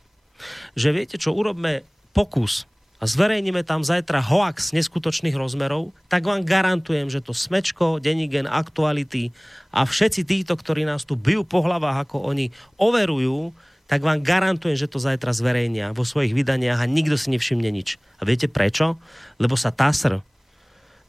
že viete čo, urobme pokus a zverejníme tam zajtra hoax neskutočných rozmerov, tak vám garantujem, že to smečko, denigen, aktuality a všetci títo, ktorí nás tu bijú po hlavách, ako oni overujú, tak vám garantujem, že to zajtra zverejnia vo svojich vydaniach a nikto si nevšimne nič. A viete prečo? Lebo sa TASR,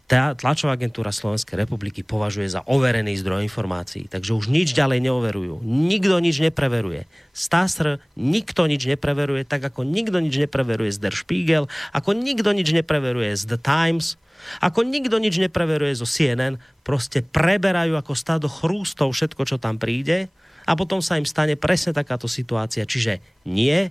tá tlačová agentúra Slovenskej republiky považuje za overený zdroj informácií. Takže už nič ďalej neoverujú. Nikto nič nepreveruje. Z TASR nikto nič nepreveruje, tak ako nikto nič nepreveruje z Der Spiegel, ako nikto nič nepreveruje z The Times, ako nikto nič nepreveruje zo CNN. Proste preberajú ako stádo chrústov všetko, čo tam príde a potom sa im stane presne takáto situácia. Čiže nie,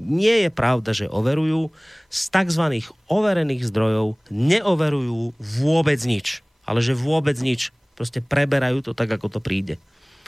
nie je pravda, že overujú. Z tzv. overených zdrojov neoverujú vôbec nič. Ale že vôbec nič. Proste preberajú to tak, ako to príde.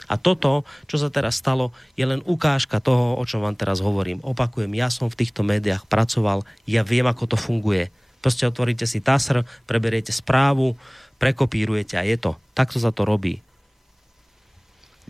A toto, čo sa teraz stalo, je len ukážka toho, o čom vám teraz hovorím. Opakujem, ja som v týchto médiách pracoval, ja viem, ako to funguje. Proste otvoríte si TASR, preberiete správu, prekopírujete a je to. Takto sa to robí.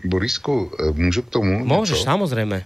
Borisku, eh, můžu k tomu? Můžeš, něco? samozřejmě.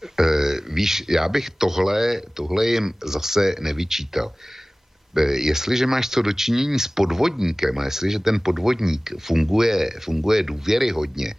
E, víš, já bych tohle, tohle jim zase nevyčítal. E, jestliže máš co dočinění s podvodníkem a jestliže ten podvodník funguje, funguje důvěryhodně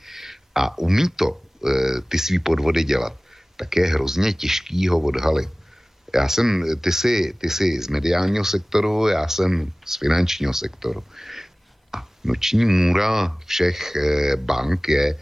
a umí to e, ty svý podvody dělat, tak je hrozně těžký ho odhalit. Já jsem, ty jsi, ty jsi z mediálního sektoru, já jsem z finančního sektoru noční můra všech eh, bank je,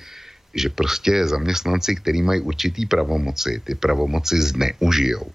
že prostě zaměstnanci, kteří mají určitý pravomoci, ty pravomoci zneužijou.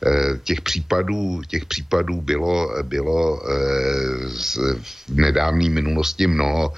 Eh, těch případů, těch případů bylo, bylo eh, v nedávné minulosti mnoho.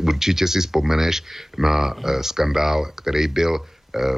Určitě si vzpomeneš na skandál, který byl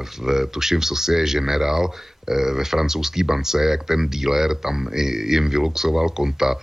v, tuším v Societe General Eh, ve francouzské bance, jak ten dealer tam jim vyluxoval konta.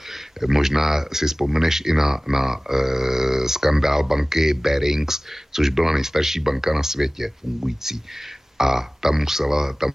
Možná si vzpomeneš i na, na uh, skandál banky Barings, což byla nejstarší banka na světě fungující. A tam musela, tam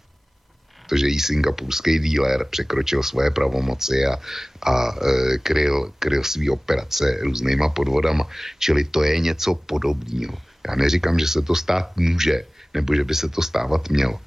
protože jí singapurský dealer překročil svoje pravomoci a, a e, kryl, kryl svý operace různýma podvodama. Čili to je něco podobného. Já neříkám, že se to stát může, nebo že by se to stávat mělo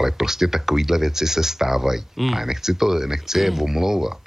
ale prostě takovýhle věci se stávají. Mm. A nechci, to, nechci je mm. omlouvat.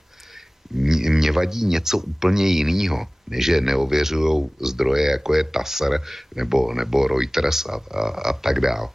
Mně vadí něco úplně jiného, než že neověřují zdroje, jako je TASR nebo, nebo Reuters a, a, a tak dále.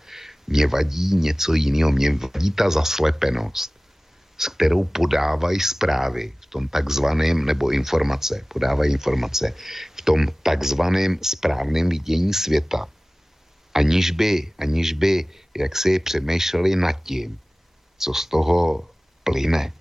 Mně vadí něco jiného, mně vadí ta zaslepenost, s kterou podávají zprávy v tom takzvaném, nebo informace, podávají informace v tom takzvaném správném vidění světa, aniž by, aniž by jak si přemýšleli nad tím, co z toho plyne.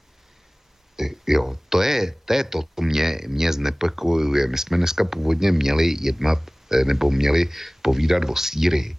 jo, to je to, je to co mě, mě znepokojuje. My jsme dneska původně měli jednat, eh, nebo měli povídat o Sýrii.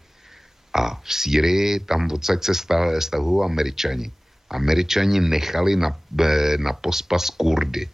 A v Sýrii tam odsaď se stahují američani. Američani nechali na, eh, na pospas Kurdy.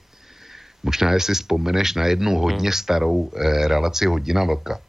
Možná, jestli vzpomeneš na jednu hodně hmm. starou eh, relaci Hodina vlka,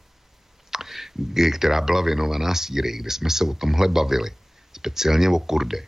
která byla věnovaná Sýrii, kde jsme se o tomhle bavili, speciálně o Kurdech.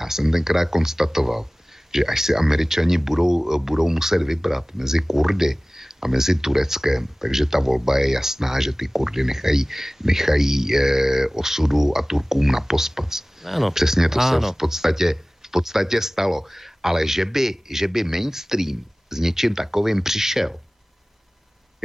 Já jsem tenkrát konstatoval, že až si američani budou, budou muset vybrat mezi Kurdy a mezi Tureckem, takže ta volba je jasná, že ty Kurdy nechají, nechají eh, osudu a Turkům na pospas. Ano. Přesně to ano. se v podstatě, v podstatě stalo. Ale že by, že by mainstream s něčím takovým přišel,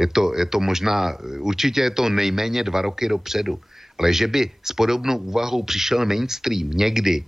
je to, je to možná, určitě je to nejméně dva roky dopředu, ale že by s podobnou úvahou přišel mainstream někdy,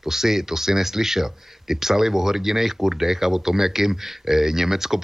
to si, to si neslyšel. Ty psali o hrdinných Kurdech a o tom, jak jim e, Německo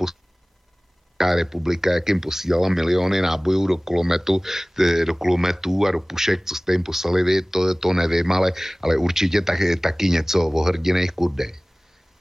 republika, jak jim posílala miliony nábojů do kulometu, e, do kulometů a do pušek, co jste jim poslali vy, to, to nevím, ale, ale určitě tak, taky něco o hrdinných Kurdech.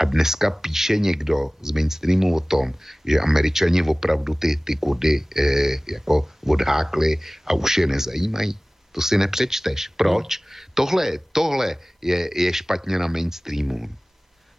A dneska píše někdo z mainstreamu o tom, že američani opravdu ty, ty Kurdy e, jako odhákli a už je nezajímají. To si nepřečteš. Proč? Tohle, tohle je, je špatně na mainstreamu.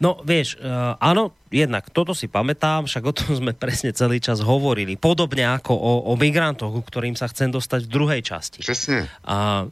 No vieš, uh, áno, jednak toto si pamätám, však o tom sme presne celý čas hovorili. Podobne ako o, o migrantoch, ku ktorým sa chcem dostať v druhej časti. Presne. A,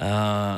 uh,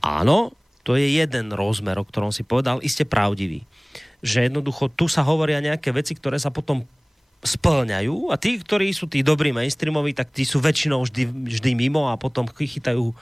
áno, to je jeden rozmer, o ktorom si povedal, iste pravdivý. Že jednoducho tu sa hovoria nejaké veci, ktoré sa potom splňajú a tí, ktorí sú tí dobrí mainstreamoví, tak tí sú väčšinou vždy, vždy mimo a potom chytajú e,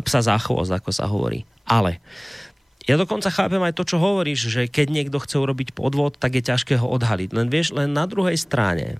psa za chvost, ako sa hovorí. Ale ja dokonca chápem aj to, čo hovoríš, že keď niekto chce urobiť podvod, tak je ťažké ho odhaliť. Len vieš, len na druhej strane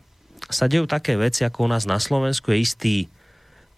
sa dejú také veci, ako u nás na Slovensku je istý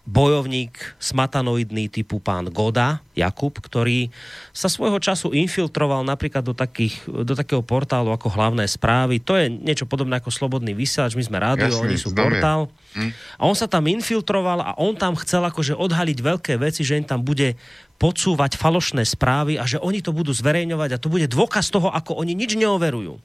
bojovník smatanoidný typu pán Goda, Jakub, ktorý sa svojho času infiltroval napríklad do, takých, do takého portálu ako hlavné správy. To je niečo podobné ako Slobodný vysielač, my sme rádio, Jasný, oni sú znamená. portál. Hm. A on sa tam infiltroval a on tam chcel akože odhaliť veľké veci, že im tam bude podsúvať falošné správy a že oni to budú zverejňovať a to bude dôkaz toho, ako oni nič neoverujú.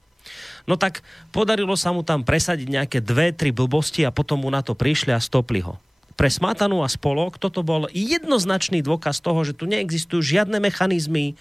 No tak podarilo sa mu tam presadiť nejaké dve, tri blbosti a potom mu na to prišli a stopli ho pre Smatanu a spolok toto bol jednoznačný dôkaz toho, že tu neexistujú žiadne mechanizmy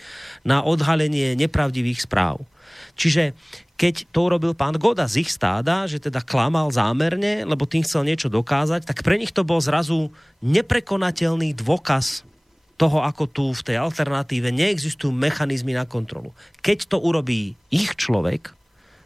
na odhalenie nepravdivých správ. Čiže keď to urobil pán Goda z ich stáda, že teda klamal zámerne, lebo tým chcel niečo dokázať, tak pre nich to bol zrazu neprekonateľný dôkaz toho, ako tu v tej alternatíve neexistujú mechanizmy na kontrolu. Keď to urobí ich človek,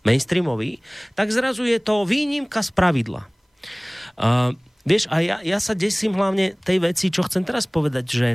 mainstreamový, tak zrazu je to výnimka z pravidla. Uh, Vieš, a ja, ja sa desím hlavne tej veci, čo chcem teraz povedať, že,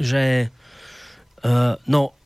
že uh, no,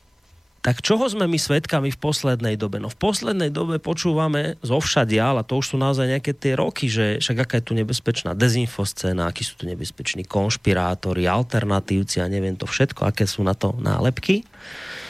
tak čoho sme my svetkami v poslednej dobe? No v poslednej dobe počúvame zo všadiaľ, a to už sú naozaj nejaké tie roky, že však aká je tu nebezpečná dezinfoscéna, akí sú tu nebezpeční konšpirátori, alternatívci a neviem to všetko, aké sú na to nálepky. Uh,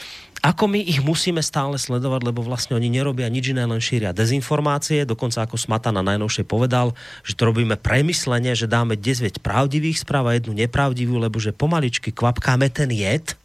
ako my ich musíme stále sledovať, lebo vlastne oni nerobia nič iné, len šíria dezinformácie, dokonca ako Smatana najnovšie povedal, že to robíme premyslenie, že dáme 10 pravdivých správ a jednu nepravdivú, lebo že pomaličky kvapkáme ten jed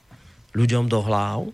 ľuďom do hlav.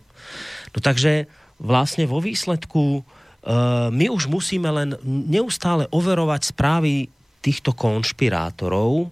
No takže vlastne vo výsledku uh, my už musíme len neustále overovať správy týchto konšpirátorov,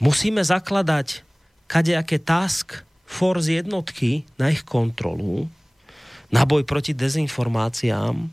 musíme zakladať kadejaké task force jednotky na ich kontrolu, na boj proti dezinformáciám,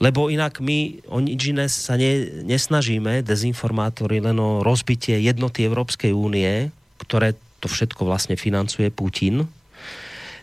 lebo inak my o nič iné sa ne, nesnažíme, dezinformátori, len o rozbitie jednoty Európskej únie, ktoré to všetko vlastne financuje Putin.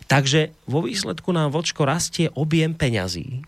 Takže vo výsledku nám vočko rastie objem peňazí,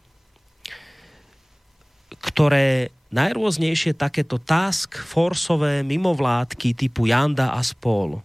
ktoré najrôznejšie takéto task forceové mimovládky typu Janda a spol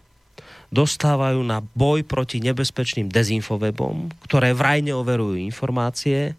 dostávajú na boj proti nebezpečným dezinfowebom, ktoré vraj neoverujú informácie,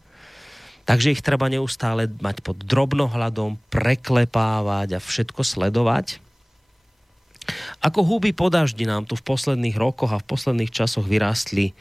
takže ich treba neustále mať pod drobnohľadom, preklepávať a všetko sledovať. Ako huby po daždi nám tu v posledných rokoch a v posledných časoch vyrástli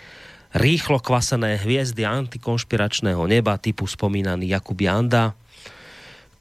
rýchlo kvasené hviezdy antikonšpiračného neba typu spomínaný Jakub Janda,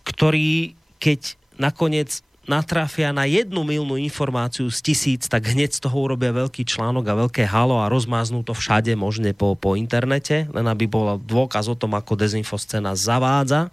ktorý keď nakoniec natrafia na jednu milnú informáciu z tisíc, tak hneď z toho urobia veľký článok a veľké halo a rozmáznú to všade možne po, po internete, len aby bol dôkaz o tom, ako dezinfoscéna zavádza.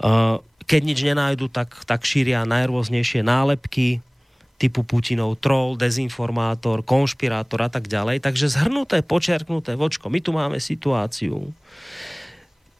Uh, keď nič nenájdu, tak, tak šíria najrôznejšie nálepky typu Putinov troll, dezinformátor, konšpirátor a tak ďalej. Takže zhrnuté, počerknuté, vočko, my tu máme situáciu,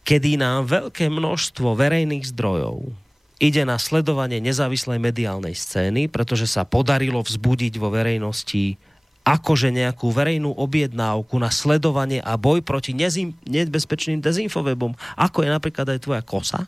kedy nám veľké množstvo verejných zdrojov ide na sledovanie nezávislej mediálnej scény, pretože sa podarilo vzbudiť vo verejnosti akože nejakú verejnú objednávku na sledovanie a boj proti nezim, nebezpečným dezinfovebom, ako je napríklad aj tvoja kosa.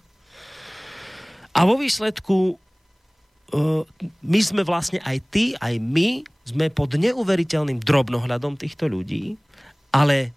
A vo výsledku uh, my sme vlastne aj ty, aj my sme pod neuveriteľným drobnohľadom týchto ľudí, ale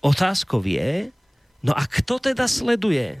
otázkou je, no a kto teda sleduje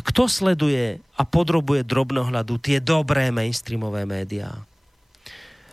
kto sleduje a podrobuje drobnohľadu tie dobré mainstreamové médiá?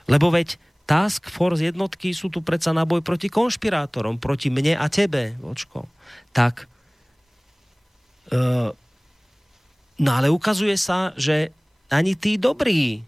Lebo veď Task Force jednotky sú tu predsa na boj proti konšpirátorom, proti mne a tebe, vočko. Tak, uh, no ale ukazuje sa, že ani tí dobrí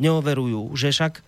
neoverujú, že však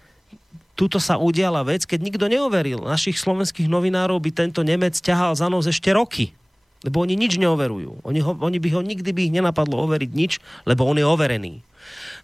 tuto sa udiala vec, keď nikto neoveril. Našich slovenských novinárov by tento Nemec ťahal za nos ešte roky. Lebo oni nič neoverujú. Oni, ho, oni by ho nikdy by ich nenapadlo overiť nič, lebo on je overený.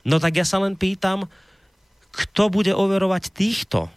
No tak ja sa len pýtam, kto bude overovať týchto?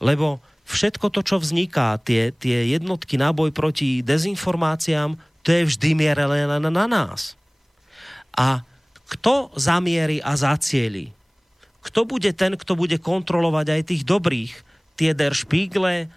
Lebo všetko to, čo vzniká, tie, tie jednotky na boj proti dezinformáciám, to je vždy mierené na, na nás. A kto zamieri a zacieli? Kto bude ten, kto bude kontrolovať aj tých dobrých? Tie Der Spiegel,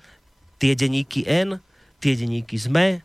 tie denníky N, tie denníky ZME,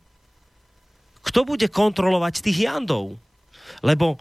kto bude kontrolovať tých jandov? Lebo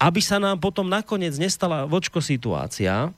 aby sa nám potom nakoniec nestala vočko situácia,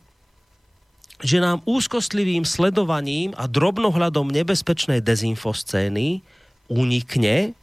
že nám úzkostlivým sledovaním a drobnohľadom nebezpečnej dezinfoscény unikne,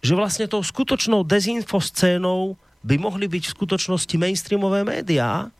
že vlastne tou skutočnou dezinfoscénou by mohli byť v skutočnosti mainstreamové médiá,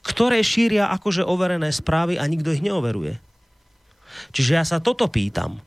ktoré šíria akože overené správy a nikto ich neoveruje. Čiže ja sa toto pýtam.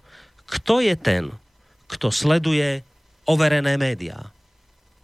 Kto je ten, kto sleduje overené médiá.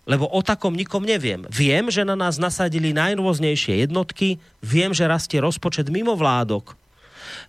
Lebo o takom nikom neviem. Viem, že na nás nasadili najrôznejšie jednotky, viem, že rastie rozpočet mimo vládok,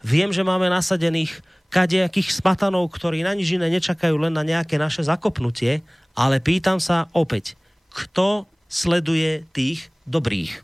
viem, že máme nasadených kadejakých smatanov, ktorí na nič iné nečakajú len na nejaké naše zakopnutie, ale pýtam sa opäť, kto sleduje tých dobrých?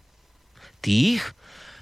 Tých,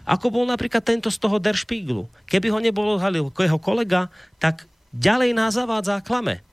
ako bol napríklad tento z toho Der Spiegelu. Keby ho nebolo halil jeho kolega, tak ďalej nás zavádza a klame.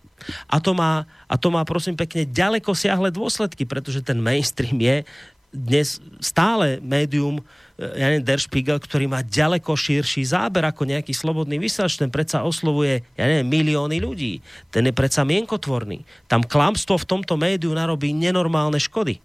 A to má, a to má prosím pekne ďaleko siahle dôsledky, pretože ten mainstream je dnes stále médium eh, ja neviem, Der Spiegel, ktorý má ďaleko širší záber ako nejaký slobodný vysielač, ten predsa oslovuje, ja neviem, milióny ľudí. Ten je predsa mienkotvorný. Tam klamstvo v tomto médiu narobí nenormálne škody.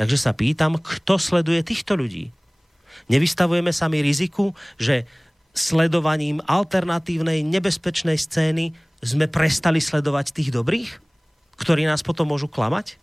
Takže sa pýtam, kto sleduje týchto ľudí? Nevystavujeme sa mi riziku, že sledovaním alternatívnej nebezpečnej scény sme prestali sledovať tých dobrých, ktorí nás potom môžu klamať?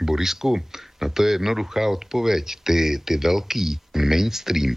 Borisku, na to je jednoduchá odpověď. Ty, ty velký mainstream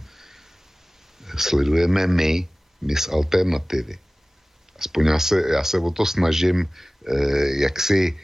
sledujeme my, my z alternativy. Aspoň já se, já o to snažím, eh, jak si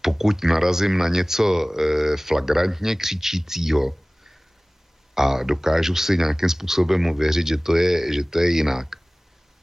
pokud narazím na něco eh, flagrantně křičícího a dokážu si nějakým způsobem uvěřit, že to je, že to je jinak,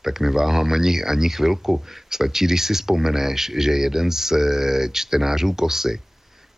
tak neváhám ani, ani chvilku. Stačí, když si vzpomeneš, že jeden z e, čtenářů Kosy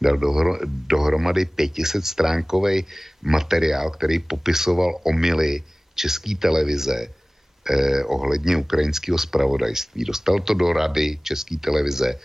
dal dohro, dohromady 500 stránkový materiál, který popisoval omily české televize eh, ohledně ukrajinského spravodajství. Dostal to do rady české televize,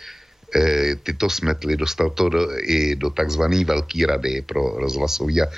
eh, tyto smetly, dostal to do, i do takzvané velké rady pro rozhlasový a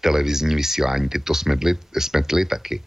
televizní vysílání, tyto smetly, smetly taky.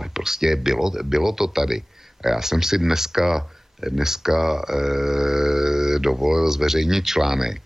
Ale prostě bylo, bylo to tady. A já jsem si dneska, dneska e, dovolil zveřejnit článek,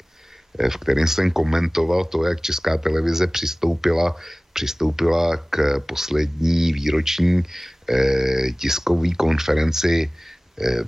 e, v kterém jsem komentoval to, jak Česká televize přistoupila, přistoupila k poslední výroční e, tiskové konferenci e,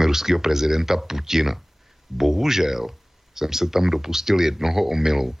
ruského prezidenta Putina. Bohužel jsem se tam dopustil jednoho omylu,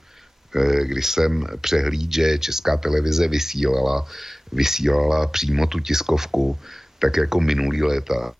kdy jsem přehlíd, že Česká televize vysílala vysílala přímo tu tiskovku, tak jako minulý léta.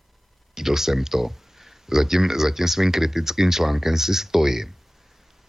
Jídl jsem to. Zatím, zatím svým kritickým článkem si stojím.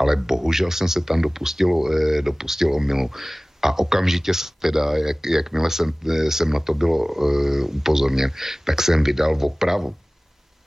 ale bohužel jsem se tam dopustil, eh, dopustil omilu. A okamžitě teda, jak, jakmile jsem, eh, jsem na to bylo uh, upozorněn, tak jsem vydal opravu.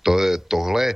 To, tohle,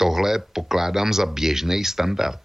tohle pokládám za běžný standard.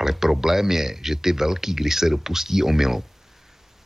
Ale problém je, že ty velký, když se dopustí omilu,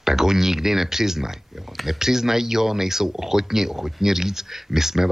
tak ho nikdy nepřiznají. Nepřiznají ho, nejsou ochotni, ochotni říct, my jsme,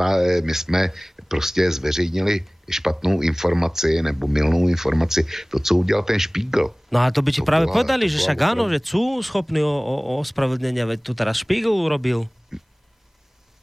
my jsme prostě zveřejnili špatnou informaci nebo milnou informaci, to, co udělal ten Špígl. No a to by ti to práve bola, povedali, že však áno, že sú schopní o, o, o ospravedlnenia, veď to teraz Špígl urobil.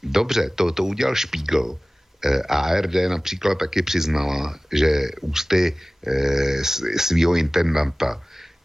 Dobře, to, to udělal Špígl. E, ARD například taky přiznala, že ústy e, svého intendanta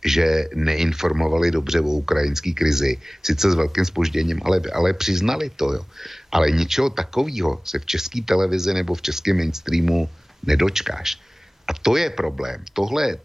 že neinformovali dobře o ukrajinské krizi, sice s velkým spožděním, ale, ale přiznali to. Jo. Ale ničeho takového se v české televizi nebo v českém mainstreamu nedočkáš. A to je problém. Tohle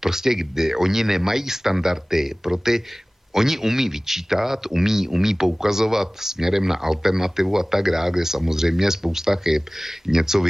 prostě, kdy oni nemají standardy pro ty, Oni umí vyčítat, umí, umí poukazovat směrem na alternativu a tak dále, kde samozřejmě spousta chyb. Něco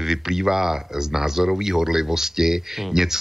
vyplývá z názorové horlivosti, hmm. něco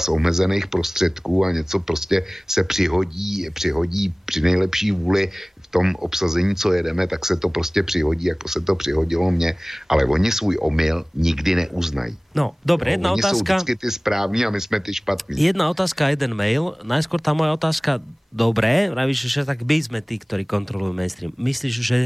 z omezených prostředků a něco prostě se přihodí, přihodí při nejlepší vůli tom obsazení, co jedeme, tak se to prostě přihodí, jako se to přihodilo mně, ale oni svůj omyl nikdy neuznají. No, dobre, no, jedna oni otázka. Oni ty správní a my jsme ty špatní. Jedna otázka, jeden mail. Najskôr tá moja otázka, dobré, vravíš, že tak my sme tí, ktorí kontrolujú mainstream. Myslíš, že,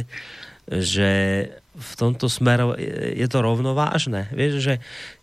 že v tomto smeru je to rovnovážne? Vieš, že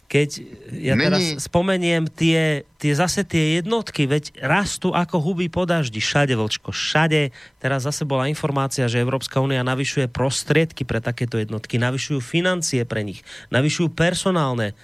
keď ja Není. teraz spomeniem tie, tie zase tie jednotky, veď rastú ako huby po daždi, všade vlčko, všade. Teraz zase bola informácia, že Európska únia navyšuje prostriedky pre takéto jednotky, navyšujú financie pre nich, navyšujú personálne e,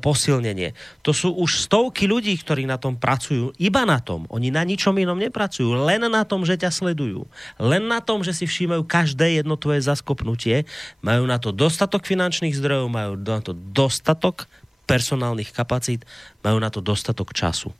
posilnenie. To sú už stovky ľudí, ktorí na tom pracujú. Iba na tom. Oni na ničom inom nepracujú. Len na tom, že ťa sledujú. Len na tom, že si všímajú každé jedno tvoje zaskopnutie. Majú na to dostatok finančných zdrojov, majú na to dostatok personálnych kapacít, majú na to dostatok času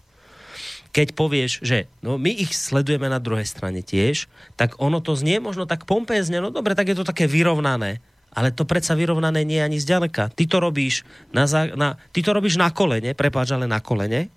keď povieš, že no, my ich sledujeme na druhej strane tiež, tak ono to znie možno tak pompézne, no dobre, tak je to také vyrovnané. Ale to predsa vyrovnané nie je ani zďaleka. Ty to robíš na, na, ty to robíš na kolene, prepáč, ale na kolene,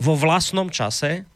vo vlastnom čase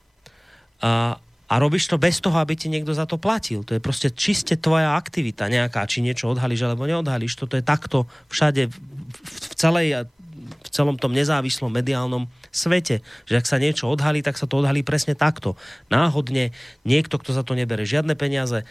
a, a robíš to bez toho, aby ti niekto za to platil. To je proste čiste tvoja aktivita nejaká, či niečo odhalíš alebo neodhalíš. Toto je takto všade v, v, celej, v celom tom nezávislom mediálnom svete. Že ak sa niečo odhalí, tak sa to odhalí presne takto. Náhodne niekto, kto za to nebere žiadne peniaze,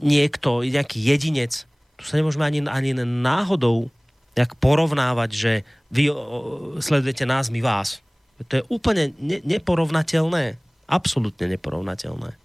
niekto, nejaký jedinec tu sa nemôžeme ani, ani náhodou jak porovnávať, že vy o, sledujete nás, my vás. To je úplne ne, neporovnateľné. Absolutně neporovnateľné.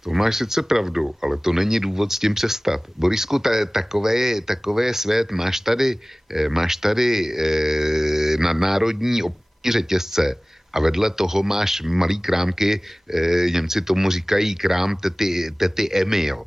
To máš sice pravdu, ale to není důvod s tím přestat. Borisku, ta, takové, takové svět. Máš tady, eh, máš tady eh, nadnárodní obchodní řetězce a vedle toho máš malý krámky, eh, Němci tomu říkají krám tety, tety Emy, jo.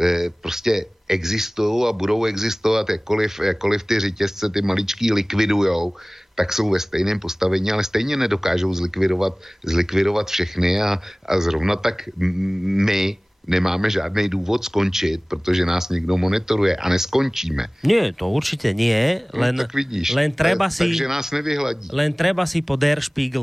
Eh, prostě existují a budou existovat, jakkoliv, jakkoliv ty řetězce, ty maličký likvidujou, tak jsou ve stejném postavení, ale stejně nedokážou zlikvidovat, zlikvidovat všechny a, a zrovna tak my nemáme žádný důvod skončit, protože nás někdo monitoruje a neskončíme. Nie, to určite nie, len, no, tak vidíš, len treba si, takže nás nevyhladí. Len treba si po Der Spiegel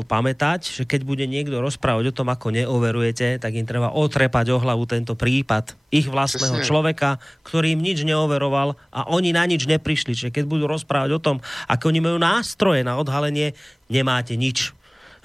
pamätať, že keď bude niekto rozprávať o tom, ako neoverujete, tak im treba otrepať o hlavu tento prípad ich vlastného Presne. človeka, ktorý im nič neoveroval a oni na nič neprišli. Čiže keď budú rozprávať o tom, ako oni majú nástroje na odhalenie, nemáte nič.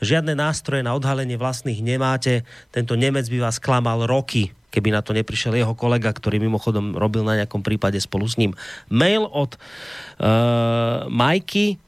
Žiadne nástroje na odhalenie vlastných nemáte. Tento Nemec by vás klamal roky keby na to neprišiel jeho kolega, ktorý mimochodom robil na nejakom prípade spolu s ním. Mail od uh, Majky.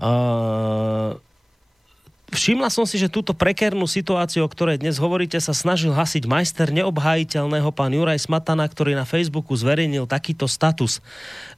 Uh, Všimla som si, že túto prekernú situáciu, o ktorej dnes hovoríte, sa snažil hasiť majster neobhajiteľného pán Juraj Smatana, ktorý na Facebooku zverejnil takýto status.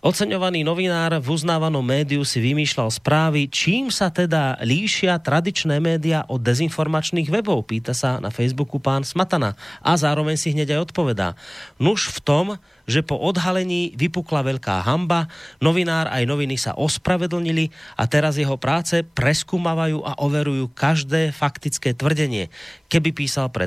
Oceňovaný novinár v uznávanom médiu si vymýšľal správy, čím sa teda líšia tradičné média od dezinformačných webov, pýta sa na Facebooku pán Smatana. A zároveň si hneď aj odpovedá. Nuž v tom, že po odhalení vypukla veľká hamba, novinár aj noviny sa ospravedlnili a teraz jeho práce preskúmavajú a overujú každé faktické tvrdenie. Keby písal pre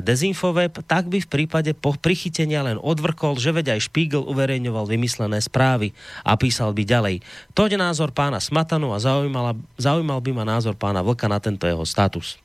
Dezinfoweb, tak by v prípade po prichytenia len odvrkol, že veď aj Spiegel uverejňoval vymyslené správy a písal by ďalej. Toť názor pána Smatanu a zaujímal, zaujímal by ma názor pána Vlka na tento jeho status.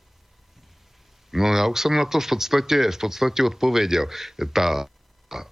No já už jsem na to v podstatě, v podstatě odpověděl. Ta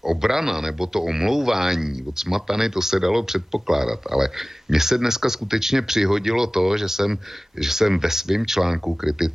obrana nebo to omlouvání od smatany, to se dalo předpokládat, ale mně se dneska skutečně přihodilo to, že jsem, že jsem ve svém článku kriti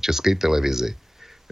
České televizi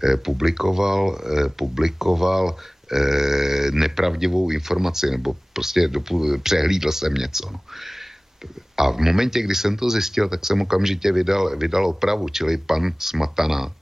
eh, publikoval, eh, publikoval eh, nepravdivou informaci, nebo prostě dopu, přehlídl jsem něco. No. A v momentě, kdy jsem to zjistil, tak jsem okamžitě vydal, vydal opravu, čili pan Smatana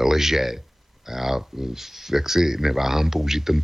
lže. Já jak si neváhám použít ten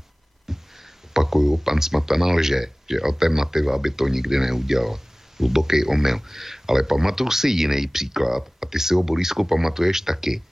opakuju, pan Smatana lže, že alternativa by to nikdy neudělal. Hluboký omyl. Ale pamatuju si jiný příklad, a ty si ho, Borisku, pamatuješ taky,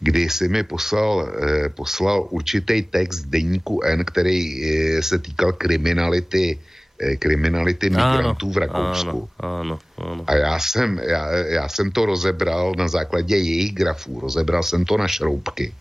kdy si mi poslal, eh, poslal určitý text deníku N, který eh, se týkal kriminality eh, kriminality migrantů ano, v Rakousku. Ano, ano, ano. A já jsem, já, já jsem to rozebral na základě jejich grafů, rozebral jsem to na šroubky.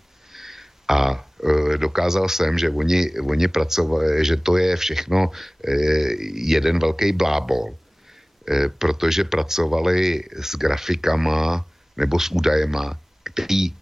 A e, dokázal jsem, že oni, oni pracovali, že to je všechno e, jeden velký blábol, e, protože pracovali s grafikama nebo s údajema, který,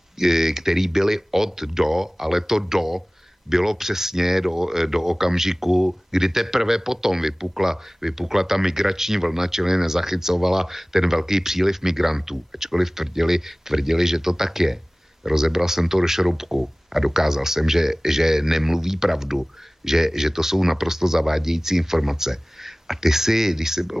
který byly od do, ale to do bylo přesně do, do okamžiku, kdy teprve potom vypukla, vypukla ta migrační vlna, čili nezachycovala ten velký příliv migrantů, ačkoliv tvrdili, tvrdili, že to tak je rozebral jsem to do šroubku a dokázal jsem, že, že nemluví pravdu, že, že to jsou naprosto zavádějící informace. A ty si, když jsi byl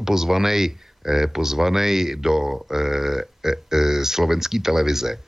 pozvaný eh, pozvaný do eh, eh, eh, slovenské televize,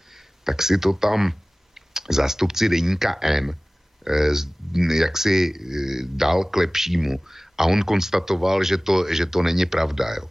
tak si to tam zástupci deníka N eh, jak si eh, dal k lepšímu a on konstatoval, že to, že to není pravda. Jo.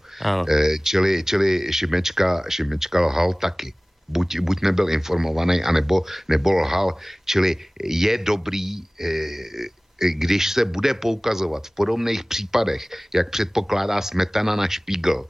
Eh, čili, čili Šimečka, Šimečka lhal taky buď, buď nebyl informovaný, anebo, nebo lhal. Čili je dobrý, eh, když se bude poukazovat v podobných případech, jak předpokládá Smetana na Špígl,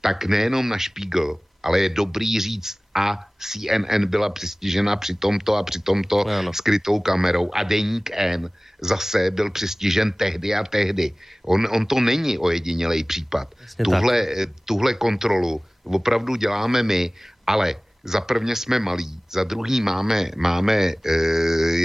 tak nejenom na Špígl, ale je dobrý říct, a CNN byla přistižena při tomto a při tomto ano. skrytou kamerou a Deník N zase byl přistižen tehdy a tehdy. On, on to není ojedinělej případ. tuhle, tuhle kontrolu opravdu děláme my, ale za prvně jsme malí, za druhý máme, máme e,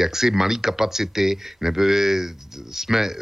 jaksi malý kapacity, nebo jsme, e,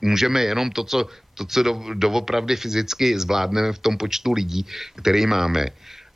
můžeme jenom to, co, to, co do, doopravdy fyzicky zvládneme v tom počtu lidí, který máme.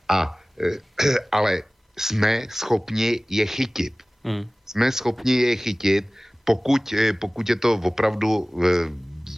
A, e, ale jsme schopni je chytit. Hmm. Jsme schopni je chytit, pokud, pokud je to opravdu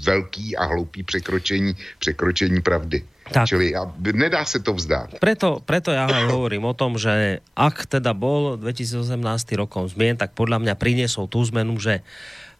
velký a hloupý překročení, překročení pravdy. Tak. Čili ja, nedá sa to vzdať. Preto, preto ja aj hovorím o tom, že ak teda bol 2018 rokom zmien, tak podľa mňa priniesol tú zmenu, že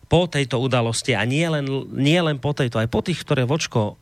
po tejto udalosti a nie len, nie len po tejto, aj po tých, ktoré Vočko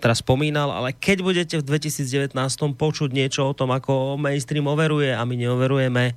teraz spomínal, ale keď budete v 2019 počuť niečo o tom, ako mainstream overuje a my neoverujeme,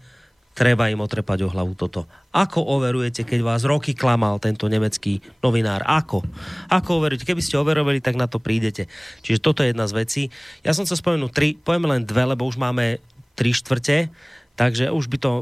treba im otrepať o hlavu toto. Ako overujete, keď vás roky klamal tento nemecký novinár? Ako? Ako overujete? Keby ste overovali, tak na to prídete. Čiže toto je jedna z vecí. Ja som sa spomenul tri, poviem len dve, lebo už máme tri štvrte, takže už by to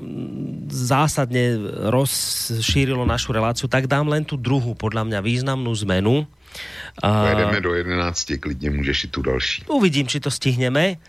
zásadne rozšírilo našu reláciu. Tak dám len tú druhú, podľa mňa významnú zmenu. Pojedeme do 11, klidne môžeš i tu další. Uvidím, či to stihneme.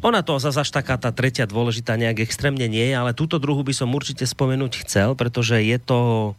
Ona to zase až taká tá tretia dôležitá nejak extrémne nie je, ale túto druhu by som určite spomenúť chcel, pretože je to,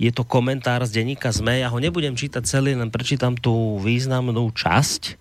je to komentár z denníka ZME. Ja ho nebudem čítať celý, len prečítam tú významnú časť.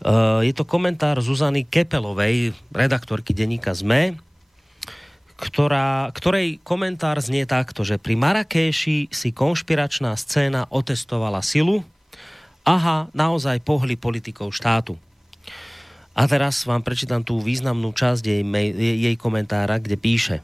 Uh, je to komentár Zuzany Kepelovej, redaktorky denníka ZME, ktorá, ktorej komentár znie takto, že pri Marrakeši si konšpiračná scéna otestovala silu. Aha, naozaj pohli politikou štátu. A teraz vám prečítam tú významnú časť jej, jej komentára, kde píše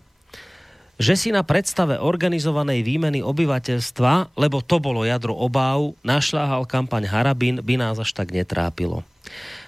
že si na predstave organizovanej výmeny obyvateľstva, lebo to bolo jadro obáv, našľahal kampaň Harabin, by nás až tak netrápilo.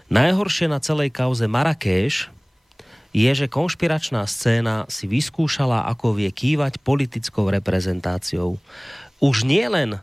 Najhoršie na celej kauze Marrakeš je, že konšpiračná scéna si vyskúšala, ako vie kývať politickou reprezentáciou. už nielen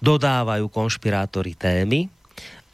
dodávajú konšpirátori témy,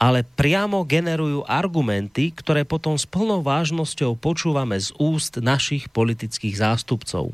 ale priamo generujú argumenty, ktoré potom s plnou vážnosťou počúvame z úst našich politických zástupcov.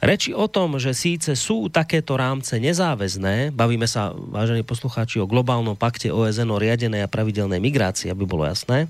Reči o tom, že síce sú takéto rámce nezáväzné, bavíme sa, vážení poslucháči, o globálnom pakte OSN o riadenej a pravidelnej migrácii, aby bolo jasné.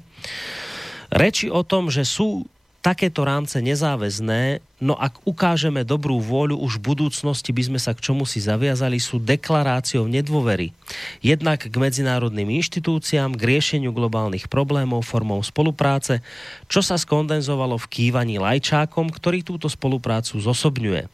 Reči o tom, že sú takéto rámce nezáväzné, no ak ukážeme dobrú vôľu, už v budúcnosti by sme sa k čomu si zaviazali, sú deklaráciou nedôvery. Jednak k medzinárodným inštitúciám, k riešeniu globálnych problémov formou spolupráce, čo sa skondenzovalo v kývaní lajčákom, ktorý túto spoluprácu zosobňuje.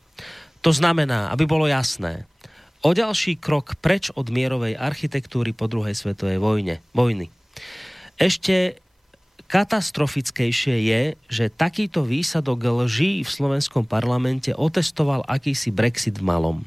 To znamená, aby bolo jasné, o ďalší krok preč od mierovej architektúry po druhej svetovej vojne, vojny. Ešte Katastrofickejšie je, že takýto výsadok lží v slovenskom parlamente otestoval akýsi Brexit v malom.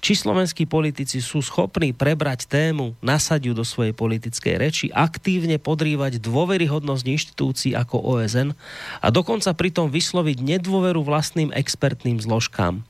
Či slovenskí politici sú schopní prebrať tému, nasadiu do svojej politickej reči, aktívne podrývať dôveryhodnosť inštitúcií ako OSN a dokonca pritom vysloviť nedôveru vlastným expertným zložkám.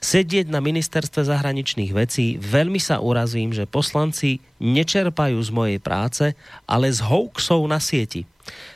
Sedieť na ministerstve zahraničných vecí veľmi sa urazím, že poslanci nečerpajú z mojej práce, ale z hoaxov na sieti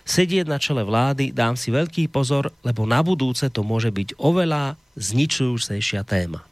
sedieť na čele vlády, dám si veľký pozor, lebo na budúce to môže byť oveľa zničujúcejšia téma.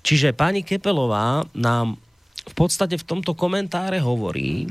Čiže pani Kepelová nám v podstate v tomto komentáre hovorí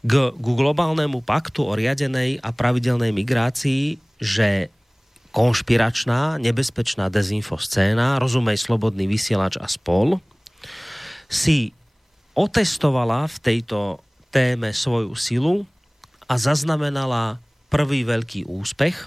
k, k globálnemu paktu o riadenej a pravidelnej migrácii, že konšpiračná, nebezpečná dezinfoscéna, rozumej slobodný vysielač a spol, si otestovala v tejto téme svoju silu a zaznamenala prvý veľký úspech,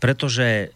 pretože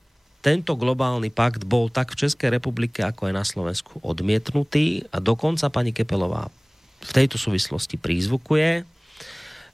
tento globálny pakt bol tak v Českej republike, ako aj na Slovensku odmietnutý a dokonca pani Kepelová v tejto súvislosti prízvukuje,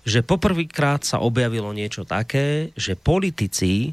že poprvýkrát sa objavilo niečo také, že politici e,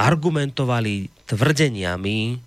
argumentovali tvrdeniami,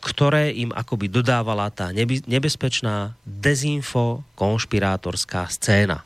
ktoré im akoby dodávala tá nebezpečná dezinfo konšpirátorská scéna.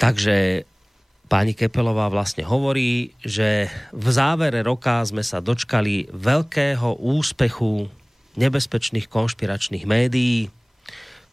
Takže pani Kepelová vlastne hovorí, že v závere roka sme sa dočkali veľkého úspechu nebezpečných konšpiračných médií,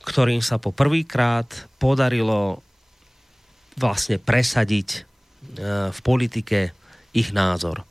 ktorým sa po prvýkrát podarilo vlastne presadiť e, v politike ich názor.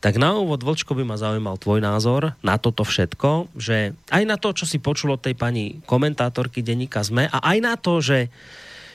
Tak na úvod, Vlčko, by ma zaujímal tvoj názor na toto všetko, že aj na to, čo si počul od tej pani komentátorky denníka ZME a aj na to, že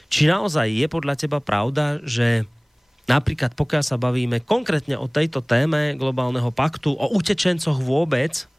či naozaj je podľa teba pravda, že napríklad pokiaľ sa bavíme konkrétne o tejto téme globálneho paktu, o utečencoch vôbec,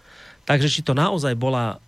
takže či to naozaj bola,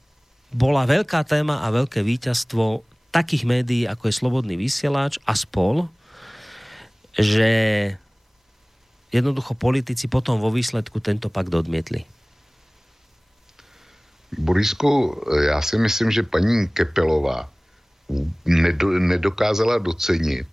bola veľká téma a veľké víťazstvo takých médií, ako je Slobodný vysielač a spol, že jednoducho politici potom vo výsledku tento pakt odmietli? Borisku, já si myslím, že paní Kepelová nedokázala docenit,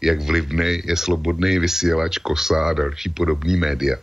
jak vlivný je slobodný vysílač, kosa a další podobný média.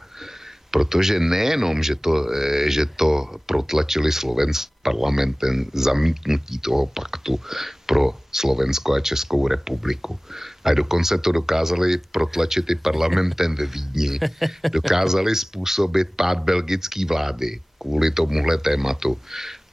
Protože nejenom, že to, eh, že to protlačili slovenský parlamentem zamítnutí toho paktu pro Slovensko a Českou republiku, a dokonce to dokázali protlačit i parlamentem ve Vídni, dokázali způsobit pád belgické vlády kvůli tomuhle tématu.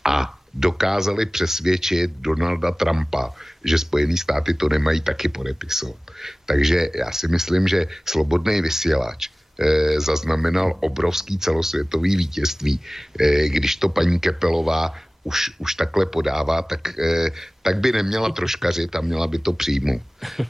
A dokázali přesvědčit Donalda Trumpa, že Spojené státy to nemají taky podepisovat. Takže já si myslím, že slobodný vysílač eh, zaznamenal obrovský celosvětový vítězství, eh, když to paní Kepelová už, už takhle podává, tak, eh, tak by neměla troškařit a měla by to přijmout.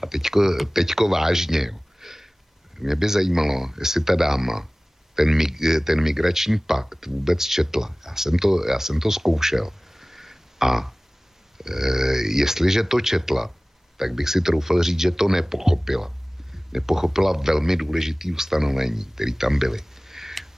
A teďko, teďko vážně. Mě by zajímalo, jestli ta dáma ten, ten migrační pakt vůbec četla. Já jsem to, já jsem to zkoušel. A e, jestliže to četla, tak bych si troufal říct, že to nepochopila. Nepochopila velmi důležitý ustanovení, které tam byly.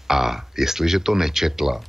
A jestliže to nečetla,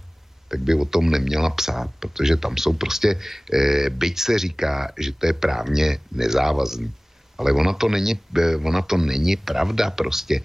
tak by o tom neměla psát, protože tam jsou prostě, e, byť se říká, že to je právně nezávazný, ale ona to není, e, ona to není pravda prostě.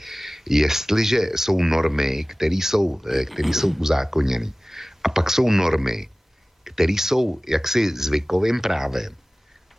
Jestliže jsou normy, které jsou, e, jsou uzákoněny, a pak jsou normy, které jsou jaksi zvykovým právem,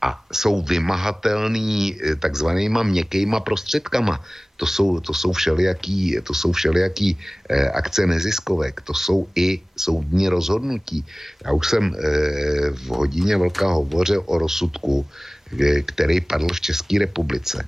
a jsou vymahatelný eh, takzvanýma měkkýma prostředkama. To jsou, to jsou všelijaký, to jsou všelijaký eh, akce neziskovek, to jsou i soudní rozhodnutí. Já už jsem eh, v hodině velká hovořil o rozsudku, eh, který padl v České republice,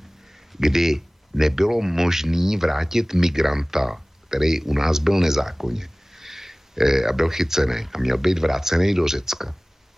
kdy nebylo možné vrátit migranta, který u nás byl nezákonně a byl chycený a měl být vrácený do Řecka.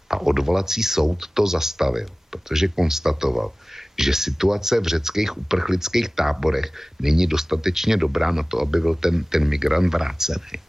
A odvolací soud to zastavil, protože konstatoval, že situace v řeckých uprchlických táborech není dostatečně dobrá na to, aby byl ten, ten migrant vrácený.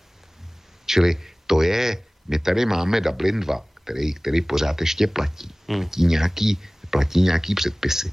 Čili to je, my tady máme Dublin 2, který, který pořád ještě platí. Platí nějaký, platí nějaký předpisy.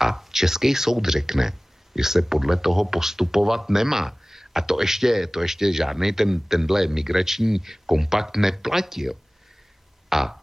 A český soud řekne, že se podle toho postupovat nemá. A to ještě, to ještě žádný ten, tenhle migrační kompakt neplatil. A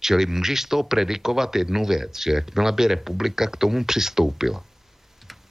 čili můžeš z toho predikovat jednu věc, že jakmile by republika k tomu přistoupila,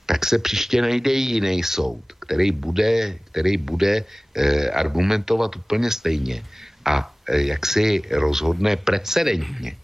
tak se příště najde jiný soud, který bude, který bude eh, argumentovat úplně stejně a eh, jak si rozhodne precedentně.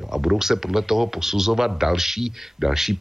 Jo, a budou se podle toho posuzovat další, další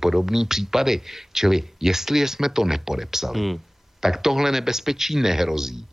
podobný případy. Čili jestli jsme to nepodepsali, hmm. Tak tohle nebezpečí nehrozí.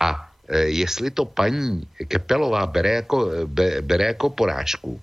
A e, jestli to paní Kepelová bere jako, be, bere jako porážku,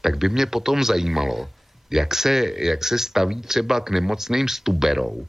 tak by mě potom zajímalo, jak se, jak se staví třeba k nemocným s tuberou,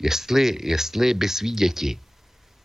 jestli, jestli by svý děti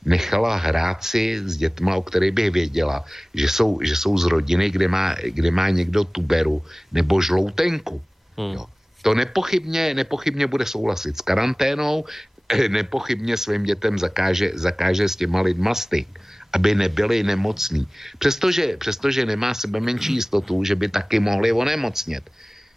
nechala hrát si s dětma, o kterých bych věděla, že jsou, že jsou z rodiny, kde má, kde má někdo tuberu nebo žloutenku. Hmm. Jo. To nepochybně, nepochybně bude souhlasit s karanténou, nepochybně svým dětem zakáže, zakáže s těma lidma styk, aby nebyli nemocní. Přestože, přestože nemá sebe menší jistotu, že by taky mohli onemocnět.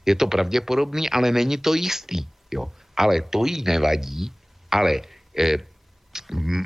Je to pravděpodobný, ale není to jistý. Jo. Ale to jí nevadí, ale eh,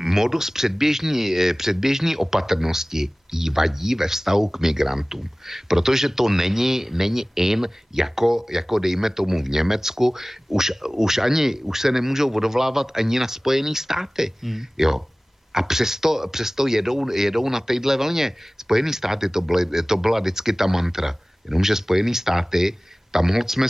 modus předběžní, eh, předběžní opatrnosti jí vadí ve vztahu k migrantům. Protože to není, není in, jako, jako dejme tomu v Německu, už, už, ani, už se nemůžou odovlávat ani na Spojené státy. Hmm. Jo. A přesto, přesto jedou, jedou na téhle vlně. Spojené státy to, byly, to byla vždycky ta mantra. Jenomže Spojené státy tam moc jsme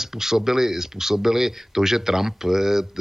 způsobili, způsobili to, že Trump e,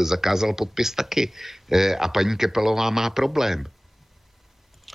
zakázal podpis taky. E, a paní Kepelová má problém.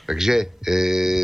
Takže e,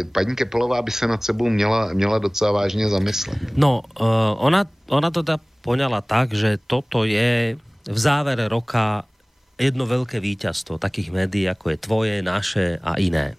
paní Kepelová by se nad sebou měla, měla docela vážně zamyslet. No, uh, ona, ona to teda poňala tak, že toto je v závere roka jedno veľké víťazstvo takých médií, ako je tvoje, naše a iné.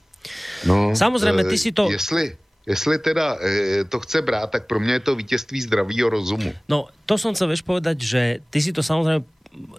No, Samozrejme, ty si to... Jestli, Jestli teda e, to chce brát, tak pro mě je to vítězství zdravého rozumu. No, to som chcel vieš povedať, že ty si to samozrejme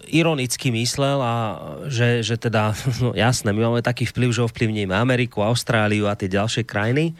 ironicky myslel a že, že teda, no jasné, my máme taký vplyv, že ovplyvníme Ameriku, Austráliu a tie ďalšie krajiny.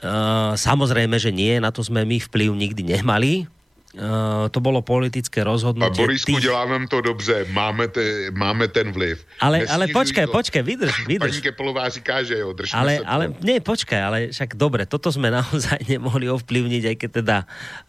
Uh, samozrejme, že nie, na to sme my vplyv nikdy nemali, Uh, to bolo politické rozhodnutie. A Borisku, tých... děláme to dobře, máme, te, máme ten vliv. Ale, ale počkaj, to. počkaj, vydrž, vydrž. Paní Kepolová říká, že jo, držme ale, se ale, nie, počkaj, ale však dobre, toto sme naozaj nemohli ovplyvniť, aj keď teda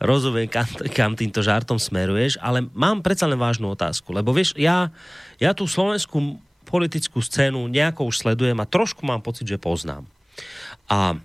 rozumiem, kam, kam týmto žartom smeruješ, ale mám predsa len vážnu otázku, lebo vieš, ja, ja tú slovenskú politickú scénu nejako už sledujem a trošku mám pocit, že poznám. A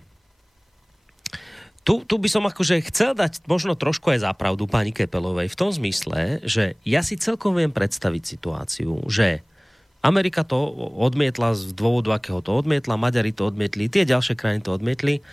tu, tu by som akože chcel dať možno trošku aj zápravdu pani Kepelovej v tom zmysle, že ja si celkom viem predstaviť situáciu, že Amerika to odmietla z dôvodu, akého to odmietla, Maďari to odmietli, tie ďalšie krajiny to odmietli,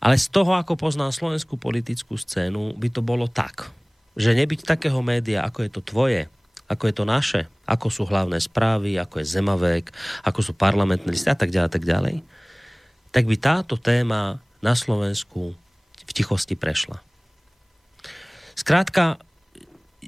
ale z toho, ako poznám slovenskú politickú scénu, by to bolo tak, že nebyť takého média, ako je to tvoje, ako je to naše, ako sú hlavné správy, ako je Zemavek, ako sú parlamentné listy a tak ďalej, tak ďalej, tak by táto téma na Slovensku v tichosti prešla. Skrátka,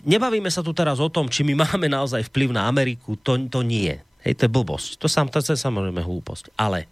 nebavíme sa tu teraz o tom, či my máme naozaj vplyv na Ameriku, to, to nie. Hej, to je blbosť. To, sam, to je samozrejme hlúposť. Ale,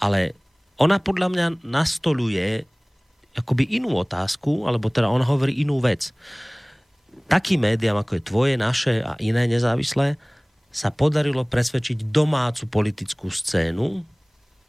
ale ona podľa mňa nastoluje akoby inú otázku, alebo teda ona hovorí inú vec. Takým médiám, ako je tvoje, naše a iné nezávislé, sa podarilo presvedčiť domácu politickú scénu,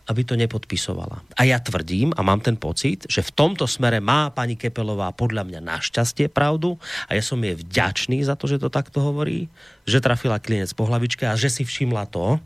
aby to nepodpisovala. A ja tvrdím a mám ten pocit, že v tomto smere má pani Kepelová podľa mňa našťastie pravdu a ja som jej vďačný za to, že to takto hovorí, že trafila klinec po hlavičke a že si všimla to,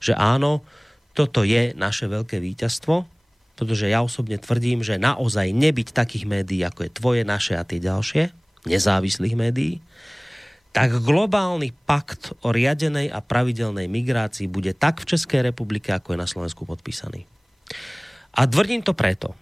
že áno, toto je naše veľké víťazstvo pretože ja osobne tvrdím, že naozaj nebyť takých médií, ako je tvoje, naše a tie ďalšie, nezávislých médií, tak globálny pakt o riadenej a pravidelnej migrácii bude tak v Českej republike, ako je na Slovensku podpísaný. A tvrdím to preto,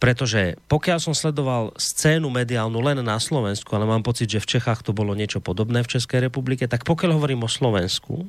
pretože pokiaľ som sledoval scénu mediálnu len na Slovensku, ale mám pocit, že v Čechách to bolo niečo podobné v Českej republike, tak pokiaľ hovorím o Slovensku,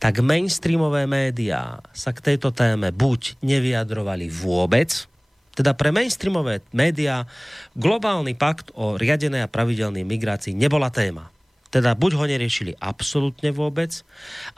tak mainstreamové médiá sa k tejto téme buď nevyjadrovali vôbec, teda pre mainstreamové médiá globálny pakt o riadenej a pravidelnej migrácii nebola téma. Teda buď ho neriešili absolútne vôbec,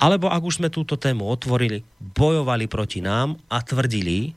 alebo ak už sme túto tému otvorili, bojovali proti nám a tvrdili,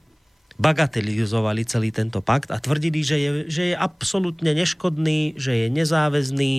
bagatelizovali celý tento pakt a tvrdili, že je, že je absolútne neškodný, že je nezáväzný,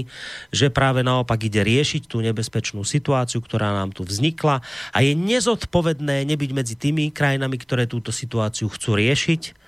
že práve naopak ide riešiť tú nebezpečnú situáciu, ktorá nám tu vznikla a je nezodpovedné nebyť medzi tými krajinami, ktoré túto situáciu chcú riešiť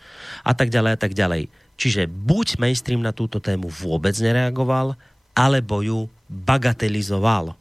a tak ďalej a tak ďalej. Čiže buď mainstream na túto tému vôbec nereagoval, alebo ju bagatelizoval.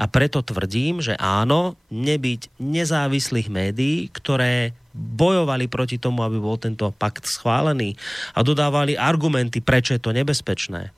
A preto tvrdím, že áno, nebyť nezávislých médií, ktoré bojovali proti tomu, aby bol tento pakt schválený a dodávali argumenty, prečo je to nebezpečné.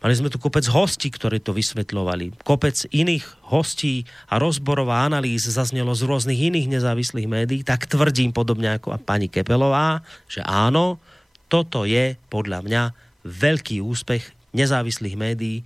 Mali sme tu kopec hostí, ktorí to vysvetľovali. Kopec iných hostí a rozborov a analýz zaznelo z rôznych iných nezávislých médií, tak tvrdím podobne ako pani Kepelová, že áno, toto je podľa mňa veľký úspech nezávislých médií,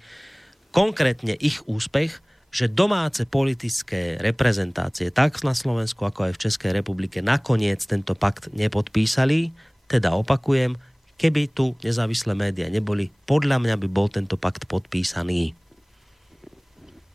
konkrétne ich úspech, že domáce politické reprezentácie tak na Slovensku, ako aj v Českej republike nakoniec tento pakt nepodpísali. Teda opakujem, keby tu nezávislé médiá neboli, podľa mňa by bol tento pakt podpísaný.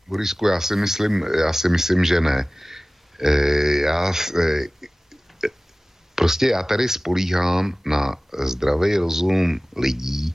Borisku, já si myslím, já si myslím že ne. E, já, e, prostě já tady spolíhám na zdravý rozum lidí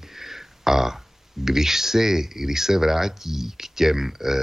a když, si, když se vrátí k těm e,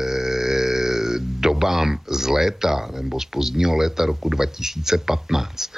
dobám z léta nebo z pozdního léta roku 2015,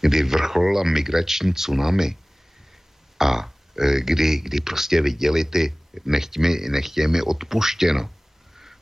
kdy vrcholila migrační tsunami a e, kdy, kdy prostě viděli ty nechť odpuštěno,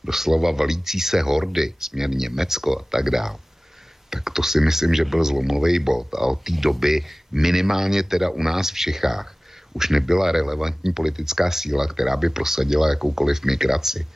doslova valící se hordy směr Německo a tak dále, tak to si myslím, že byl zlomový bod a od té doby minimálně teda u nás v Čechách už nebyla relevantní politická síla, která by prosadila jakoukoliv migraci.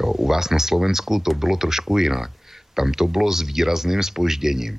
Jo, u vás na Slovensku to bylo trošku jinak. Tam to bylo s výrazným spožděním.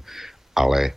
Ale e,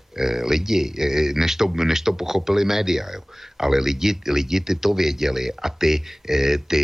lidi, e, než, to, než to pochopili média, jo, ale lidi, lidi ty to věděli a ty, e, ty,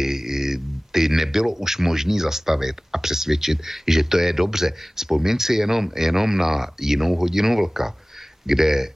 ty nebylo už možný zastavit a přesvědčit, že to je dobře. Vzpomín si jenom, jenom na jinou hodinu vlka, kde e,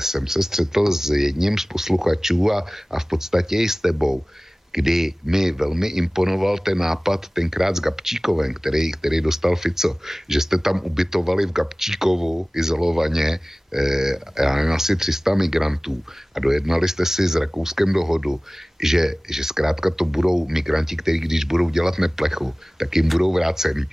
jsem se střetl s jedním z posluchačů a, a v podstatě i s tebou, kdy mi velmi imponoval ten nápad tenkrát s Gabčíkovem, který, který dostal Fico, že jste tam ubytovali v Gabčíkovu izolovaně eh, já nevím, asi 300 migrantů a dojednali jste si s Rakouskem dohodu, že, že zkrátka to budou migranti, kteří když budou dělat neplechu, tak jim budou vrácený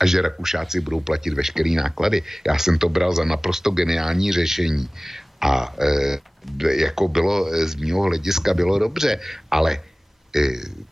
a že Rakušáci budou platit veškerý náklady. Já jsem to bral za naprosto geniální řešení a e, jako bylo z mého hlediska bylo dobře, ale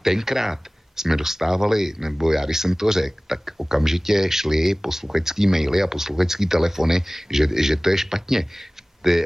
tenkrát jsme dostávali, nebo já když jsem to řekl, tak okamžitě šli posluchačský maily a posluchačský telefony, že, že to je špatně.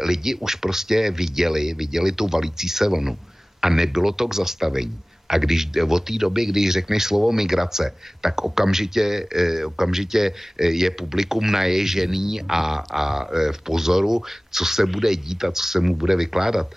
Lidi už prostě viděli, viděli tu valící se vlnu a nebylo to k zastavení. A když od té doby, když řekneš slovo migrace, tak okamžitě, eh, okamžitě eh, je publikum naježený a, a eh, v pozoru, co se bude dít a co se mu bude vykládat.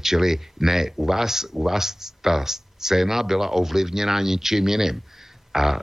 Čili ne, u vás, u vás ta scéna byla ovlivněná něčím jiným. A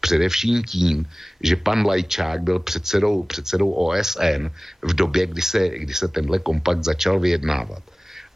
především tím, že pan Lajčák byl předsedou, předsedou OSN v době, kdy se, kdy se tenhle kompakt začal vyjednávat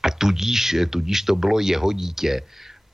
a tudíž, tudíž to bylo jeho dítě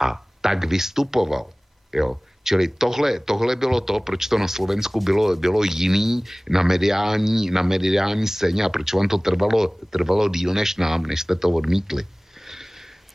a tak vystupoval. Jo. Čili tohle, tohle bylo to, proč to na Slovensku bylo, bylo jiný na mediální, na mediální scéně a proč vám to trvalo, trvalo díl než nám, než jste to odmítli.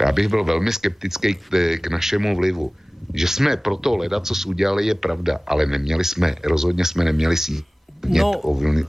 Já bych byl velmi skeptický k, k našemu vlivu. Že jsme proto leda, co udělali, je pravda, ale neměli jsme, rozhodně jsme neměli si no,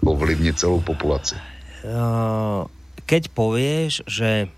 ovlivnit celou populaci. Uh, keď povieš, že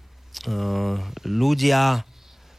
Eh, ľudia,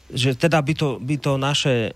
že teda by to, by to naše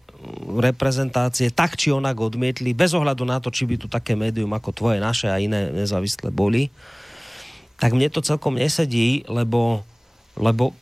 reprezentácie tak či onak odmietli, bez ohľadu na to, či by tu také médium ako tvoje, naše a iné nezávislé boli, tak mne to celkom nesedí, lebo, lebo,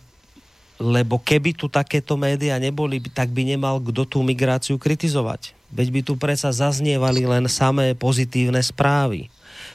lebo keby tu takéto médiá neboli, tak by nemal kto tú migráciu kritizovať. Veď by tu predsa zaznievali len samé pozitívne správy.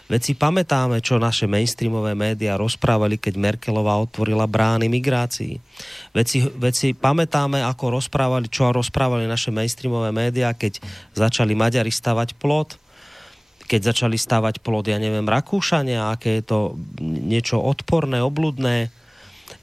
Veď si pamätáme, čo naše mainstreamové médiá rozprávali, keď Merkelová otvorila brány migrácii. Veď si, veď si pamätáme, ako rozprávali, čo rozprávali naše mainstreamové médiá, keď začali Maďari stavať plot, keď začali stavať plot, ja neviem, Rakúšania, aké je to niečo odporné, obludné.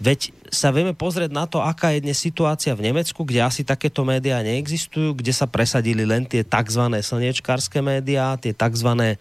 Veď sa vieme pozrieť na to, aká je dnes situácia v Nemecku, kde asi takéto médiá neexistujú, kde sa presadili len tie tzv. slniečkárske médiá, tie tzv.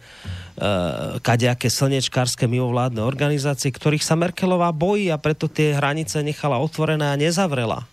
Uh, kadejaké slniečkárske mimovládne organizácie, ktorých sa Merkelová bojí a preto tie hranice nechala otvorené a nezavrela.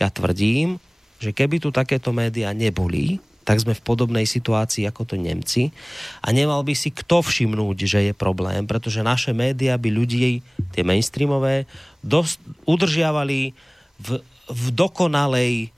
Ja tvrdím, že keby tu takéto médiá neboli, tak sme v podobnej situácii ako to Nemci. A nemal by si kto všimnúť, že je problém, pretože naše médiá by ľudí, tie mainstreamové, dosť udržiavali v, v dokonalej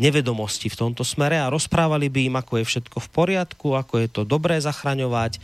nevedomosti v tomto smere a rozprávali by im, ako je všetko v poriadku, ako je to dobré zachraňovať.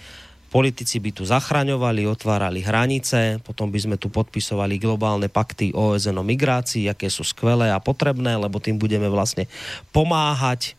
Politici by tu zachraňovali, otvárali hranice, potom by sme tu podpisovali globálne pakty OSN o migrácii, aké sú skvelé a potrebné, lebo tým budeme vlastne pomáhať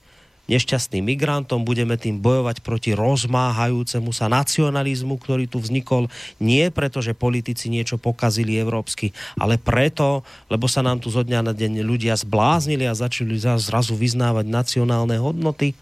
nešťastným migrantom, budeme tým bojovať proti rozmáhajúcemu sa nacionalizmu, ktorý tu vznikol nie preto, že politici niečo pokazili európsky, ale preto, lebo sa nám tu zo dňa na deň ľudia zbláznili a začali zrazu vyznávať nacionálne hodnoty.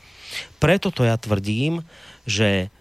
Preto to ja tvrdím, že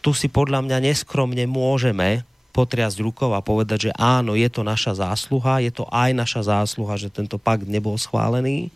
tu si podľa mňa neskromne môžeme potriasť rukou a povedať, že áno, je to naša zásluha, je to aj naša zásluha, že tento pakt nebol schválený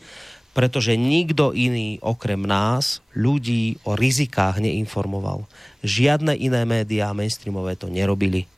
pretože nikto iný okrem nás ľudí o rizikách neinformoval. Žiadne iné médiá mainstreamové to nerobili.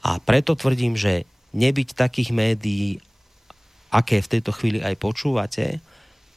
A preto tvrdím, že nebyť takých médií, aké v tejto chvíli aj počúvate,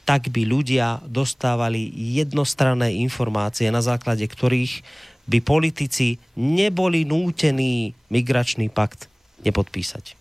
tak by ľudia dostávali jednostranné informácie, na základe ktorých by politici neboli nútení migračný pakt nepodpísať.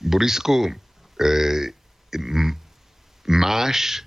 Borisku, e, máš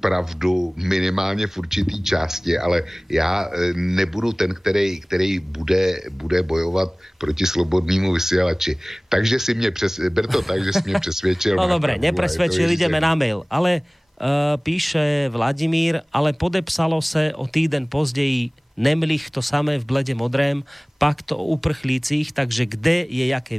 pravdu minimálně v určitý části, ale já e, nebudu ten, který, který bude, bude bojovat proti slobodnému vysielači. Takže si mě přes, ber to tak, že si mě přesvědčil. No dobre, nepresvedčil, ideme na mail. Ale uh, píše Vladimír, ale podepsalo se o týden později Nemlich to samé v blede modrém, pakt o uprchlících, takže kde je jaké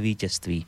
vítězství?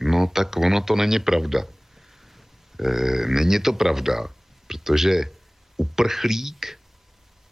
No tak ono to není pravda. E, není to pravda, protože uprchlík,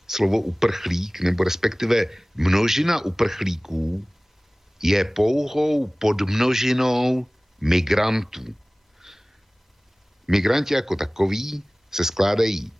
slovo uprchlík, nebo respektive množina uprchlíků je pouhou podmnožinou migrantů. Migranti jako takový se skládají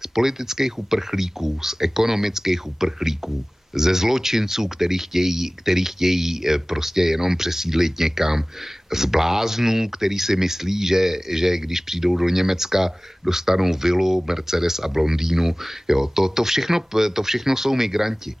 z politických uprchlíků, z ekonomických uprchlíků, ze zločinců, který chtějí, který chtějí eh, prostě jenom přesídlit někam, z bláznů, který si myslí, že, že když přijdou do Německa, dostanou vilu, Mercedes a blondýnu. Jo, to, to, všechno, to všechno jsou migranti.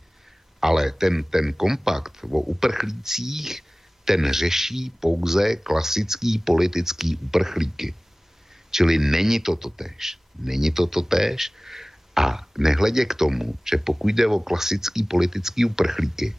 Ale ten, ten kompakt o uprchlících, ten řeší pouze klasický politický uprchlíky. Čili není to totéž. Není to totéž. A nehledě k tomu, že pokud jde o klasický politický uprchlíky,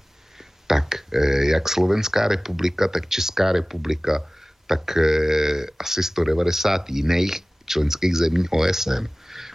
tak eh, jak Slovenská republika, tak Česká republika, tak eh, asi 190 jiných členských zemí OSN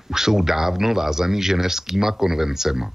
už jsou dávno vázaný ženevskýma konvencema.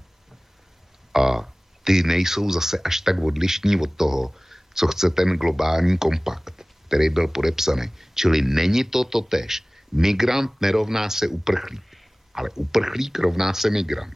A ty nejsou zase až tak odlišní od toho, co chce ten globální kompakt, který byl podepsaný. Čili není to totéž. Migrant nerovná se uprchlík ale uprchlík rovná se migrant.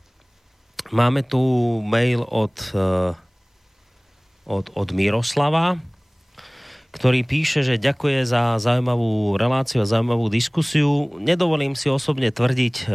Máme tu mail od, eh, od, od Miroslava, ktorý píše, že ďakuje za zaujímavú reláciu a zaujímavú diskusiu. Nedovolím si osobne tvrdiť, eh,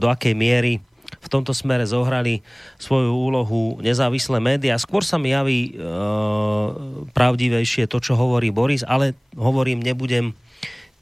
do akej miery v tomto smere zohrali svoju úlohu nezávislé médiá. Skôr sa mi javí e, pravdivejšie to, čo hovorí Boris, ale hovorím, nebudem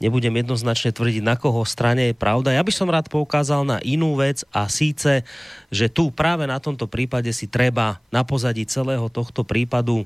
nebudem jednoznačne tvrdiť, na koho strane je pravda. Ja by som rád poukázal na inú vec a síce, že tu práve na tomto prípade si treba na pozadí celého tohto prípadu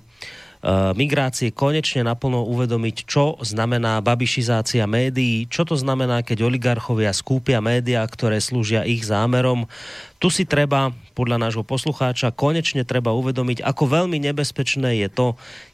migrácie konečne naplno uvedomiť, čo znamená babišizácia médií, čo to znamená, keď oligarchovia skúpia médiá, ktoré slúžia ich zámerom. Tu si treba, podľa nášho poslucháča, konečne treba uvedomiť, ako veľmi nebezpečné je to,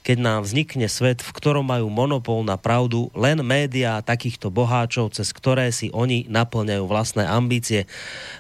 keď nám vznikne svet, v ktorom majú monopol na pravdu len médiá takýchto boháčov, cez ktoré si oni naplňajú vlastné ambície.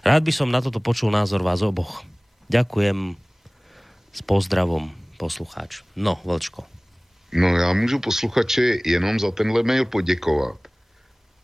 Rád by som na toto počul názor vás oboch. Ďakujem s pozdravom poslucháč. No, Vlčko. No já můžu posluchači jenom za tenhle mail poděkovat.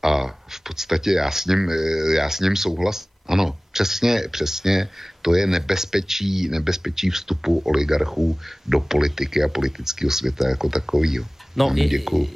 A v podstatě já s ním, já s ním souhlas. Ano, přesně, přesně to je nebezpečí, nebezpečí vstupu oligarchů do politiky a politického světa jako takového. No,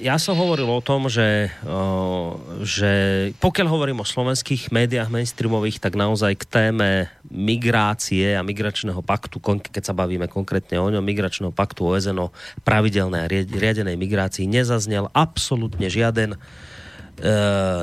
ja som hovoril o tom, že, že pokiaľ hovorím o slovenských médiách mainstreamových, tak naozaj k téme migrácie a migračného paktu, keď sa bavíme konkrétne o ňom, migračného paktu OSN o pravidelnej a riadenej migrácii, nezaznel absolútne žiaden e,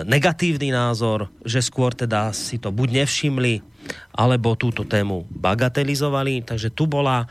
negatívny názor, že skôr teda si to buď nevšimli, alebo túto tému bagatelizovali. Takže tu bola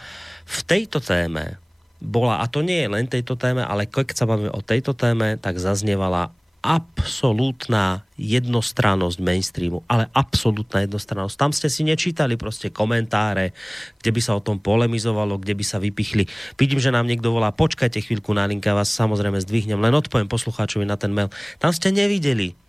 v tejto téme bola, a to nie je len tejto téme, ale keď sa bavíme o tejto téme, tak zaznievala absolútna jednostrannosť mainstreamu, ale absolútna jednostrannosť. Tam ste si nečítali proste komentáre, kde by sa o tom polemizovalo, kde by sa vypichli. Vidím, že nám niekto volá, počkajte chvíľku na linka, vás samozrejme zdvihnem, len odpoviem poslucháčovi na ten mail. Tam ste nevideli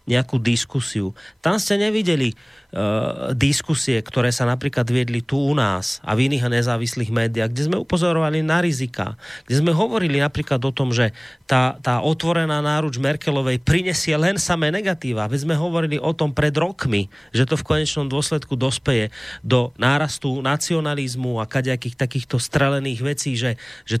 nejakú diskusiu. Tam ste nevideli uh, diskusie, ktoré sa napríklad viedli tu u nás a v iných nezávislých médiách, kde sme upozorovali na rizika, kde sme hovorili napríklad o tom, že tá, tá otvorená náruč Merkelovej prinesie len samé negatíva. Veď sme hovorili o tom pred rokmi, že to v konečnom dôsledku dospeje do nárastu nacionalizmu a kaďakých takýchto strelených vecí, že, že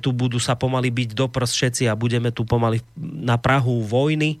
tu budú sa pomaly byť doprs všetci a budeme tu pomaly na Prahu vojny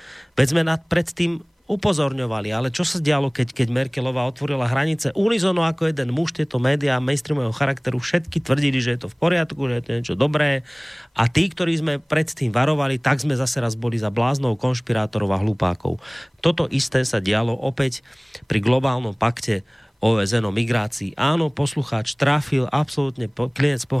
Veď sme nad predtým upozorňovali, ale čo sa dialo, keď, keď Merkelová otvorila hranice? Unizono ako jeden muž, tieto médiá mainstreamového charakteru, všetky tvrdili, že je to v poriadku, že je to niečo dobré. A tí, ktorí sme predtým varovali, tak sme zase raz boli za bláznou konšpirátorov a hlupákov. Toto isté sa dialo opäť pri globálnom pakte OSN o migrácii. Áno, poslucháč trafil absolútne po, klienec po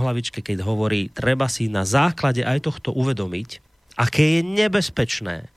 hlavičke, keď hovorí, treba si na základe aj tohto uvedomiť, aké je nebezpečné,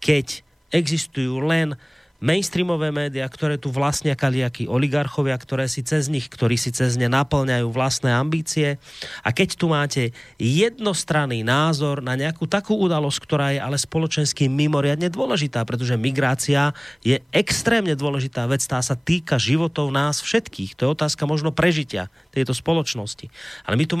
keď existujú len mainstreamové médiá, ktoré tu vlastnia kaliakí oligarchovia, ktoré si cez nich, ktorí si cez ne naplňajú vlastné ambície. A keď tu máte jednostranný názor na nejakú takú udalosť, ktorá je ale spoločensky mimoriadne dôležitá, pretože migrácia je extrémne dôležitá vec, tá sa týka životov nás všetkých. To je otázka možno prežitia tejto spoločnosti. Ale my tu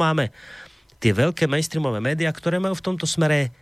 máme tie veľké mainstreamové médiá, ktoré majú v tomto smere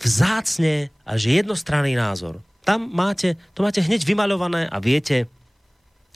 vzácne a že jednostranný názor. Tam máte, to máte hneď vymaľované a viete,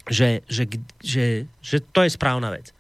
že, že, že, že to je správna vec.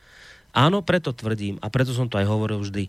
Áno, preto tvrdím, a preto som to aj hovoril vždy,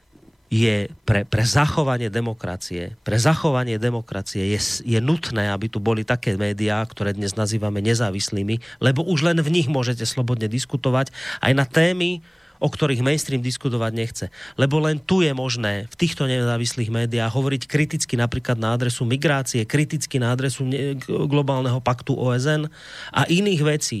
je pre, pre zachovanie demokracie, pre zachovanie demokracie je, je nutné, aby tu boli také médiá, ktoré dnes nazývame nezávislými, lebo už len v nich môžete slobodne diskutovať aj na témy, o ktorých mainstream diskutovať nechce. Lebo len tu je možné v týchto nezávislých médiách hovoriť kriticky napríklad na adresu migrácie, kriticky na adresu globálneho paktu OSN a iných vecí.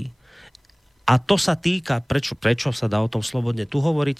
A to sa týka, prečo, prečo sa dá o tom slobodne tu hovoriť,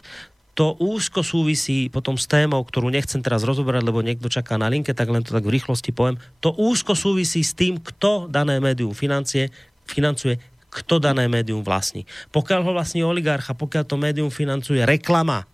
to úzko súvisí potom s témou, ktorú nechcem teraz rozoberať, lebo niekto čaká na linke, tak len to tak v rýchlosti poviem. To úzko súvisí s tým, kto dané médium financie, financuje, kto dané médium vlastní. Pokiaľ ho vlastní oligarcha, pokiaľ to médium financuje reklama,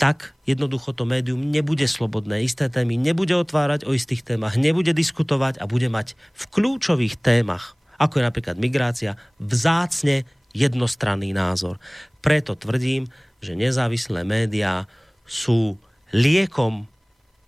tak jednoducho to médium nebude slobodné. Isté témy nebude otvárať o istých témach, nebude diskutovať a bude mať v kľúčových témach, ako je napríklad migrácia, vzácne jednostranný názor. Preto tvrdím, že nezávislé médiá sú liekom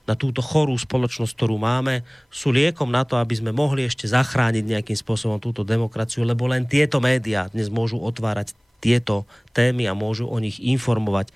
na túto chorú spoločnosť, ktorú máme, sú liekom na to, aby sme mohli ešte zachrániť nejakým spôsobom túto demokraciu, lebo len tieto médiá dnes môžu otvárať tieto témy a môžu o nich informovať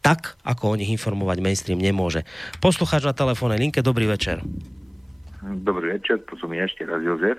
tak, ako o nich informovať mainstream nemôže. Poslucháč na telefónnej linke, dobrý večer. Dobrý večer, to som ešte raz Jozef.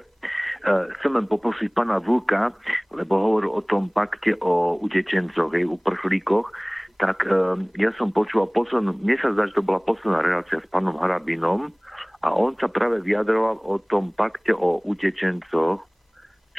Uh, chcem len poprosiť pána Vlka, lebo hovoril o tom pakte o utečencoch, hej, uprchlíkoch tak uh, ja som počúval poslednú, mne sa zdá, že to bola posledná relácia s pánom Harabinom a on sa práve vyjadroval o tom pakte o utečencoch,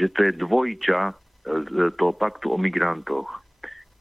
že to je dvojča z toho paktu o migrantoch.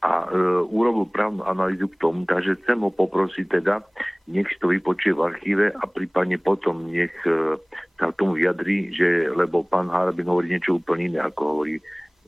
a e, urobil právnu analýzu k tomu, takže chcem ho poprosiť teda, nech to vypočuje v archíve a prípadne potom nech e, sa tomu vyjadri, že, lebo pán Harabin hovorí niečo úplne iné, ako hovorí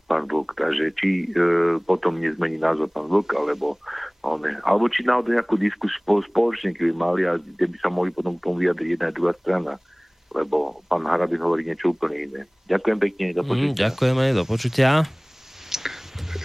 pán Vlk. Takže či e, potom nezmení názor pán Vlk, alebo, one, alebo či naozaj nejakú diskusiu spoločne keby mali a kde by sa mohli potom k tomu vyjadriť jedna a druhá strana lebo pán Harabin hovorí niečo úplne iné. Ďakujem pekne, do počutia. Mm, ďakujeme, do počutia.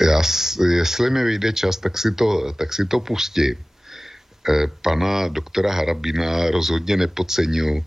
Já, jestli mi vyjde čas, tak si to, tak si to pustím. E, pana doktora Harabina rozhodně nepodceňuji.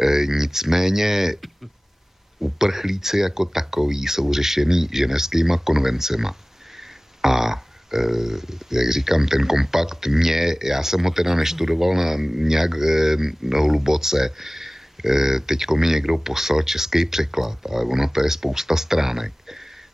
E, nicméně uprchlíci jako takový jsou řešený ženevskýma konvencema. A e, jak říkám, ten kompakt mě, já jsem ho teda neštudoval na nějak e, hluboce, e, teďko mi někdo poslal český překlad, ale ono to je spousta stránek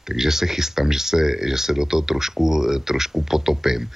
takže se chystám, že se, že se do toho trošku, trošku potopím,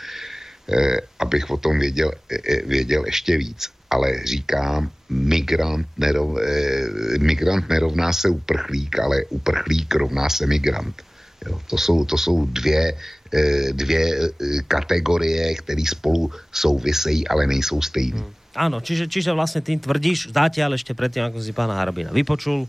eh, abych o tom věděl, eh, věděl ještě víc. Ale říkám, migrant, nerov, eh, migrant nerovná se uprchlík, ale uprchlík rovná se migrant. Jo, to, jsou, to jsou dvě, eh, dvě eh, kategorie, které spolu souvisejí, ale nejsou stejné. Hmm. Áno, čiže, čiže vlastne tým tvrdíš, zatiaľ ešte predtým, ako si pána Harabina vypočul,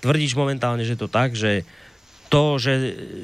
tvrdíš momentálne, že to tak, že to, že,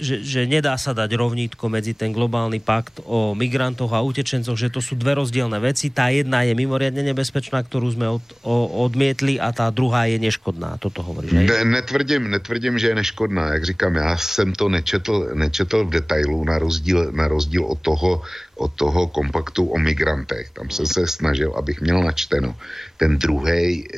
že, že nedá sa dať rovnítko medzi ten globálny pakt o migrantoch a utečencoch, že to sú dve rozdielne veci. Tá jedna je mimoriadne nebezpečná, ktorú sme od, o, odmietli a tá druhá je neškodná. Toto hovoríš, ne, netvrdím, netvrdím, že je neškodná. Jak říkám, já jsem to nečetl, nečetl v detailu na rozdíl, na rozdíl od toho, od toho kompaktu o migrantech. Tam jsem se snažil, abych měl načteno. Ten druhý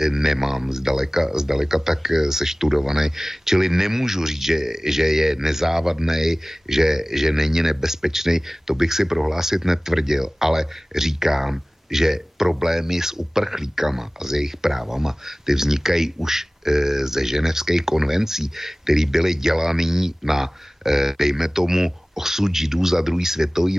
nemám zdaleka, zdaleka tak eh, seštudovaný, čili nemůžu říct, že, že je nezávadný, že, že není nebezpečný, to bych si prohlásit netvrdil, ale říkám, že problémy s uprchlíkama a s jejich právama, ty vznikají už e, ze ženevských konvencí, které byly dělané na, e, dejme tomu, osud židů za druhé světové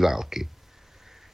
války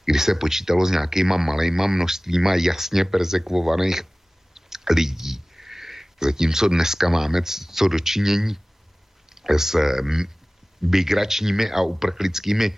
kdy se počítalo s nějakýma malejma množstvíma jasně persekvovaných lidí. Zatímco dneska máme co dočinění s migračními a uprchlickými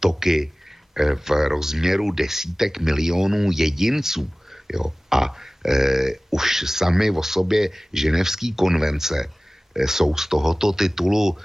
toky eh, v rozměru desítek milionů jedinců. Jo? A e, už sami o sobě ženevské konvence e, jsou z tohoto titulu e,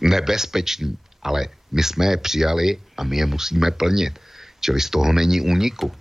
nebezpeční ale my jsme je přijali a my je musíme plnit. Čili z toho není úniku.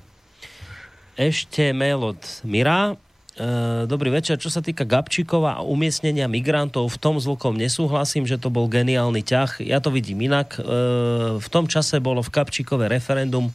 Ešte mail od Mira. E, dobrý večer. Čo sa týka Gabčíkova a umiestnenia migrantov, v tom zlokom nesúhlasím, že to bol geniálny ťah. Ja to vidím inak. E, v tom čase bolo v Gabčíkove referendum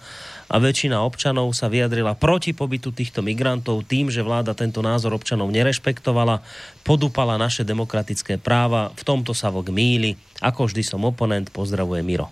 a väčšina občanov sa vyjadrila proti pobytu týchto migrantov tým, že vláda tento názor občanov nerešpektovala, podúpala naše demokratické práva. V tomto sa vok míli. Ako vždy som oponent, pozdravuje Miro.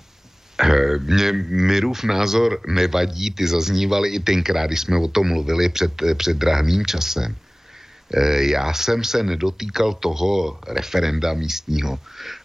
Mně Mirův názor nevadí, ty zaznívaly i tenkrát, když jsme o tom mluvili před, před drahným časem. Eh, já jsem se nedotýkal toho referenda místního,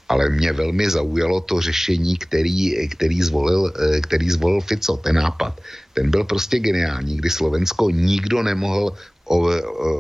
ale mě velmi zaujalo to řešení, který, který, zvolil, eh, který zvolil Fico, ten nápad. Ten byl prostě geniální, kdy Slovensko nikdo nemohl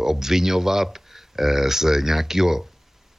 obvinovat eh, z nějakého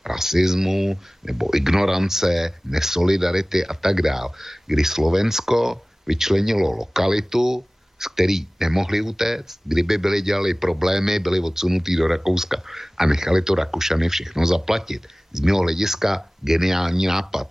rasismu nebo ignorance, nesolidarity a tak dál. Kdy Slovensko vyčlenilo lokalitu, z který nemohli utéct, kdyby byli dělali problémy, byli odsunutí do Rakouska a nechali to Rakušany všechno zaplatit z mého hlediska geniální nápad.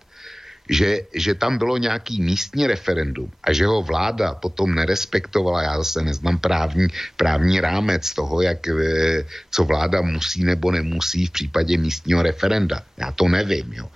Že, že tam bylo nějaký místní referendum a že ho vláda potom nerespektovala, já zase neznám právní, právní rámec toho, jak, e, co vláda musí nebo nemusí v případě místního referenda. Já to nevím. Jo.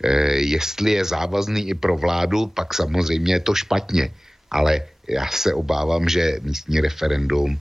E, jestli je závazný i pro vládu, pak samozřejmě je to špatně. Ale já se obávám, že místní referendum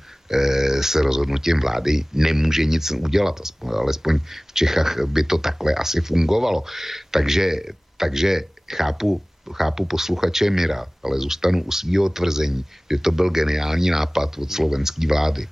se rozhodnutím vlády nemůže nic udělat. Aspoň, alespoň v Čechách by to takhle asi fungovalo. Takže, takže chápu, chápu posluchače Mira, ale zůstanu u svého tvrzení, že to byl geniální nápad od slovenské vlády.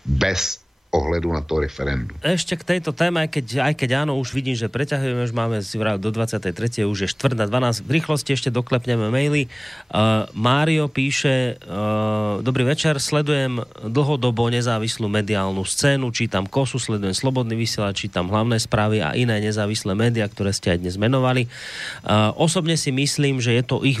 Bez ohledu na to referendum. Ešte k tejto téme, aj keď, aj keď áno, už vidím, že preťahujeme, už máme si do 23. už je 4 na 12. V rýchlosti ešte doklepneme maily. Uh, Mário píše, uh, dobrý večer, sledujem dlhodobo nezávislú mediálnu scénu, čítam Kosu, sledujem Slobodný vysielač, čítam hlavné správy a iné nezávislé médiá, ktoré ste aj dnes menovali. Uh, osobne si myslím, že je to ich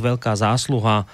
veľká zásluha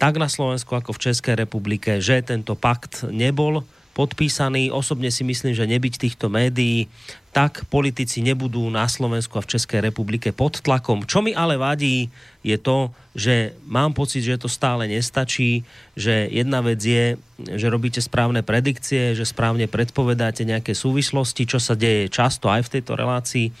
tak na Slovensku ako v Českej republike, že tento pakt nebol podpísaný. Osobne si myslím, že nebyť týchto médií, tak politici nebudú na Slovensku a v Českej republike pod tlakom. Čo mi ale vadí, je to, že mám pocit, že to stále nestačí, že jedna vec je, že robíte správne predikcie, že správne predpovedáte nejaké súvislosti, čo sa deje často aj v tejto relácii,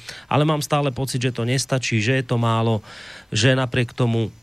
ale mám stále pocit, že to nestačí, že je to málo, že napriek tomu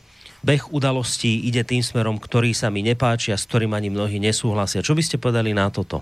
beh udalostí ide tým smerom, ktorý sa mi nepáči a s ktorým ani mnohí nesúhlasia. Čo by ste povedali na toto,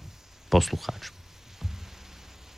poslucháč?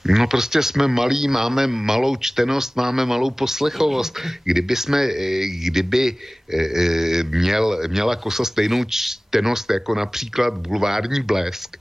No prostě jsme malí, máme malou čtenost, máme malou poslechovost. Kdyby jsme, eh, kdyby eh, měl, měla kosa stejnou čtenost jako například bulvární blesk,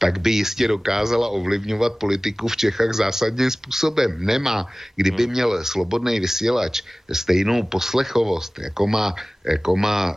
tak by jistě dokázala ovlivňovat politiku v Čechách zásadním způsobem. Nemá. Kdyby hmm. měl slobodný vysílač stejnou poslechovost, jako má, jako má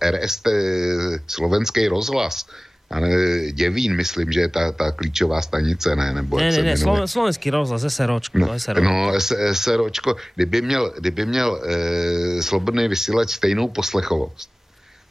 e, RST slovenský rozhlas, ale Děvín, myslím, že je ta, ta klíčová stanice, ne? Nebo ne, ne, ne, Sloven, slovenský rozhlas, SROčko. No, SROčko. no SROčko. Kdyby měl, kdyby měl e, slobodný vysílač stejnou poslechovost,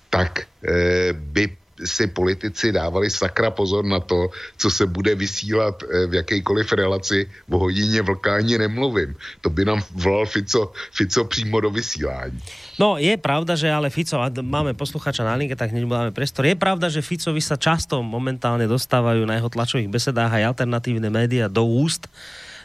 tak e, by si politici dávali sakra pozor na to, co se bude vysílat eh, v jakýkoliv relaci v hodině vlkání nemluvím. To by nám volal Fico, Fico přímo do vysílání. No, je pravda, že ale Fico, a máme posluchača na linke, tak hneď máme priestor. Je pravda, že Ficovi sa často momentálne dostávajú na jeho tlačových besedách aj alternatívne médiá do úst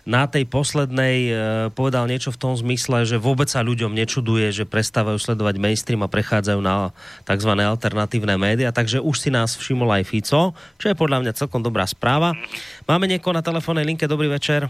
na tej poslednej e, povedal niečo v tom zmysle, že vôbec sa ľuďom nečuduje, že prestávajú sledovať mainstream a prechádzajú na tzv. alternatívne médiá, takže už si nás všimol aj Fico, čo je podľa mňa celkom dobrá správa. Máme niekoho na telefónnej linke, dobrý večer.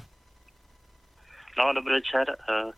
No, dobrý večer. Uh,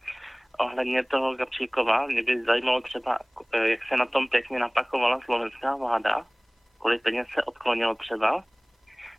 ohledně toho Gabčíkova, mě by zajímalo třeba, uh, jak se na tom pěkně napakovala slovenská vláda, kolik peněz se odklonilo třeba.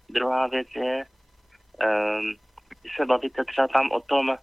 Druhá věc je, um, když se bavíte třeba tam o tom, e,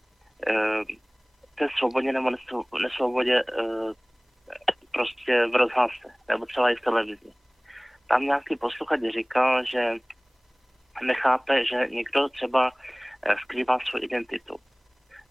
té svobodě nebo nesvobodě e, prostě v rozhlase, nebo třeba i v televizi. Tam nějaký posluchač říkal, že nechápe, že někdo třeba e, skrývá svou identitu.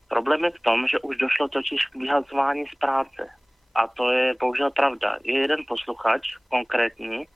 Problém je v tom, že už došlo totiž k vyhazování z práce. A to je bohužel pravda. Je jeden posluchač konkrétní,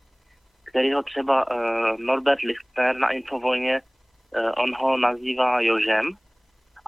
který ho třeba uh, Norbert Lichtner na Infovojně Eh, on ho nazývá Jožem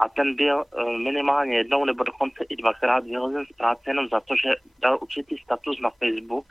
a ten byl eh, minimálně jednou nebo dokonce i dvakrát vyhozen z práce jenom za to, že dal určitý status na Facebook,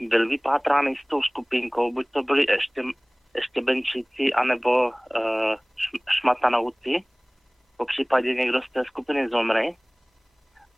byl vypátrán s tou skupinkou, buď to byli ještě, ještě benčíci, anebo uh, šmatanouci, po případě někdo z té skupiny zomry.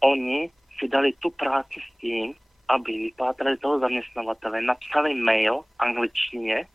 Oni si dali tu práci s tím, aby vypátrali toho zaměstnavatele, napsali mail angličtině,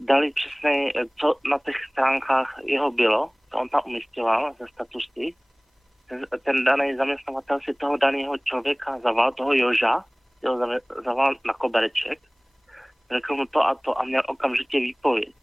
dali přesně, co na těch stránkách jeho bylo, co on tam umistoval ze statusy. Ten, ten daný zaměstnavatel si toho daného člověka zaval, toho Joža, ho zaval na kobereček, řekl mu to a to a měl okamžitě výpověď.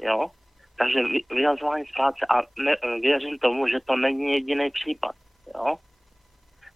Jo? Takže vyhazování z práce a ne, věřím tomu, že to není jediný případ. Jo?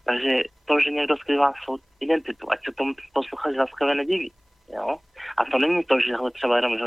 Takže to, že někdo skrývá svou identitu, ať se tomu posluchač laskavě nediví. Jo? A to není to, že ho třeba jenom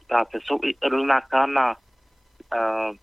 z práce. Jsou i různá kána, uh,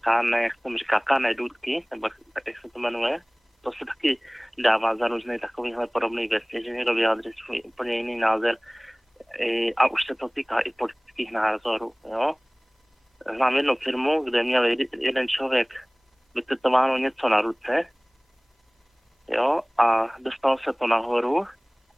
káne, jak tomu říká, káne důdky, nebo jak se to jmenuje. To se taky dává za různé takovéhle podobné věci, že někdo vyjádří svůj úplně jiný názor I, a už se to týká i politických názorů. Jo? Znám jednu firmu, kde měl jeden člověk vytetováno něco na ruce jo, a dostalo se to nahoru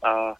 a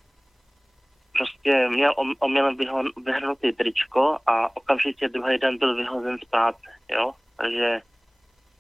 prostě měl omylem vyhrnutý tričko a okamžitě druhý den byl vyhozen z práce, jo. Takže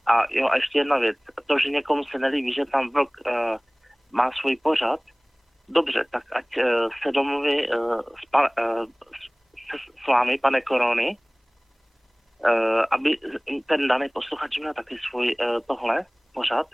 a jo, a ještě jedna věc. To, že někomu se nelíbí, že tam vlk uh, má svůj pořad, dobře, tak ať uh, se domluví uh, s, pa, uh, s, s vámi, pane Korony, uh, aby ten daný posluchač měl taky svůj uh, tohle pořad,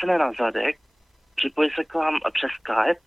se na zadek, připojí se k vám přes Skype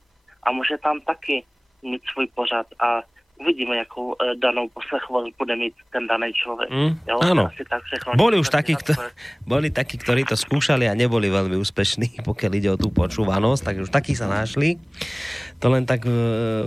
a může tam taky mít svůj pořad a uvidíme, jakou e, danou poslechovou bude mít ten daný člověk. Mm, jo? áno. Asi tak všechno. Boli už takí, tak, kto, boli takí, ktorí to skúšali a neboli veľmi úspešní, pokiaľ ide o tú počúvanosť, takže už takí sa našli. To len tak v,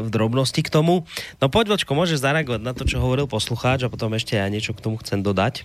v drobnosti k tomu. No poď, Vočko, môžeš zareagovať na to, čo hovoril poslucháč a potom ešte ja niečo k tomu chcem dodať.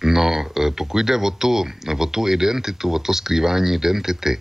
No, e, pokud jde o tu, o tu identitu, o to skrývání identity,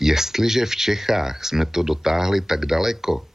jestliže v Čechách jsme to dotáhli tak daleko,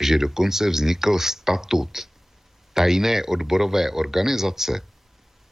že dokonce vznikl statut tajné odborové organizace,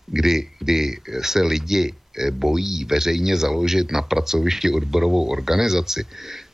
kdy, kdy se lidi eh, bojí veřejně založit na pracovišti odborovou organizaci,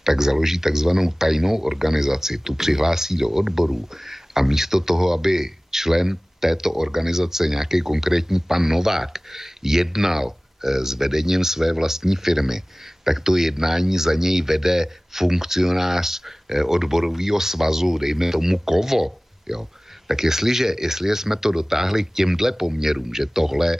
tak založí takzvanou tajnou organizaci, tu přihlásí do odborů. A místo toho, aby člen této organizace, nějaký konkrétní pan Novák, jednal eh, s vedením své vlastní firmy, tak to jednání za něj vede funkcionář eh, odborového svazu, dejme tomu Kovo, jo. Tak jestliže, jestliže jsme to dotáhli k těmhle poměrům, že tohle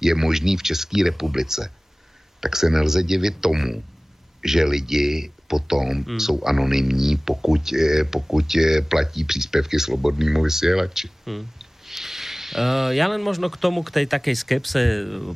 je možný v České republice, tak se nelze divit tomu, že lidi potom hmm. jsou anonymní, pokud, eh, pokud eh, platí příspěvky slobodnému vysielači. Hmm. Uh, ja len možno k tomu, k tej takej skepse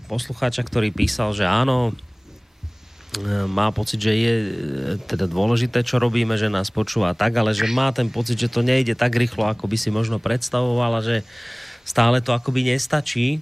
poslucháča, ktorý písal, že áno, má pocit, že je e, teda dôležité, čo robíme, že nás počúva tak, ale že má ten pocit, že to nejde tak rýchlo, ako by si možno predstavoval a že stále to akoby nestačí.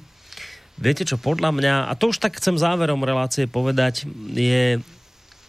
Viete čo, podľa mňa, a to už tak chcem záverom relácie povedať, je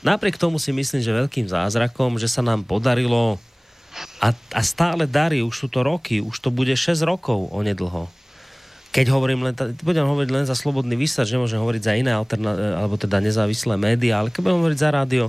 napriek tomu si myslím, že veľkým zázrakom, že sa nám podarilo a, a stále darí, už sú to roky, už to bude 6 rokov onedlho keď hovorím len, budem hovoriť len za slobodný vysač, nemôžem hovoriť za iné alterna- alebo teda nezávislé médiá, ale keď budem hovoriť za rádio,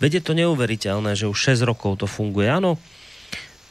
vedie to neuveriteľné, že už 6 rokov to funguje. Áno,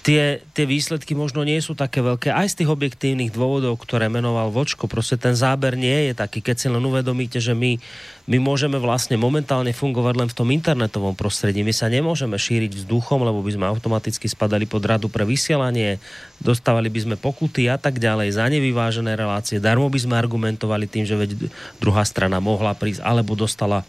tie, tie výsledky možno nie sú také veľké. Aj z tých objektívnych dôvodov, ktoré menoval Vočko, proste ten záber nie je taký. Keď si len uvedomíte, že my, my môžeme vlastne momentálne fungovať len v tom internetovom prostredí. My sa nemôžeme šíriť vzduchom, lebo by sme automaticky spadali pod radu pre vysielanie, dostávali by sme pokuty a tak ďalej za nevyvážené relácie. Darmo by sme argumentovali tým, že veď druhá strana mohla prísť, alebo dostala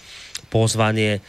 pozvanie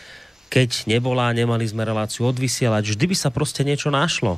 keď nebola, nemali sme reláciu odvysielať, vždy by sa proste niečo našlo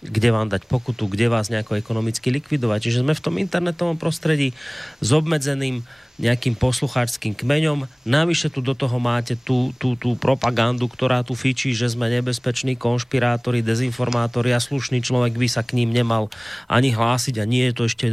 kde vám dať pokutu, kde vás nejako ekonomicky likvidovať. Čiže sme v tom internetovom prostredí s obmedzeným nejakým poslucháčským kmeňom. Navyše tu do toho máte tú, tú, tú propagandu, ktorá tu fičí, že sme nebezpeční konšpirátori, dezinformátori a slušný človek by sa k ním nemal ani hlásiť a nie je to ešte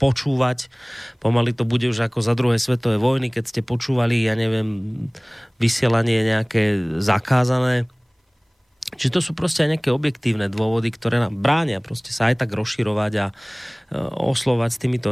počúvať. Pomaly to bude už ako za druhé svetové vojny, keď ste počúvali, ja neviem, vysielanie nejaké zakázané Čiže to sú proste aj nejaké objektívne dôvody, ktoré nám bránia proste sa aj tak rozširovať a e, oslovať s týmito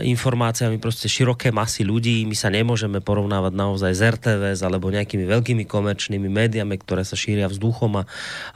informáciami proste široké masy ľudí. My sa nemôžeme porovnávať naozaj z RTVS alebo nejakými veľkými komerčnými médiami, ktoré sa šíria vzduchom a,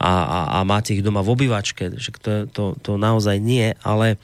a, a, máte ich doma v obývačke. Že to, to, to naozaj nie, ale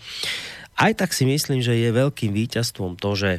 aj tak si myslím, že je veľkým víťazstvom to, že,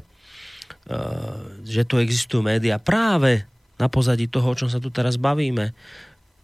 e, že tu existujú médiá práve na pozadí toho, o čom sa tu teraz bavíme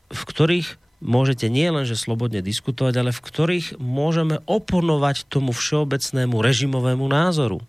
v ktorých môžete nielenže slobodne diskutovať, ale v ktorých môžeme oponovať tomu všeobecnému režimovému názoru.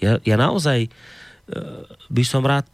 Ja, ja naozaj e, by som rád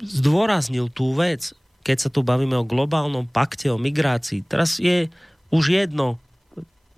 zdôraznil tú vec, keď sa tu bavíme o globálnom pakte o migrácii. Teraz je už jedno,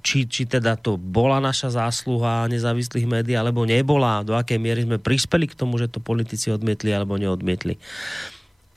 či, či teda to bola naša zásluha nezávislých médií, alebo nebola, do akej miery sme prispeli k tomu, že to politici odmietli alebo neodmietli.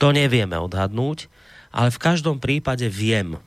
To nevieme odhadnúť ale v každom prípade viem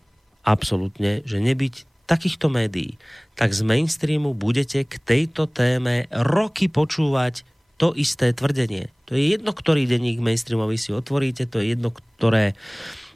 absolútne, že nebyť takýchto médií, tak z mainstreamu budete k tejto téme roky počúvať to isté tvrdenie. To je jedno, ktorý denník mainstreamový si otvoríte, to je jedno, ktoré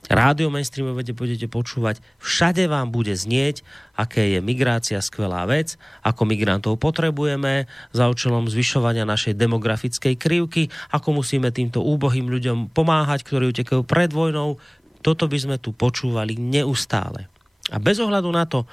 rádio mainstreamové budete počúvať, všade vám bude znieť, aké je migrácia skvelá vec, ako migrantov potrebujeme za účelom zvyšovania našej demografickej krivky, ako musíme týmto úbohým ľuďom pomáhať, ktorí utekajú pred vojnou, toto by sme tu počúvali neustále. A bez ohľadu na to, e,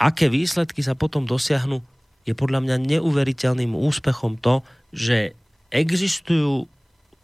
aké výsledky sa potom dosiahnu, je podľa mňa neuveriteľným úspechom to, že existujú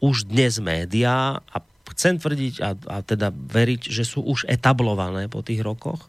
už dnes médiá a chcem tvrdiť a, a teda veriť, že sú už etablované po tých rokoch,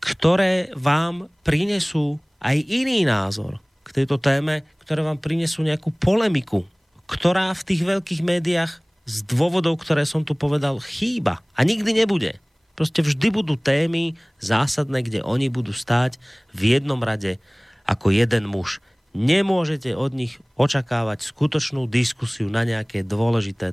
ktoré vám prinesú aj iný názor k tejto téme, ktoré vám prinesú nejakú polemiku, ktorá v tých veľkých médiách z dôvodov, ktoré som tu povedal, chýba. A nikdy nebude. Proste vždy budú témy zásadné, kde oni budú stáť v jednom rade ako jeden muž. Nemôžete od nich očakávať skutočnú diskusiu na nejaké dôležité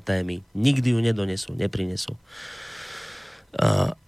témy. Nikdy ju nedonesú, neprinesú.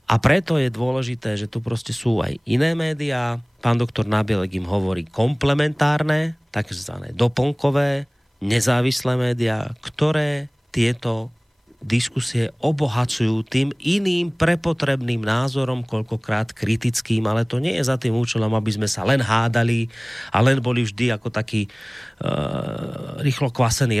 A preto je dôležité, že tu proste sú aj iné médiá. Pán doktor Nabielek im hovorí komplementárne, takzvané doplnkové, nezávislé médiá, ktoré tieto diskusie obohacujú tým iným prepotrebným názorom, koľkokrát kritickým, ale to nie je za tým účelom, aby sme sa len hádali a len boli vždy ako takí uh, rýchlo kvasení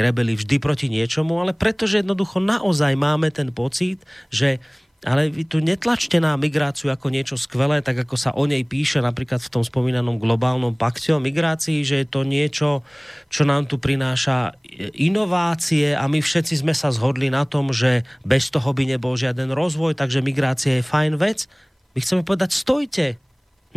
rebeli vždy proti niečomu, ale pretože jednoducho naozaj máme ten pocit, že ale vy tu netlačte na migráciu ako niečo skvelé, tak ako sa o nej píše napríklad v tom spomínanom globálnom pakte o migrácii, že je to niečo, čo nám tu prináša inovácie a my všetci sme sa zhodli na tom, že bez toho by nebol žiaden rozvoj, takže migrácia je fajn vec. My chceme povedať, stojte,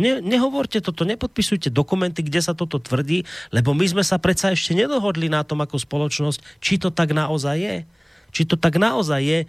ne, nehovorte toto, nepodpisujte dokumenty, kde sa toto tvrdí, lebo my sme sa predsa ešte nedohodli na tom ako spoločnosť, či to tak naozaj je. Či to tak naozaj je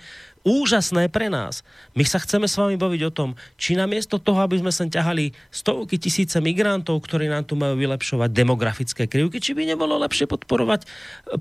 úžasné pre nás. My sa chceme s vami baviť o tom, či namiesto toho, aby sme sem ťahali stovky tisíce migrantov, ktorí nám tu majú vylepšovať demografické krivky, či by nebolo lepšie podporovať e,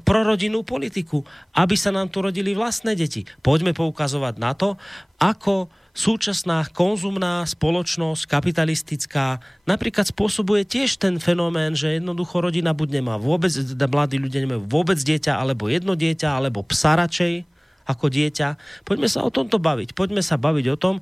prorodinnú politiku, aby sa nám tu rodili vlastné deti. Poďme poukazovať na to, ako súčasná konzumná spoločnosť, kapitalistická, napríklad spôsobuje tiež ten fenomén, že jednoducho rodina buď nemá vôbec, teda mladí ľudia nemajú vôbec dieťa, alebo jedno dieťa, alebo psa radšej, ako dieťa. Poďme sa o tomto baviť. Poďme sa baviť o tom,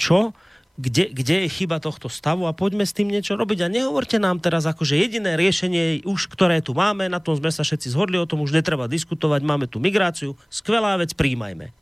čo kde, kde je chyba tohto stavu a poďme s tým niečo robiť. A nehovorte nám teraz ako, že jediné riešenie, už ktoré tu máme, na tom sme sa všetci zhodli, o tom už netreba diskutovať, máme tu migráciu, skvelá vec, príjmajme.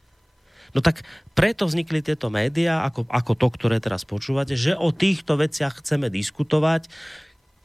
No tak preto vznikli tieto médiá, ako, ako to, ktoré teraz počúvate, že o týchto veciach chceme diskutovať,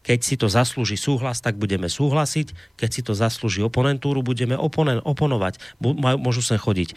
keď si to zaslúži súhlas, tak budeme súhlasiť. Keď si to zaslúži oponentúru, budeme oponen, oponovať. Môžu sa chodiť e,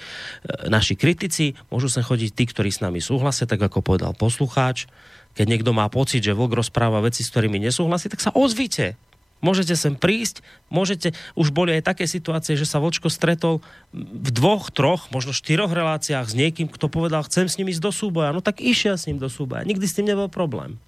naši kritici, môžu sa chodiť tí, ktorí s nami súhlasia, tak ako povedal poslucháč. Keď niekto má pocit, že vlk rozpráva veci, s ktorými nesúhlasí, tak sa ozvite. Môžete sem prísť, môžete, už boli aj také situácie, že sa Vočko stretol v dvoch, troch, možno štyroch reláciách s niekým, kto povedal, chcem s ním ísť do súboja. No tak išiel s ním do súboja. Nikdy s tým nebol problém.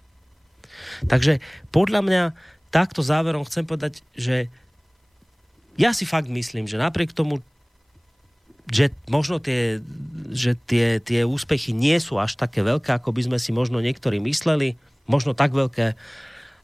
Takže podľa mňa takto záverom chcem povedať, že ja si fakt myslím, že napriek tomu, že možno tie, že tie, tie úspechy nie sú až také veľké, ako by sme si možno niektorí mysleli, možno tak veľké,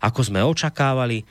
ako sme očakávali.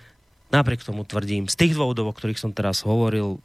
Napriek tomu tvrdím, z tých dôvodov, o ktorých som teraz hovoril,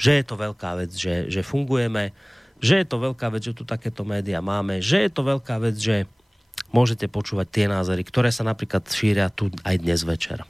že je to veľká vec, že, že fungujeme, že je to veľká vec, že tu takéto médiá máme, že je to veľká vec, že môžete počúvať tie názory, ktoré sa napríklad šíria tu aj dnes večer.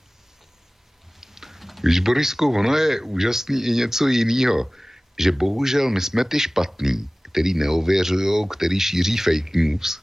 Víš, Borisku, ono je úžasný i něco jiného, že bohužel my jsme ty špatný, který neověřují, který šíří fake news,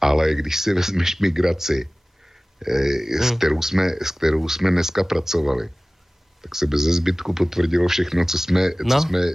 ale když si vezmeš migraci, s, hmm. kterou jsme, s kterou jsme dneska pracovali, tak se bez zbytku potvrdilo všechno, co jsme, no. co jsme e,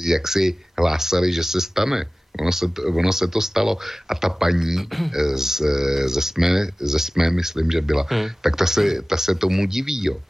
jaksi hlásali, že se stane. Ono se, to, ono se to stalo. A ta paní eh, z, ze, jsme, ze jsme, myslím, že byla, hmm. tak ta se, ta se tomu diví, jo.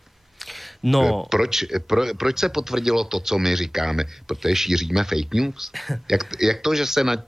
No. Eh, proč, pro, proč se potvrdilo to, co my říkáme? Protože šíříme fake news. Jak, jak, to, že se nad,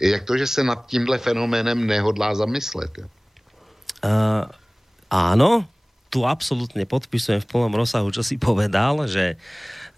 jak to, že se nad tímhle fenoménem nehodlá zamyslet? Jo? Uh, áno, tu absolútne podpisujem v plnom rozsahu, čo si povedal, že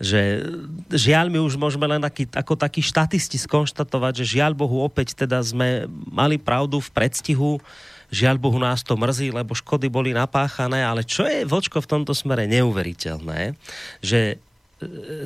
že žiaľ my už môžeme len taký, ako takí štatisti skonštatovať, že žiaľ Bohu opäť teda sme mali pravdu v predstihu, žiaľ Bohu nás to mrzí, lebo škody boli napáchané, ale čo je Vlčko v tomto smere neuveriteľné, že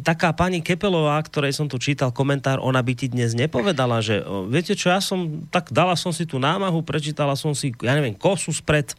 taká pani Kepelová, ktorej som tu čítal komentár, ona by ti dnes nepovedala, že viete čo, ja som, tak dala som si tú námahu, prečítala som si, ja neviem, kosu spred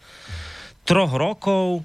troch rokov,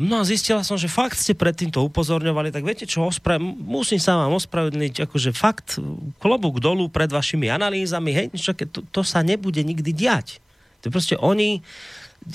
No a zistila som, že fakt ste pred týmto upozorňovali, tak viete čo, ospra- musím sa vám ospravedlniť, akože fakt klobúk dolu pred vašimi analýzami, hej, čo, to, to sa nebude nikdy diať. To proste oni,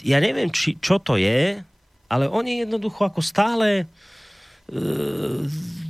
ja neviem, či, čo to je, ale oni jednoducho ako stále e,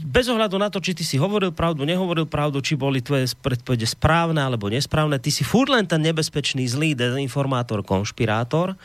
bez ohľadu na to, či ty si hovoril pravdu, nehovoril pravdu, či boli tvoje predpovede správne alebo nesprávne, ty si furt len ten nebezpečný zlý dezinformátor, konšpirátor,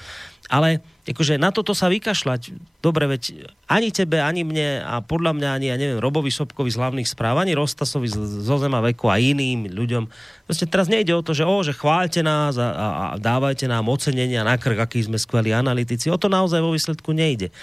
ale akože na toto sa vykašľať, dobre, veď ani tebe, ani mne a podľa mňa ani, ja neviem, Robovi Sobkovi z hlavných správ, ani Rostasovi zo Zema veku a iným ľuďom. Proste teraz nejde o to, že, o, že chváľte nás a, a, a dávajte nám ocenenia na krk, aký sme skvelí analytici. O to naozaj vo výsledku nejde.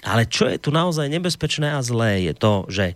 Ale čo je tu naozaj nebezpečné a zlé, je to, že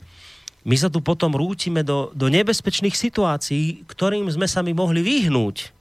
my sa tu potom rútime do, do nebezpečných situácií, ktorým sme sa my mohli vyhnúť.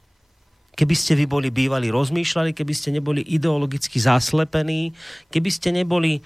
Keby ste vy boli bývali rozmýšľali, keby ste neboli ideologicky zaslepení, keby ste neboli,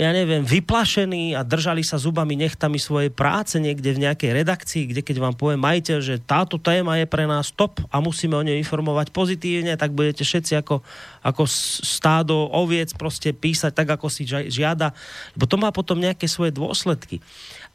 ja neviem, vyplašení a držali sa zubami nechtami svojej práce niekde v nejakej redakcii, kde keď vám povie majiteľ, že táto téma je pre nás top a musíme o nej informovať pozitívne, tak budete všetci ako, ako stádo oviec proste písať tak, ako si žiada, lebo to má potom nejaké svoje dôsledky.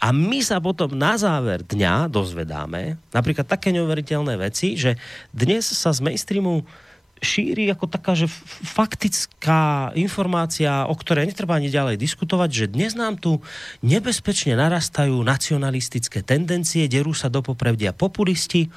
A my sa potom na záver dňa dozvedáme napríklad také neuveriteľné veci, že dnes sa z mainstreamu šíri ako taká, že faktická informácia, o ktorej netreba ani ďalej diskutovať, že dnes nám tu nebezpečne narastajú nacionalistické tendencie, derú sa do popravdia populisti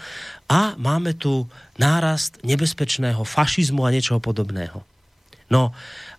a máme tu nárast nebezpečného fašizmu a niečoho podobného. No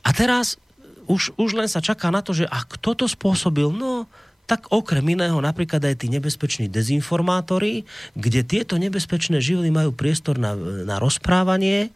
a teraz už, už len sa čaká na to, že a kto to spôsobil? No tak okrem iného napríklad aj tí nebezpeční dezinformátori, kde tieto nebezpečné živly majú priestor na, na rozprávanie,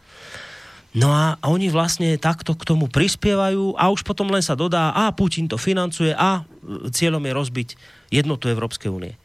No a, oni vlastne takto k tomu prispievajú a už potom len sa dodá, a Putin to financuje a cieľom je rozbiť jednotu Európskej únie.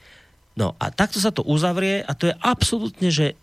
No a takto sa to uzavrie a to je absolútne, že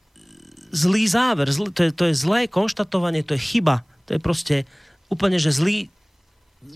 zlý záver, zl, to, je, to je zlé konštatovanie, to je chyba, to je proste úplne, že zlý,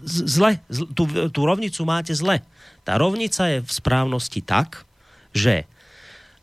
zle, zle tú, tú rovnicu máte zle. Tá rovnica je v správnosti tak, že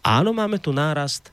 áno, máme tu nárast e,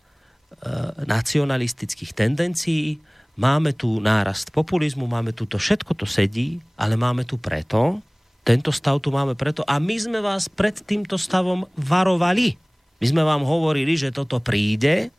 nacionalistických tendencií, máme tu nárast populizmu, máme tu to, všetko to sedí, ale máme tu preto, tento stav tu máme preto a my sme vás pred týmto stavom varovali. My sme vám hovorili, že toto príde,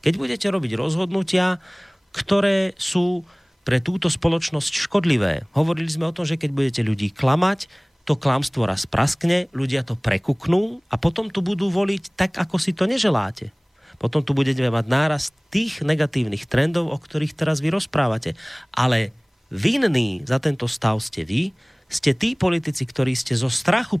keď budete robiť rozhodnutia, ktoré sú pre túto spoločnosť škodlivé. Hovorili sme o tom, že keď budete ľudí klamať, to klamstvo raz praskne, ľudia to prekuknú a potom tu budú voliť tak, ako si to neželáte. Potom tu budete mať náraz tých negatívnych trendov, o ktorých teraz vy rozprávate. Ale vinní za tento stav ste vy, ste tí politici, ktorí ste zo strachu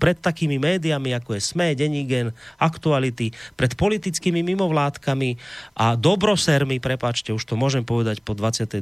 pred takými médiami, ako je SME, Denigen, Aktuality, pred politickými mimovládkami a dobrosermi, prepáčte, už to môžem povedať po 22.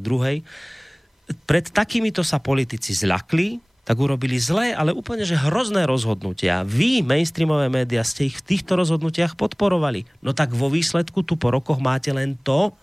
Pred takýmito sa politici zľakli, tak urobili zlé, ale úplne že hrozné rozhodnutia. Vy, mainstreamové médiá, ste ich v týchto rozhodnutiach podporovali. No tak vo výsledku tu po rokoch máte len to,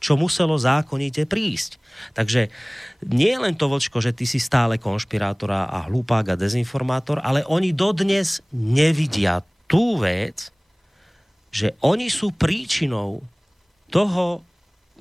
čo muselo zákonite prísť. Takže nie je len to, Vlčko, že ty si stále konšpirátor a hlupák a dezinformátor, ale oni dodnes nevidia tú vec, že oni sú príčinou toho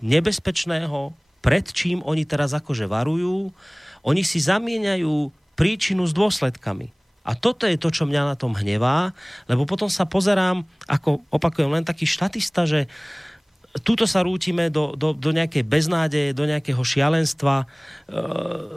nebezpečného, pred čím oni teraz akože varujú. Oni si zamieňajú príčinu s dôsledkami. A toto je to, čo mňa na tom hnevá, lebo potom sa pozerám, ako opakujem, len taký štatista, že túto sa rútime do, do, do nejakej beznádeje, do nejakého šialenstva e,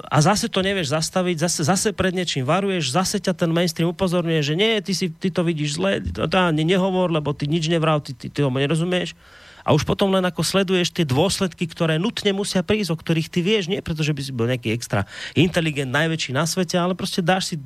a zase to nevieš zastaviť, zase, zase pred niečím varuješ, zase ťa ten mainstream upozorňuje, že nie, ty, si, ty to vidíš zle, to, to ani nehovor, lebo ty nič nevral, ty, ty, ty ho nerozumieš. A už potom len ako sleduješ tie dôsledky, ktoré nutne musia prísť, o ktorých ty vieš, nie preto, že by si bol nejaký extra inteligent, najväčší na svete, ale proste dáš si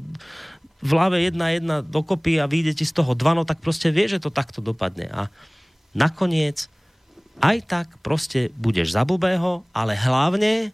v hlave jedna jedna dokopy a vyjde ti z toho dva, no tak proste vieš, že to takto dopadne. A nakoniec aj tak proste budeš za bubého, ale hlavne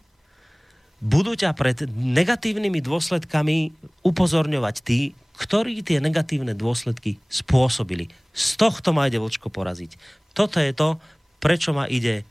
budú ťa pred negatívnymi dôsledkami upozorňovať tí, ktorí tie negatívne dôsledky spôsobili. Z tohto ma ide poraziť. Toto je to, prečo ma ide,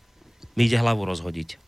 mi ide hlavu rozhodiť.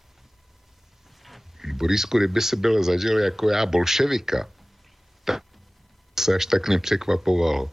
Borisku, kdyby si byl zažil jako já bolševika, tak se až tak nepřekvapovalo.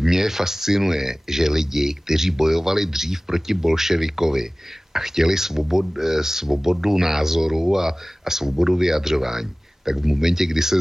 Mě fascinuje, že lidi, kteří bojovali dřív proti bolševikovi a chtěli svobod, eh, svobodu názoru a, a svobodu vyjadřování, tak v momentě, kdy se,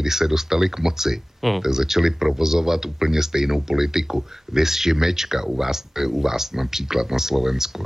kdy se dostali k moci, hmm. tak začali provozovat úplně stejnou politiku. Vys Šimečka u vás, u vás například na Slovensku.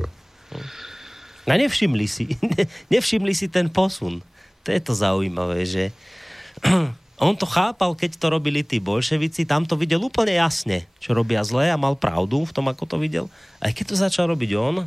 Hmm. A nevšimli si, nevšimli si ten posun. To je to zaujímavé, že on to chápal, keď to robili tí bolševici, tam to videl úplne jasne, čo robia zlé a mal pravdu v tom, ako to videl. Aj keď to začal robiť on,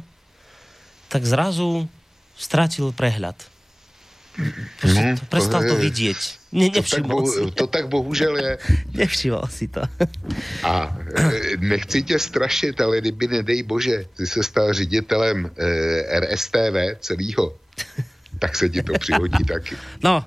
tak zrazu stratil prehľad. No, to, prestal to, vidieť. Ne, To tak, nevšimol si. to tak bohužel je. Nevšimol si to. A e, nechci tě strašit, ale kdyby, nedej bože, jsi se stal ředitelem e, RSTV celýho, tak se ti to přihodí taky. No,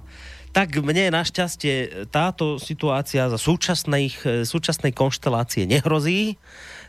tak mne našťastie táto situácia za súčasnej, súčasnej konštelácie nehrozí,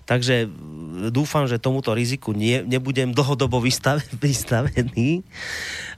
takže dúfam, že tomuto riziku nie, nebudem dlhodobo vystave, vystavený.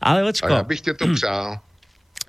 Ale A očko, já bych tě to přál.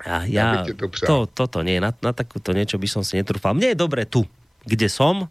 ja, ja ja, to přál. to, toto nie, na, na takúto niečo by som si netrúfal. Mne je dobre tu, kde som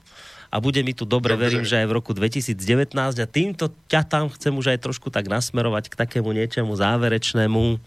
a bude mi tu dobre, Dobře. verím, že aj v roku 2019 a týmto ťa tam chcem už aj trošku tak nasmerovať k takému niečemu záverečnému,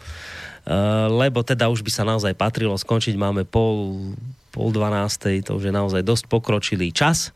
Uh, lebo teda už by sa naozaj patrilo skončiť, máme pol, pol dvanástej, to už je naozaj dosť pokročilý čas.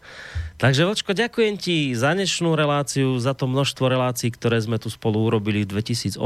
Takže Vočko, ďakujem ti za dnešnú reláciu, za to množstvo relácií, ktoré sme tu spolu urobili v 2018.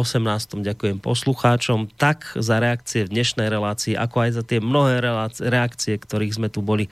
Ďakujem poslucháčom, tak za reakcie v dnešnej relácii, ako aj za tie mnohé reakcie, ktorých sme tu boli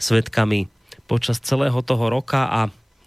svetkami počas celého toho roka a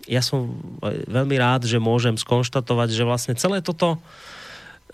ja som veľmi rád, že môžem skonštatovať, že vlastne celé toto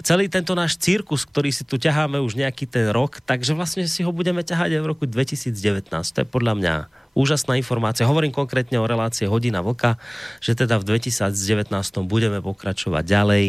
celý tento náš cirkus, ktorý si tu ťaháme už nejaký ten rok, takže vlastne si ho budeme ťahať aj v roku 2019. To je podľa mňa úžasná informácia. Hovorím konkrétne o relácie Hodina Vlka, že teda v 2019 budeme pokračovať ďalej.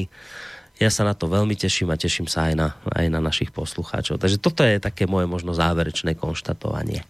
Ja sa na to veľmi teším a teším sa aj na, aj na našich poslucháčov. Takže toto je také moje možno záverečné konštatovanie.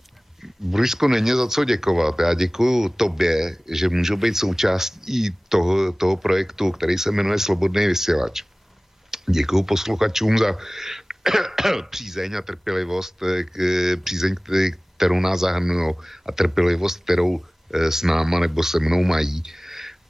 Bruško, není za co děkovat. Já děkuju tobě, že můžu být součástí toho, toho projektu, který se jmenuje Slobodný vysílač. Děkuju posluchačům za přízeň a trpělivost, eh, eh, přízeň, kte- kterou nás zahrnují a trpělivost, kterou eh, s náma nebo se mnou mají.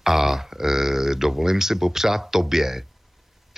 A e, dovolím si popřát tobě,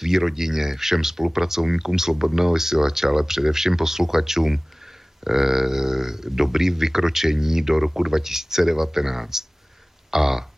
tvý rodině, všem spolupracovníkům Slobodného vysílače, ale především posluchačům, eh, dobrý vykročení do roku 2019 a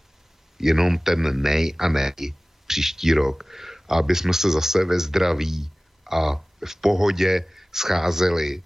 jenom ten nej a nej příští rok, aby jsme se zase ve zdraví a v pohodě scházeli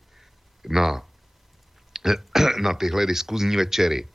na, na tyhle diskuzní večery.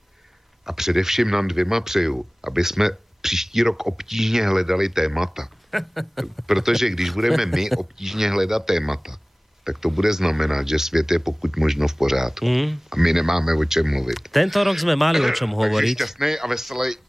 A především nám dvěma přeju, aby jsme příští rok obtížně hledali témata. Protože když budeme my obtížně hledat témata, tak to bude znamenat, že svět je pokud možno v pořádku. Mm. A my nemáme o čem mluvit. Tento rok sme mali o čom Takže hovoriť. šťastný a veselý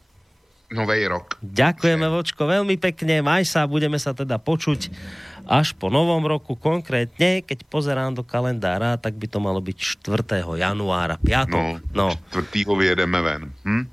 nový rok. Ďakujeme, Vočko, veľmi pekne. Maj sa, budeme sa teda počuť až po novom roku. Konkrétne, keď pozerám do kalendára, tak by to malo byť 4. januára, piatok. No, no čtvrtýho vyjedeme ven. Hm?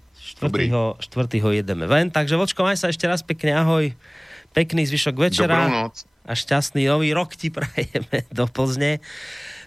Dobrý. 4. 4. jedeme ven. Takže Vočko, maj sa ešte raz pekne, ahoj. Pekný zvyšok večera noc. a šťastný nový rok ti prajeme do Plzne.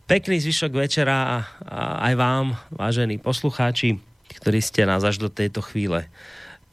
Pekný zvyšok večera a, a aj vám, vážení poslucháči, ktorí ste nás až do tejto chvíle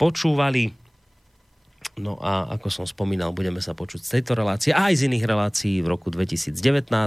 počúvali. No a ako som spomínal, budeme sa počuť z tejto relácie a aj z iných relácií v roku 2019.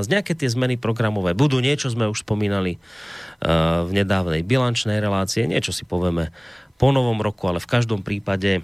Nejaké tie zmeny programové budú, niečo sme už spomínali uh, v nedávnej bilančnej relácie, niečo si povieme po novom roku, ale v každom prípade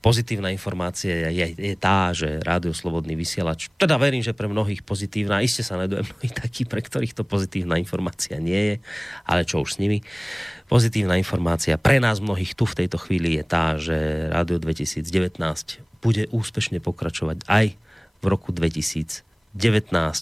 pozitívna informácia je, je tá, že Rádio Slobodný vysielač, teda verím, že pre mnohých pozitívna, iste sa nájdú mnohí takí, pre ktorých to pozitívna informácia nie je, ale čo už s nimi. Pozitívna informácia pre nás mnohých tu v tejto chvíli je tá, že Rádio 2019 bude úspešne pokračovať aj v roku 2019.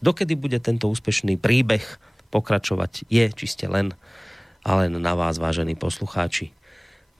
Dokedy bude tento úspešný príbeh pokračovať, je čiste len a len na vás, vážení poslucháči.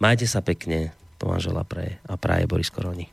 Majte sa pekne, Tomáš Žela praje a praje Boris Koroni.